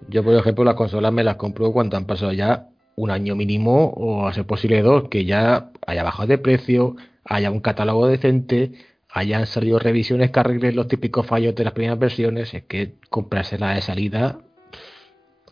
Yo, por ejemplo, las consolas me las compro cuando han pasado ya un año mínimo o a ser posible dos, que ya haya bajado de precio, haya un catálogo decente, hayan salido revisiones que arreglen los típicos fallos de las primeras versiones. Es que comprársela de salida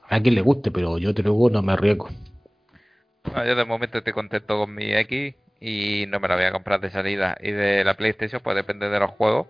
a quien le guste, pero yo te luego no me arriesgo. Yo de momento estoy contento con mi X y no me la voy a comprar de salida. Y de la PlayStation, pues depende de los juegos.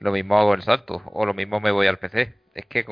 Lo mismo hago el salto, o lo mismo me voy al PC. Es que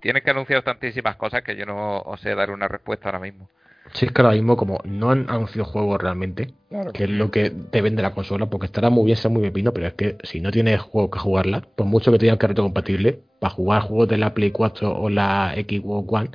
tienes que anunciar tantísimas cosas que yo no os sé dar una respuesta ahora mismo. Si es que ahora mismo, como no han anunciado juegos realmente, Claro. que es lo que te vende la consola, porque estará muy bien, ser muy pepino, pero es que si no tienes juego que jugarla, por mucho que tengas que retrocompatible, para jugar juegos de la Play 4 o la Xbox One,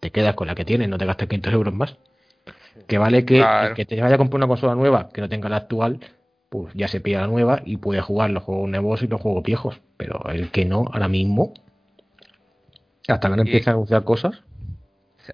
te quedas con la que tienes, no te gastas 500 euros más. Que vale que Claro. el que te vaya a comprar una consola nueva que no tenga la actual, pues ya se pilla la nueva y puede jugar los juegos nuevos y los juegos viejos. Pero el que no, ahora mismo, hasta que no empiece a anunciar cosas,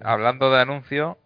Hablando de anuncios,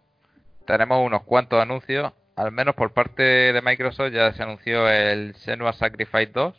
tenemos unos cuantos anuncios. Al menos por parte de Microsoft ya se anunció el Senua Sacrifice 2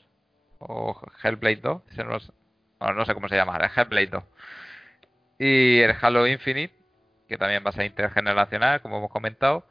o Hellblade 2. Senua's- bueno, no sé cómo se llama, el Hellblade 2. Y el Halo Infinite, que también va a ser intergeneracional, como hemos comentado.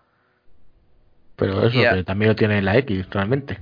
pero eso, también lo tiene la X realmente.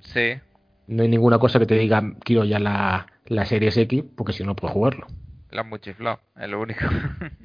Sí, No hay ninguna cosa que te diga quiero ya la, la Series X, porque si no puedo jugarlo. los multiflop, es lo único.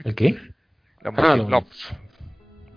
¿El qué? los Ah, multiflop.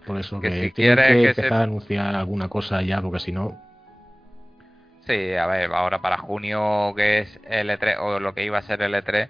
Por eso Que que, si tienen quieres que que empezar se- a anunciar alguna cosa ya, porque si no, Sí, a ver, ahora para junio, que es L3, o lo que iba a ser L3,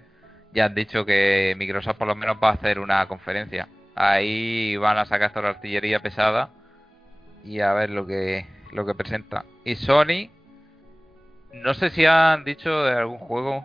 ya han dicho que Microsoft por lo menos va a hacer una conferencia. Ahí van a sacar toda la artillería pesada y a ver lo que, lo que presenta. Y Sony, no sé si han dicho de algún juego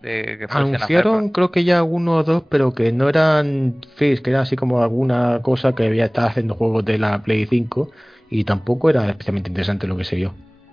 de que anunciaron hacerlo. creo que ya uno o dos, pero que no eran fix, que era así como alguna cosa que había estado haciendo juegos de la Play 5 y tampoco era especialmente interesante lo que se vio.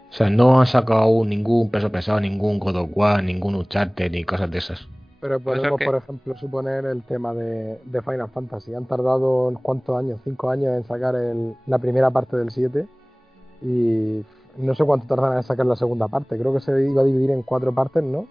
O sea, no han sacado aún ningún peso pesado, ningún God of War, ningún Uncharted ni cosas de esas. Pero podemos, por ejemplo, suponer el tema de, de Final Fantasy. Han tardado, ¿cuántos años? Cinco años en sacar el- la primera parte del 7. Y No sé cuánto tardan en sacar la segunda parte. Creo que se iba a dividir en cuatro partes, ¿no?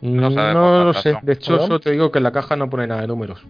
No No, lo sé. De hecho, ¿Perdón? solo te digo que en la caja no pone nada de números.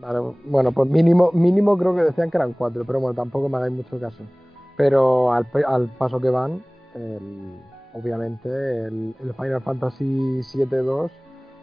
Vale, bueno, pues mínimo, mínimo creo que decían que eran cuatro, pero bueno, tampoco me hagáis mucho caso. Pero al, al paso que van, el- obviamente el, el Final Fantasy 7-2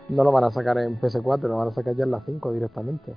no lo van a sacar en PS4, lo van a sacar ya en la 5 directamente.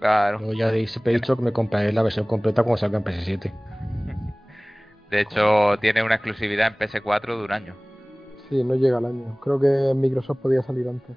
Claro. Yo ya he dicho que me compraré la versión completa cuando salga en PS7. De hecho, tiene una exclusividad en PS4 de un año. Sí, no llega al año. Creo que Microsoft podía salir antes.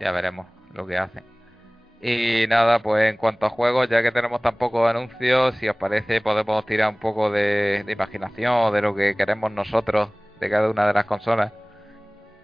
Ya veremos lo que hacen. Y nada, pues en cuanto a juegos, ya que tenemos tan pocos anuncios, si os parece podemos tirar un poco de, de imaginación de lo que queremos nosotros de cada una de las consolas.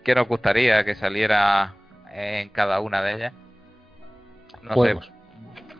¿Qué nos gustaría que saliera en cada una de ellas? No Juegos. sé.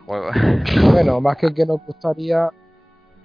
Juegos. Bueno, más que que nos gustaría,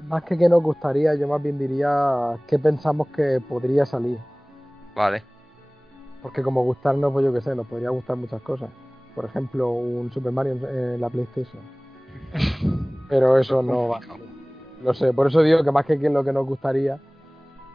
más que que nos gustaría, yo más bien diría qué pensamos que podría salir. Vale. Porque como gustarnos, pues yo qué sé, nos podría gustar muchas cosas. Por ejemplo, un Super Mario en, la PlayStation. Pero eso no va. Lo sé, por eso digo que más que lo que nos gustaría.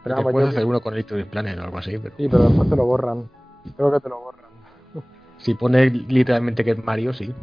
Pero vamos, puedes yo- hacer uno con Little Planet o algo así, pero Sí, pero después te lo borran. Creo que te lo borran. si pone literalmente que es Mario, sí.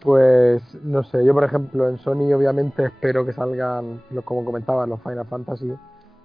Pues no sé, yo por ejemplo en Sony obviamente espero que salgan, los- como comentaba, los Final Fantasy.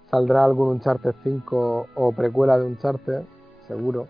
Saldrá algún Uncharted 5 o precuela de Uncharted, seguro,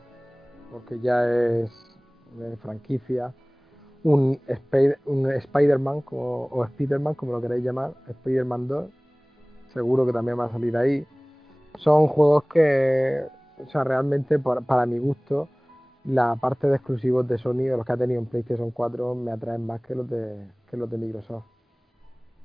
porque ya es de franquicia. Un, Spy- un Spider-Man o Spider-Man, como lo queréis llamar, Spider-Man 2, seguro que también va a salir ahí. Son juegos que, o sea, realmente para, mi gusto, la parte de exclusivos de Sony, de los que ha tenido en PlayStation 4, me atraen más que los de, que los de Microsoft.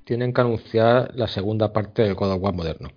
Tienen que anunciar la segunda parte del God of War moderno.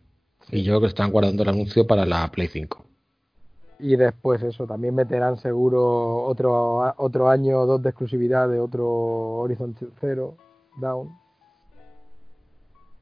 Y yo creo que están guardando el anuncio para la Play 5. Y después eso, también meterán seguro otro, a- otro año o dos de exclusividad de otro Horizon Zero, Down.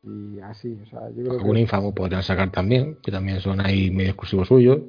Y así, o sea, yo creo Algún que, infamo podrían sacar también, que también son ahí medio exclusivos suyos.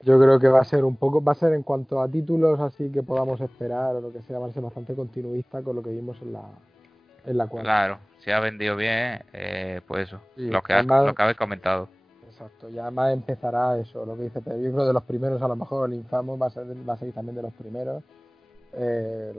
yo creo que va a ser un poco, va a ser en cuanto a títulos así que podamos esperar o lo que sea, va a ser bastante continuista con lo que vimos en la, en la 4. Claro, si ha vendido bien, eh, pues eso. Sí, lo, que has- además- lo que habéis comentado. Exacto, y además empezará eso, lo que dice Pedro. Yo creo de los primeros, a lo mejor el Infamous va a ser, va a ser también de los primeros. Eh,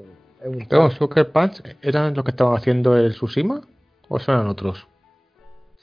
el Pero Sucker Punch, ¿eran los que estaban haciendo el Tsushima? ¿O son eran otros?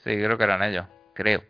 Sí, creo que eran ellos, creo.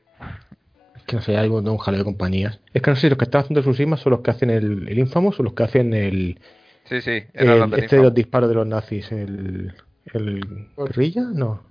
Es que no sé, hay un, un jaleo de compañías. Es que no sé si los que están haciendo el Tsushima son los que hacen el, el Infamous o los que hacen el, Sí, sí, eran los el del este de los disparos de los nazis, el, el guerrilla, no,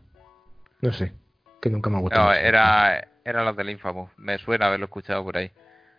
no sé, que nunca me ha gustado. No, era, eran los del Infamous. Me suena haberlo escuchado por ahí.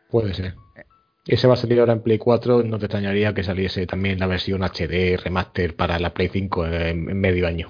Puede ser. Ese va a salir ahora en Play 4, no te extrañaría que saliese también la versión HD remaster para la Play 5 en, en medio año.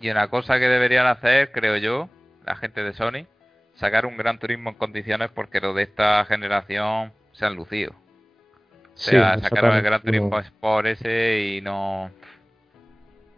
Y una cosa que deberían hacer, creo yo, la gente de Sony, sacar un Gran Turismo en condiciones porque los de esta generación se han lucido. O sea, Sí, sacaron el Gran Turismo Sport ese y no...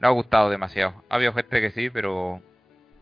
No ha gustado demasiado. Ha habido gente que sí, pero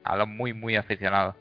a los muy, muy aficionados.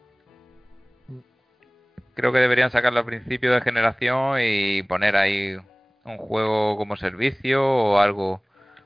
Creo que deberían sacarlo al principio de generación y poner ahí un juego como servicio o algo,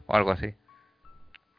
o algo así.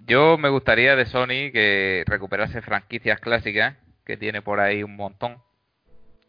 Yo me gustaría de Sony que recuperase franquicias clásicas, que tiene por ahí un montón.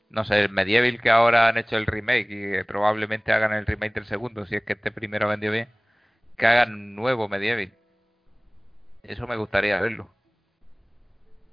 No sé, el Medieval que ahora han hecho el remake y que probablemente hagan el remake del segundo, si es que este primero vendió bien, que hagan nuevo Medieval. Eso me gustaría verlo.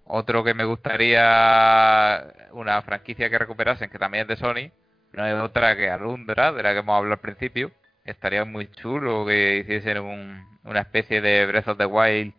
Otro que me gustaría, una franquicia que recuperasen, que también es de Sony, no hay otra que Alundra, de la que hemos hablado al principio. Estaría muy chulo que hiciesen un- una especie de Breath of the Wild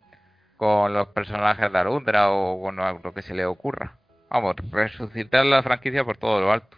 con los personajes de Alundra o con lo que se le ocurra. Vamos, resucitar la franquicia por todo lo alto.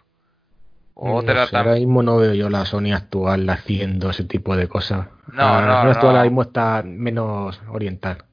No Otra sé, tam- ahora mismo no veo yo la Sony actual haciendo ese tipo de cosas. No, no, Sony actual no. ahora mismo está menos oriental.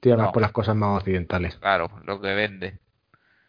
Tira más No. por las cosas más occidentales. Claro, lo que vende.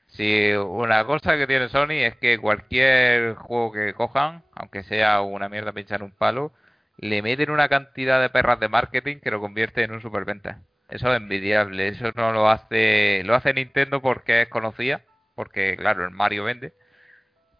Si una cosa que tiene Sony es que cualquier juego que cojan, aunque sea una mierda pinchar un palo, le meten una cantidad de perras de marketing que lo convierte en un superventa. Eso es envidiable. Eso no lo hace, lo hace Nintendo porque es conocida, porque claro, el Mario vende.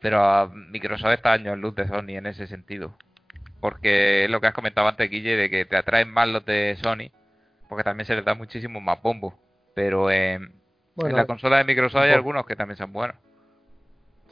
Pero a Microsoft está años luz de Sony en ese sentido. Porque es lo que has comentado antes, Guille, de que te atraen más los de Sony, porque también se les da muchísimo más bombo. Pero en, en la consola de Microsoft hay algunos que también son buenos.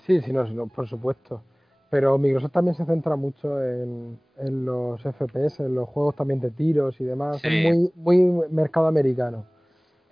Sí, sí, no, por supuesto. Pero Microsoft también se centra mucho en, los FPS, en los juegos también de tiros y demás. Es muy, muy mercado americano.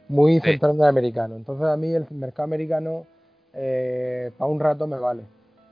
Muy centrado en el americano. Entonces a mí el mercado americano eh, para un rato me vale.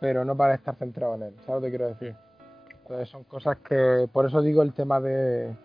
Pero no para estar centrado en él. ¿Sabes lo que quiero decir? Entonces son cosas que... Por eso digo el tema de,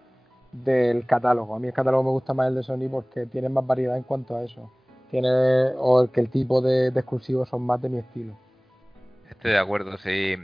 del catálogo. A mí el catálogo me gusta más el de Sony porque tiene más variedad en cuanto a eso. Tiene... O que el tipo de, de exclusivos son más de mi estilo. Estoy de acuerdo, sí.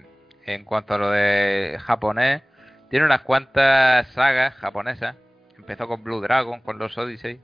En cuanto a lo de japonés, tiene unas cuantas sagas japonesas. Empezó con Blue Dragon, con los Odyssey.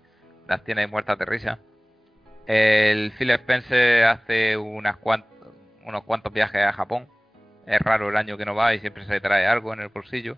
Las tiene muertas de risa. El Phil Spencer hace unas unos cuantos viajes a Japón. Es raro el año que no va y siempre se trae algo en el bolsillo.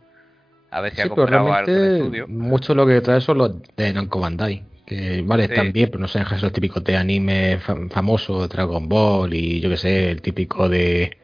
A ver si ha comprado algo en estudio. Mucho lo que trae son los de Namco Bandai. Que vale, están bien, pero no sean los típicos de anime famoso, Dragon Ball y yo que sé, el típico de.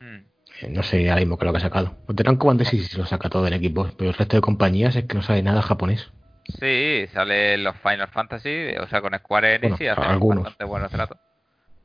Hmm. Eh, no sé ahora mismo que lo que ha sacado. Los de Namco Bandai sí, sí lo saca todo en equipo, pero el resto de compañías es que no sabe nada japonés. Sí, sale los Final Fantasy, o sea, con Square Enix y hacen algunos. bastante buenos tratos.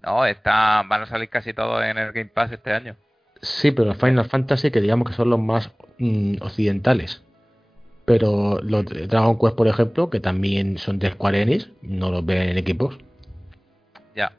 No, están, van a salir casi todos en el Game Pass este año. Sí, pero los Final Fantasy que digamos que son los más mm, occidentales. Pero los Dragon Quest, por ejemplo, que también son de Square Enix, no los ven en equipos. Ya.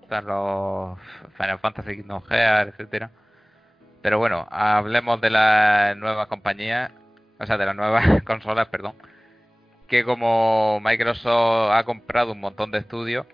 Están los Final Fantasy Kingdom Hearts, etcétera. Pero bueno, hablemos de la nueva compañía, o sea, de las nuevas consolas, perdón que como Microsoft ha comprado un montón de estudios,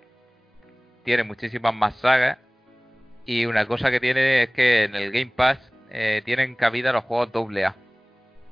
tiene muchísimas más sagas y una cosa que tiene es que en el Game Pass eh, tienen cabida los juegos AA.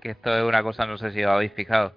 Que esto es una cosa, no sé si os habéis fijado.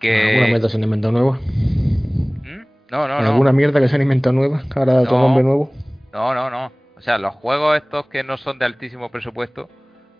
Que... ¿Alguna mierda se han inventado nueva? ¿Mm? No, no, no. ¿Alguna mierda que se han inventado nueva? Ahora no, nombre nuevo. No, no, no. O sea, los juegos estos que no son de altísimo presupuesto,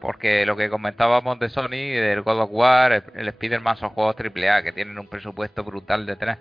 porque lo que comentábamos de Sony, del God of War, el Spider-Man son juegos AAA que tienen un presupuesto brutal detrás.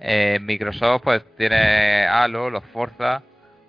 Eh, Microsoft pues tiene Halo, los Forza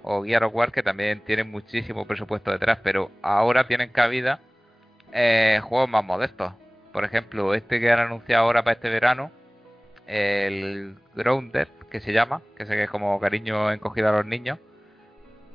o Gear of War que también tienen muchísimo presupuesto detrás, pero ahora tienen cabida eh, juegos más modestos. Por ejemplo, este que han anunciado ahora para este verano, el Grounded, que se llama, que sé que es como cariño encogido a los niños.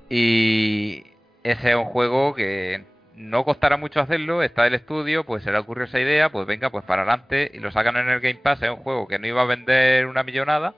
Y ese es un juego que no costará mucho hacerlo, está el estudio, pues se le ocurrió esa idea, pues venga, pues para adelante y lo sacan en el Game Pass, es un juego que no iba a vender una millonada,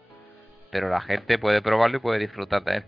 pero la gente puede probarlo y puede disfrutar de él.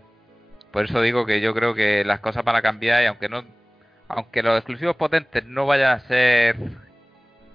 Por eso digo que yo creo que las cosas van a cambiar y aunque no aunque los exclusivos potentes no vayan a ser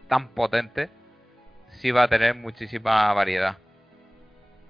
tan potentes, sí va a tener muchísima variedad.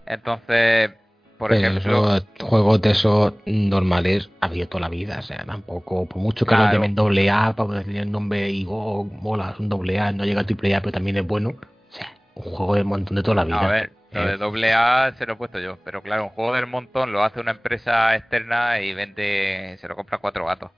Entonces, por ejemplo. juegos de esos normales ha habido toda la vida. O sea, tampoco, por mucho que no llamen doble A, para tener el nombre y oh, mola, es un doble A, no llega a triple A, pero también es bueno. O sea, un juego del montón de toda la vida. a ver, lo de eh, doble A se lo he puesto yo, pero claro, un juego del montón lo hace una empresa externa y vende, se lo compra cuatro gatos.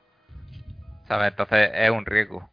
¿Sabes? Entonces es un riesgo.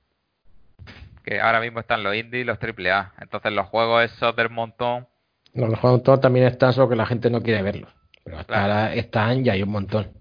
Que ahora mismo están los indie y los triple A. Entonces los juegos esos del montón. Los juegos todos también están, solo que la gente no quiere verlos. Pero hasta ahora están y hay un montón.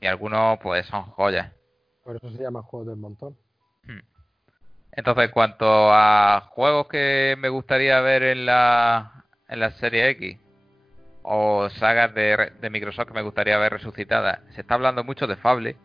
Y algunos pues son joyas. Por eso se llama juegos del montón. Hmm. Entonces, en cuanto a juegos que me gustaría ver en la, en la serie X o sagas de, de Microsoft que me gustaría ver resucitadas, se está hablando mucho de Fable,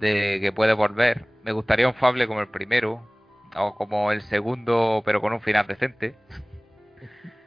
de que puede volver. Me gustaría un Fable como el primero o como el segundo, pero con un final decente.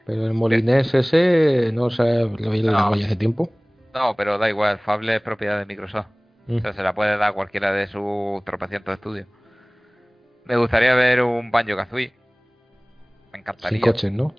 Pero el Molinés ese no se lo vi no. hace tiempo. No, pero da igual, Fable es propiedad de Microsoft. Mm. O sea, se la puede dar cualquiera de sus tropecientos estudios. Me gustaría ver un Banjo Kazooie. Me encantaría. Sin coches, ¿no?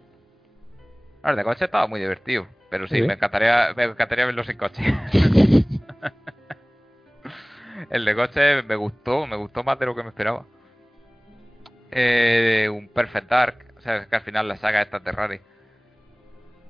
No, el de coche estaba muy divertido. Pero sí, Me, encantaría, me encantaría verlo sin coche. el de coche me gustó, me gustó más de lo que me esperaba. Eh, un Perfect Dark. O sea, que al final la saga esta de Rare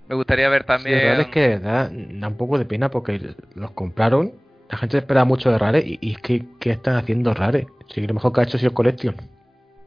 me gustaría ver también. Sí, es que da, un poco de pena porque los compraron. La gente espera mucho de Rare y, es que ¿qué están haciendo Rare? Si lo mejor que ha hecho Sea Collection.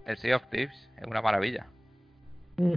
El Sea of Thieves es una maravilla. Mm.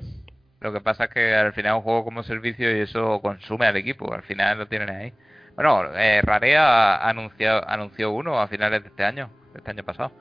Lo que pasa es que al final es un juego como servicio y eso consume al equipo. Al final lo tienen ahí. Bueno, eh, Rare ha anunciado, anunció uno a finales de este año, este año pasado.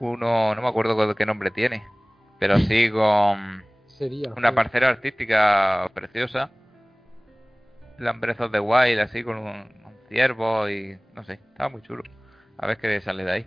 Uno, no me acuerdo qué nombre tiene, pero sí con sería. Una parcela artística preciosa. Lambrezos de Wild, así con un, un ciervo y no sé, estaba muy chulo. A ver qué sale de ahí.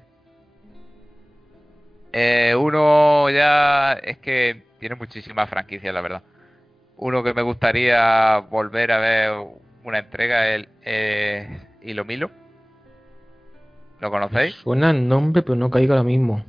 Eh, uno ya es que tiene muchísimas franquicias, la verdad. Uno que me gustaría volver a ver una entrega es eh, Hilo Milo. ¿Lo conocéis? Suena el nombre, pero no caigo ahora mismo.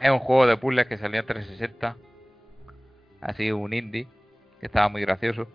Es un juego de puzzles que salió en 360. Así un indie. Que estaba muy gracioso.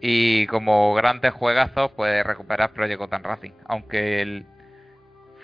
Y como grandes juegazos, pues recuperar Project Gotham Racing. Aunque el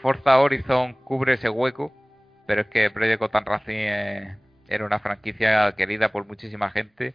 Forza Horizon cubre ese hueco. Pero es que Project Gotham Racing era una franquicia querida por muchísima gente.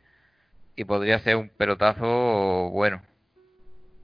Y podría ser un pelotazo bueno.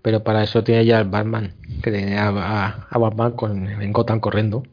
Pero para eso tiene ya el Batman, que tenía a, a Batman con, en Gotham corriendo.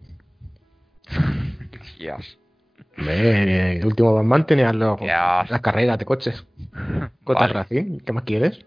Dios. Hombre, el último Batman tenía los- las carreras de coches. Vale. Racing, ¿qué más quieres?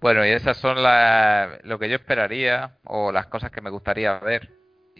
Bueno, y esas son las, lo que yo esperaría o las cosas que me gustaría ver.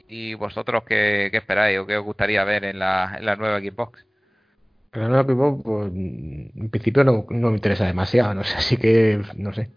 ¿Y vosotros qué, qué esperáis o qué os gustaría ver en la, en la nueva Xbox? Pues, en principio no, no me interesa demasiado, no sé, así que no sé.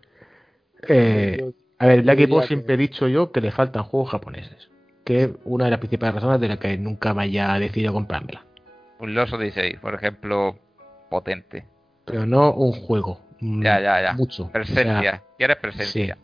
Eh, a ver, la Xbox que- siempre he dicho yo que le faltan juegos japoneses, que es una de las principales razones de las que nunca me haya decidido comprármela. Un Lost Odyssey, por ejemplo, potente. Pero no un juego. mm, Ya, ya, ya. Mucho. O sea, Presencia. ¿Quieres presencia?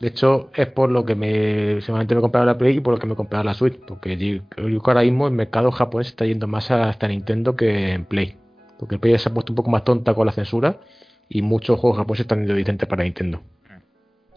De hecho, es por lo que me seguramente me he comprado la Play y por lo que me he comprado la Switch. Porque yo que ahora mismo el mercado japonés está yendo más hasta Nintendo que en Play. Porque Play se ha puesto un poco más tonta con la censura y muchos juegos japoneses están yendo diferentes para Nintendo.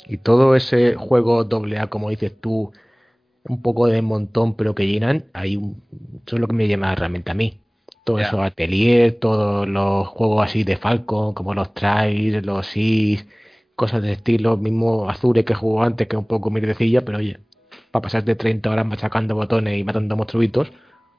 Y todo ese juego doble A, como dices tú, un poco de montón, pero que llenan, hay un... eso es lo que me llama realmente a mí. Todo Ya. eso, Atelier, todos los juegos así de Falcon, como los Trials, los Six, cosas de estilo, mismo Azure que jugó antes, que es un poco mierdecilla, pero oye, para pasar de 30 horas machacando botones y matando monstruitos,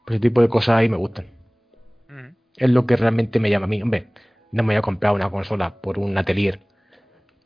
pues ese tipo de cosas ahí me gustan. Es lo que realmente me llama a mí. Hombre, no me voy a comprar una consola por un Atelier.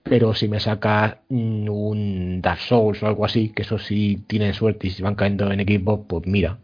Pero si me sacas mm, un Dark Souls o algo así, que eso sí tienen suerte y si van cayendo en Xbox, pues mira,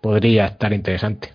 podría estar interesante.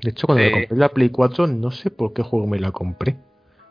De hecho, cuando Sí. me compré la Play 4, no sé por qué juego me la compré.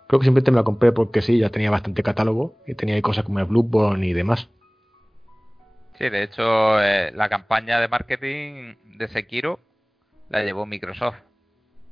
Creo que simplemente me la compré porque sí, ya tenía bastante catálogo y tenía ahí cosas como el Bloodborne y demás. Sí, de hecho, eh, la campaña de marketing de Sekiro la llevó Microsoft.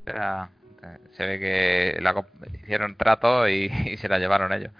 O sea, eh, se ve que la hicieron trato y, y se la llevaron ellos.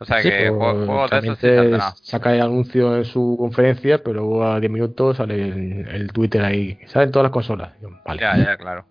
O sea Sí, que jue- juegos de esos sí saca el anuncio en su conferencia, pero luego a 10 minutos sale el, el Twitter ahí. Salen todas las consolas. Vale. Ya, ya, claro.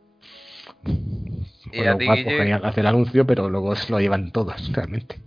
Y a ti, pues, Guille, genial, hace el anuncio, pero luego se lo llevan todos, realmente.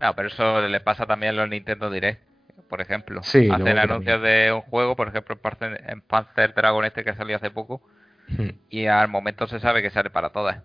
No, pero eso le pasa también a los Nintendo Direct, por ejemplo. Sí, Hacen anuncios de un juego, por ejemplo, en Panzer, en Panzer Dragon este que salió hace poco, Hmm. y al momento se sabe que sale para todas.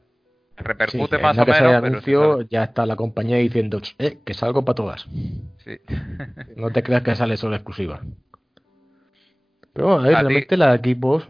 Repercute Sí, más o sale menos, pero anuncio, ya está la compañía diciendo, eh, que salgo para todas. Sí. No te creas que sale solo exclusiva. Pero bueno, a ver, A ti- realmente la Xbox,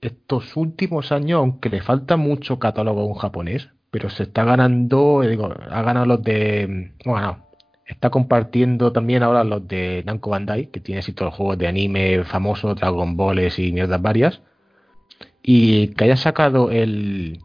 estos últimos años, aunque le falta mucho catálogo a un japonés, pero se está ganando, eh, digo, ha ganado los de. Bueno, no, está compartiendo también ahora los de Namco Bandai, que tiene así todos los juegos de anime famosos, Dragon Balls y mierdas varias. Y que haya sacado el.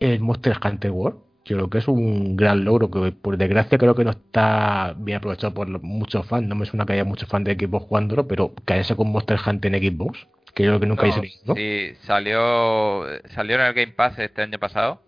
El Monster Hunter World. Yo creo que es un gran logro que por desgracia creo que no está bien aprovechado por muchos fans. No me suena que haya muchos fans de Xbox jugándolo, pero que haya sacado un Monster Hunter en Xbox, que yo creo que nunca No, hay salido. ¿no? sí, salió, salió en el Game Pass este año pasado.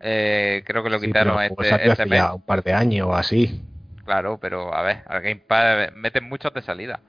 Eh, creo que lo Sí, quitaron este, este hace mes. ya un par de años o así. Claro, pero a ver, al Game Pass meten muchos de salida,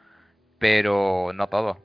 pero no todos.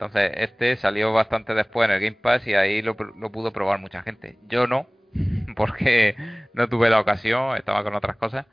Entonces, este salió bastante después en el Game Pass y ahí lo, pudo probar mucha gente. Yo no, porque no tuve la ocasión, estaba con otras cosas.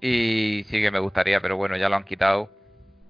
Y sí que me gustaría, pero bueno, ya lo han quitado.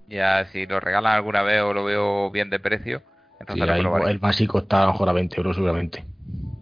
Ya si lo regalan alguna vez o lo veo bien de precio, Sí, entonces lo probaré. el básico está a lo mejor a 20 euros seguramente.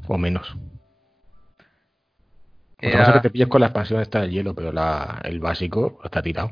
O menos. Otra Ya- cosa que te pilles con la expansión está el hielo, pero la, el básico está tirado.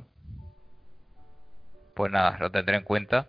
Pues nada, lo tendré en cuenta.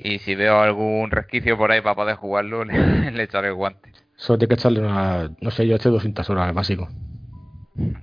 Y si veo algún resquicio por ahí para poder jugarlo, le, le echaré el guante. Solo tienes que echarle una, no sé, yo eché 200 horas al básico.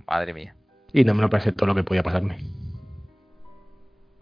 Madre mía. Y no me lo parece todo lo que podía pasarme.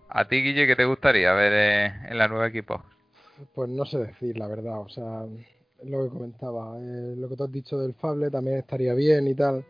¿A ti, Guille, qué te gustaría ver eh, en la nueva equipo? Pues no sé decir la verdad, o sea, lo que comentaba. eh, lo que tú has dicho del Fable también estaría bien y tal,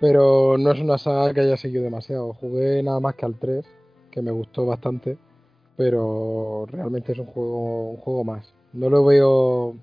pero no es una saga que haya seguido demasiado. Jugué nada más que al 3, que me gustó bastante, pero realmente es un juego, un juego más. No lo veo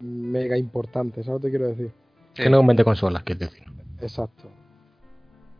mega importante, ¿sabes lo que te quiero decir? Sí. Que no vende consolas, que decir. Exacto.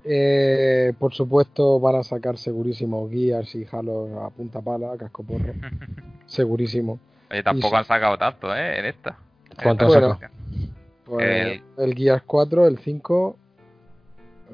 Eh, por supuesto van a sacar segurísimo Gears y Halo a punta pala, a casco porro. segurísimo. Oye, tampoco Y- han sacado tanto, ¿eh? En esta. En ¿Cuánto han. Pues el Gears 4, el 5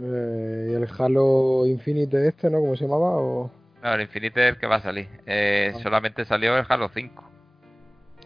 eh, y el Halo Infinite este, ¿no? ¿Cómo se llamaba? O... No, el Infinite es el que va a salir. Eh, Ah. Solamente salió el Halo 5.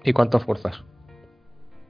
¿Y cuántas fuerzas?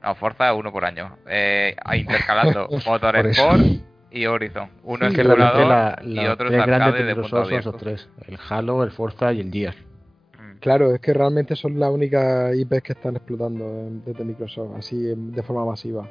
No, Forza uno por año. Eh, intercalando Por Motorsport eso. y Horizon. Uno Es es que simulador la, y los otro es arcade de Microsoft son esos tres. El Halo, el Forza y el Gears. Mm. Claro, es que realmente son las únicas IPs que están explotando desde Microsoft, así de forma masiva.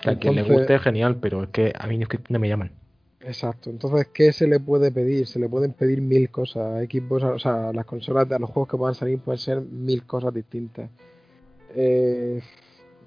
Que a quien le Entonces- guste, genial, pero es que a mí es que no me llaman. Exacto. Entonces, ¿qué se le puede pedir? Se le pueden pedir mil cosas. Xbox, o sea, las consolas, de- los juegos que puedan salir pueden ser mil cosas distintas. Eh,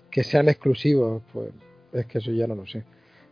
que sean exclusivos, pues es que eso ya no lo sé.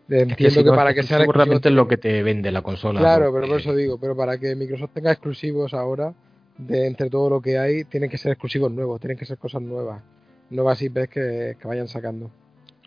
Entiendo Es que, si que no, para es que sean realmente es lo que te vende la consola. Claro, porque- pero por eso digo, pero para que Microsoft tenga exclusivos ahora, de entre todo lo que hay, tienen que ser exclusivos nuevos, tienen que ser cosas nuevas. Nuevas IPs que, que vayan sacando.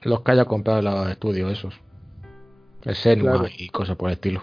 Los que haya comprado los estudios esos. El Senua Claro. y cosas por el estilo.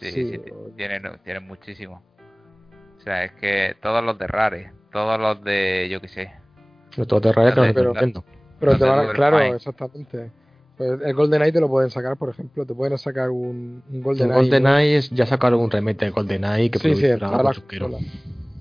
Sí, Sí, sí, o- tienen, tienen muchísimo. O sea, es que todos los de Rare, todos los de, yo qué sé. Los todos de Rare no Pero-. Pero te van claro, exactamente. Pues el GoldenEye te lo pueden sacar, por ejemplo, te pueden sacar un, un El GoldenEye. GoldenEye es- ya sacaron un remake de GoldenEye que Sí, sí, chusquero. consolas.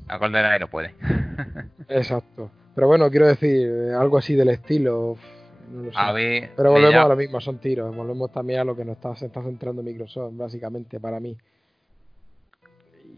A GoldenEye no puede. Exacto. Pero bueno, quiero decir, eh, algo así del estilo. No lo sé. A Pero volvemos a lo mismo, son tiros. Volvemos también a lo que nos está, se está centrando Microsoft, básicamente, para mí.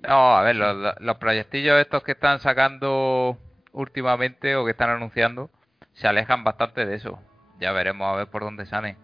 No, a ver, los, los proyectillos estos que están sacando últimamente o que están anunciando se alejan bastante de eso. Ya veremos a ver por dónde salen.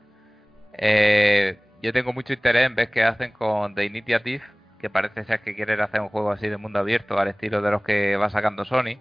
Eh, yo tengo mucho interés en ver qué hacen con The Initiative, que parece ser que quieren hacer un juego así de mundo abierto al estilo de los que va sacando Sony.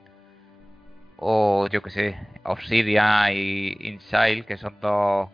O yo que sé, Obsidian y Inside, que son dos,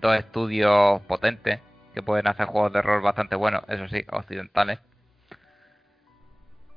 dos estudios potentes que pueden hacer juegos de rol bastante buenos, eso sí, occidentales.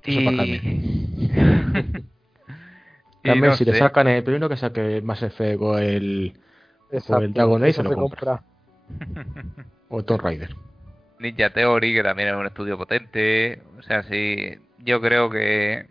Eso para Y- Carmen. Carmen, no si le sé. sacan el primero que saque el Mass Effect o el, Exacto. Dragon Age eso se lo compra. o el Tomb Raider. Ninja Theory, que también es un estudio potente. O sea, sí, yo creo que,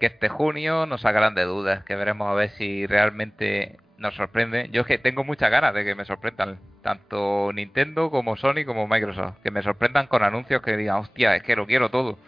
que este junio nos sacarán de dudas, que veremos a ver si realmente nos sorprende. Yo es que tengo muchas ganas de que me sorprendan, tanto Nintendo como Sony como Microsoft, que me sorprendan con anuncios que digan, hostia, es que lo quiero todo.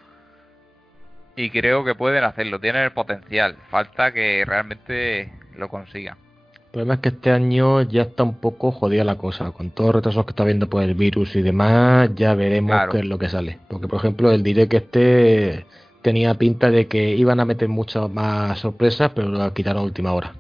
Y creo que pueden hacerlo, tienen el potencial, falta que realmente lo consigan. El problema es que este año ya está un poco jodida la cosa. Con todos los retrasos que está viendo por el virus y demás, ya veremos Claro. qué es lo que sale. Porque, por ejemplo, el direct que este tenía pinta de que iban a meter muchas más sorpresas, pero lo quitaron a última hora.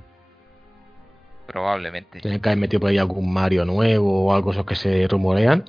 Probablemente. Tenían que haber metido por ahí algún Mario nuevo o algo esos que se rumorean,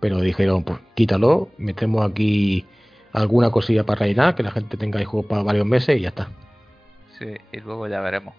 pero dijeron, pues quítalo, metemos aquí alguna cosilla para rellenar, que la gente tenga el juego para varios meses y ya está. Sí, y luego ya veremos.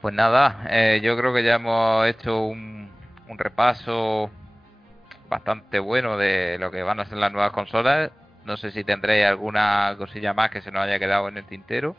Pues nada, eh, yo creo que ya hemos hecho un, un repaso bastante bueno de lo que van a ser las nuevas consolas. No sé si tendréis alguna cosilla más que se nos haya quedado en el tintero.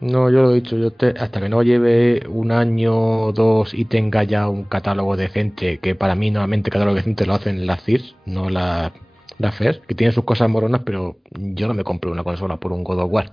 No, yo lo he dicho, yo te- hasta que no lleve un año o dos y tenga ya un catálogo decente, que para mí normalmente catálogo decente lo hacen las CIRS, no la, la FES, que tienen sus cosas moronas, pero yo no me compro una consola por un God of War,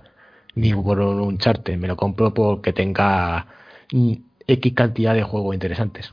ni por un Uncharted, me lo compro porque tenga mm, X cantidad de juegos interesantes.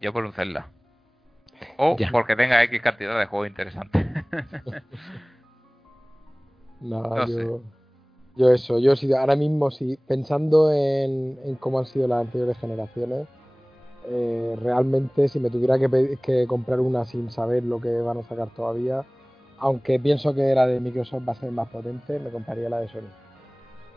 Yo por un Zelda. O Ya. porque tenga X cantidad de juegos interesantes. No yo, yo eso, yo ahora mismo sí, pensando en, en cómo han sido las anteriores generaciones, eh, realmente si me tuviera que, que comprar una sin saber lo que van a sacar todavía, aunque pienso que la de Microsoft va a ser más potente, me compraría la de Sony.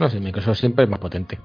No sé, Microsoft siempre es más potente.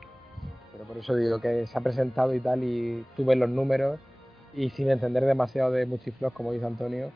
Pero por eso digo que se ha presentado y tal, y tú ves los números, y sin entender demasiado de multifloss, como dice Antonio,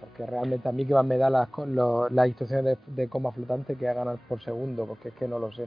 porque realmente a mí que más me da las, co- lo- las instrucciones de, coma flotante que hagan por segundo, porque es que no lo sé.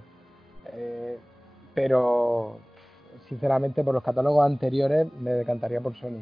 Eh, pero sinceramente por los catálogos anteriores me decantaría por Sony.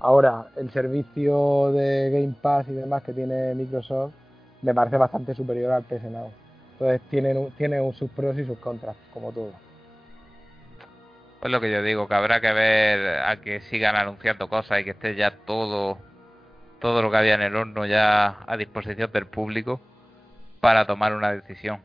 Ahora, el servicio de Game Pass y demás que tiene Microsoft me parece bastante superior al PS Now. Entonces tienen, un- tiene un- sus pros y sus contras, como todo. Pues lo que yo digo, que habrá que ver a que sigan anunciando cosas y que esté ya todo, todo lo que había en el horno ya a disposición del público para tomar una decisión.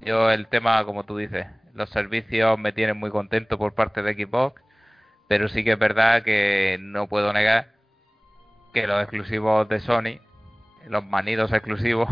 Yo el tema, como tú dices, los servicios me tienen muy contento por parte de Xbox, pero sí que es verdad que no puedo negar que los exclusivos de Sony, los manidos exclusivos,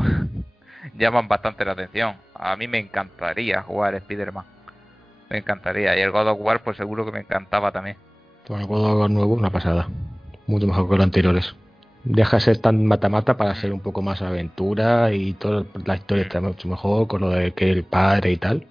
llaman bastante la atención. A mí me encantaría jugar Spider-Man. Me encantaría. Y el God of War, pues seguro que me encantaba también. El God of War nuevo, una pasada. Mucho mejor que los anteriores. Deja de ser tan mata-mata para ser un poco más aventura y toda la historia está mucho mejor con lo de que el padre y tal.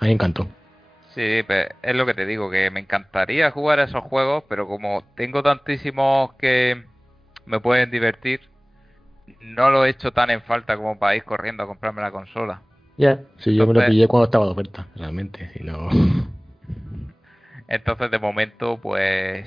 A mí me encantó. Sí, pues es lo que te digo, que me encantaría jugar a esos juegos, pero como tengo tantísimos que me pueden divertir, no lo he hecho tan en falta como para ir corriendo a comprarme la consola. Ya. Sí, yo me lo pillé cuando estaba de oferta, realmente. Si no... Entonces, de momento, pues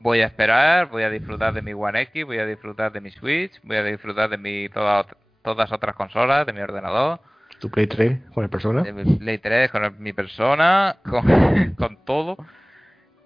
voy a esperar, voy a disfrutar de mi One X, voy a disfrutar de mi Switch, voy a disfrutar de mi toda- todas otras consolas, de mi ordenador, Tu Play 3 con el persona. de mi Play 3, con el- mi persona, con, con todo.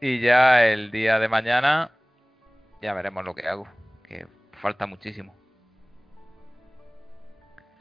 Y ya el día de mañana ya veremos lo que hago, que falta muchísimo.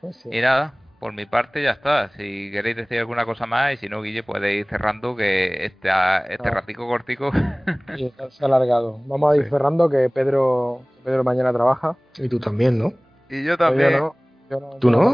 Pues sí. Y nada, por mi parte ya está. Si queréis decir alguna cosa más y si no, Guille, podéis ir cerrando que este, este No. ratico cortico Y se ha alargado. Vamos a ir Sí. cerrando que Pedro, Pedro mañana trabaja. Y tú también, ¿no? Y yo también. Yo no. Yo no. ¿Tú no?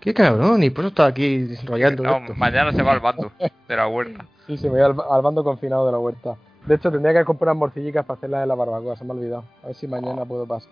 Qué cabrón, y por eso estaba aquí No, esto. mañana se va al bando de la huerta. Sí, sí, me voy al, al bando confinado de la huerta. De hecho, tendría que comprar morcillicas para hacerlas de la barbacoa, se me ha olvidado. A ver si mañana puedo pasar.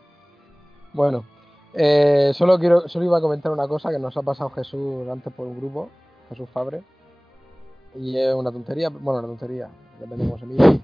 Bueno, eh, solo quiero, solo iba a comentar una cosa que nos ha pasado Jesús antes por un grupo, Jesús Fabre. Y es una tontería, bueno, una tontería, depende de cómo se mire.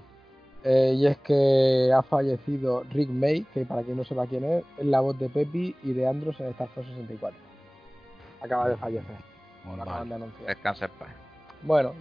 Eh, y es que ha fallecido Rick May, que para quien no sepa quién es, es la voz de Pepi y de Andros en Star Fox 64. Acaba de fallecer, lo acaban de anunciar. Descansa en paz. Bueno,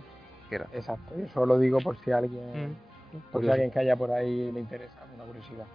Quiera. Exacto, yo solo lo digo por si alguien, por si alguien que haya por ahí le interesa, una curiosidad.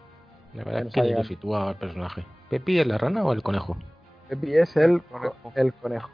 La verdad que es que nos ha ni lo sitúa al personaje. ¿Pepi es la rana o el conejo? Pepi es el Conejo. el conejo.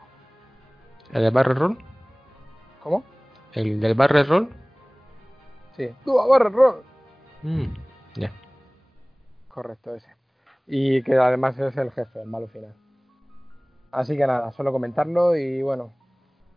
¿El del barre roll? ¿Cómo? ¿El del barre roll? Sí. ¡Tú, barra, rol! Mm, ya. Correcto, ese. Y que además es el jefe, el malo final. Así que nada, solo comentarlo y bueno.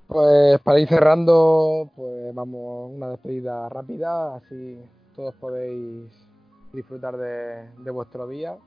Pues para ir cerrando, pues vamos una despedida rápida, así todos podéis disfrutar de, de vuestro día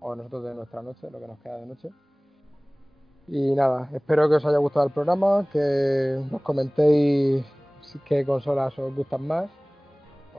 o nosotros de nuestra noche, lo que nos queda de noche. Y nada, espero que os haya gustado el programa, que nos comentéis si- qué consolas os gustan más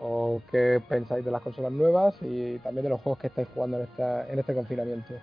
o qué pensáis de las consolas nuevas y también de los juegos que estáis jugando en, esta, en este confinamiento.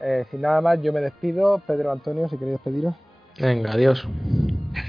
Eh, sin nada más, yo me despido. Pedro Antonio, si queréis despediros. Venga, adiós.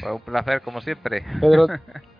Pues un placer, como siempre. Pedro,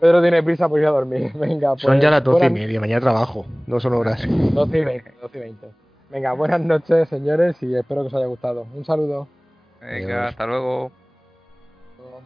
Pedro tiene prisa por ir a dormir. Venga, pues. Son ya las doce y media, mañana trabajo. No son horas. 12 y 20, 12 y 20. Venga, buenas noches, señores, y espero que os haya gustado. Un saludo. Venga, Adiós. hasta luego. Hasta luego.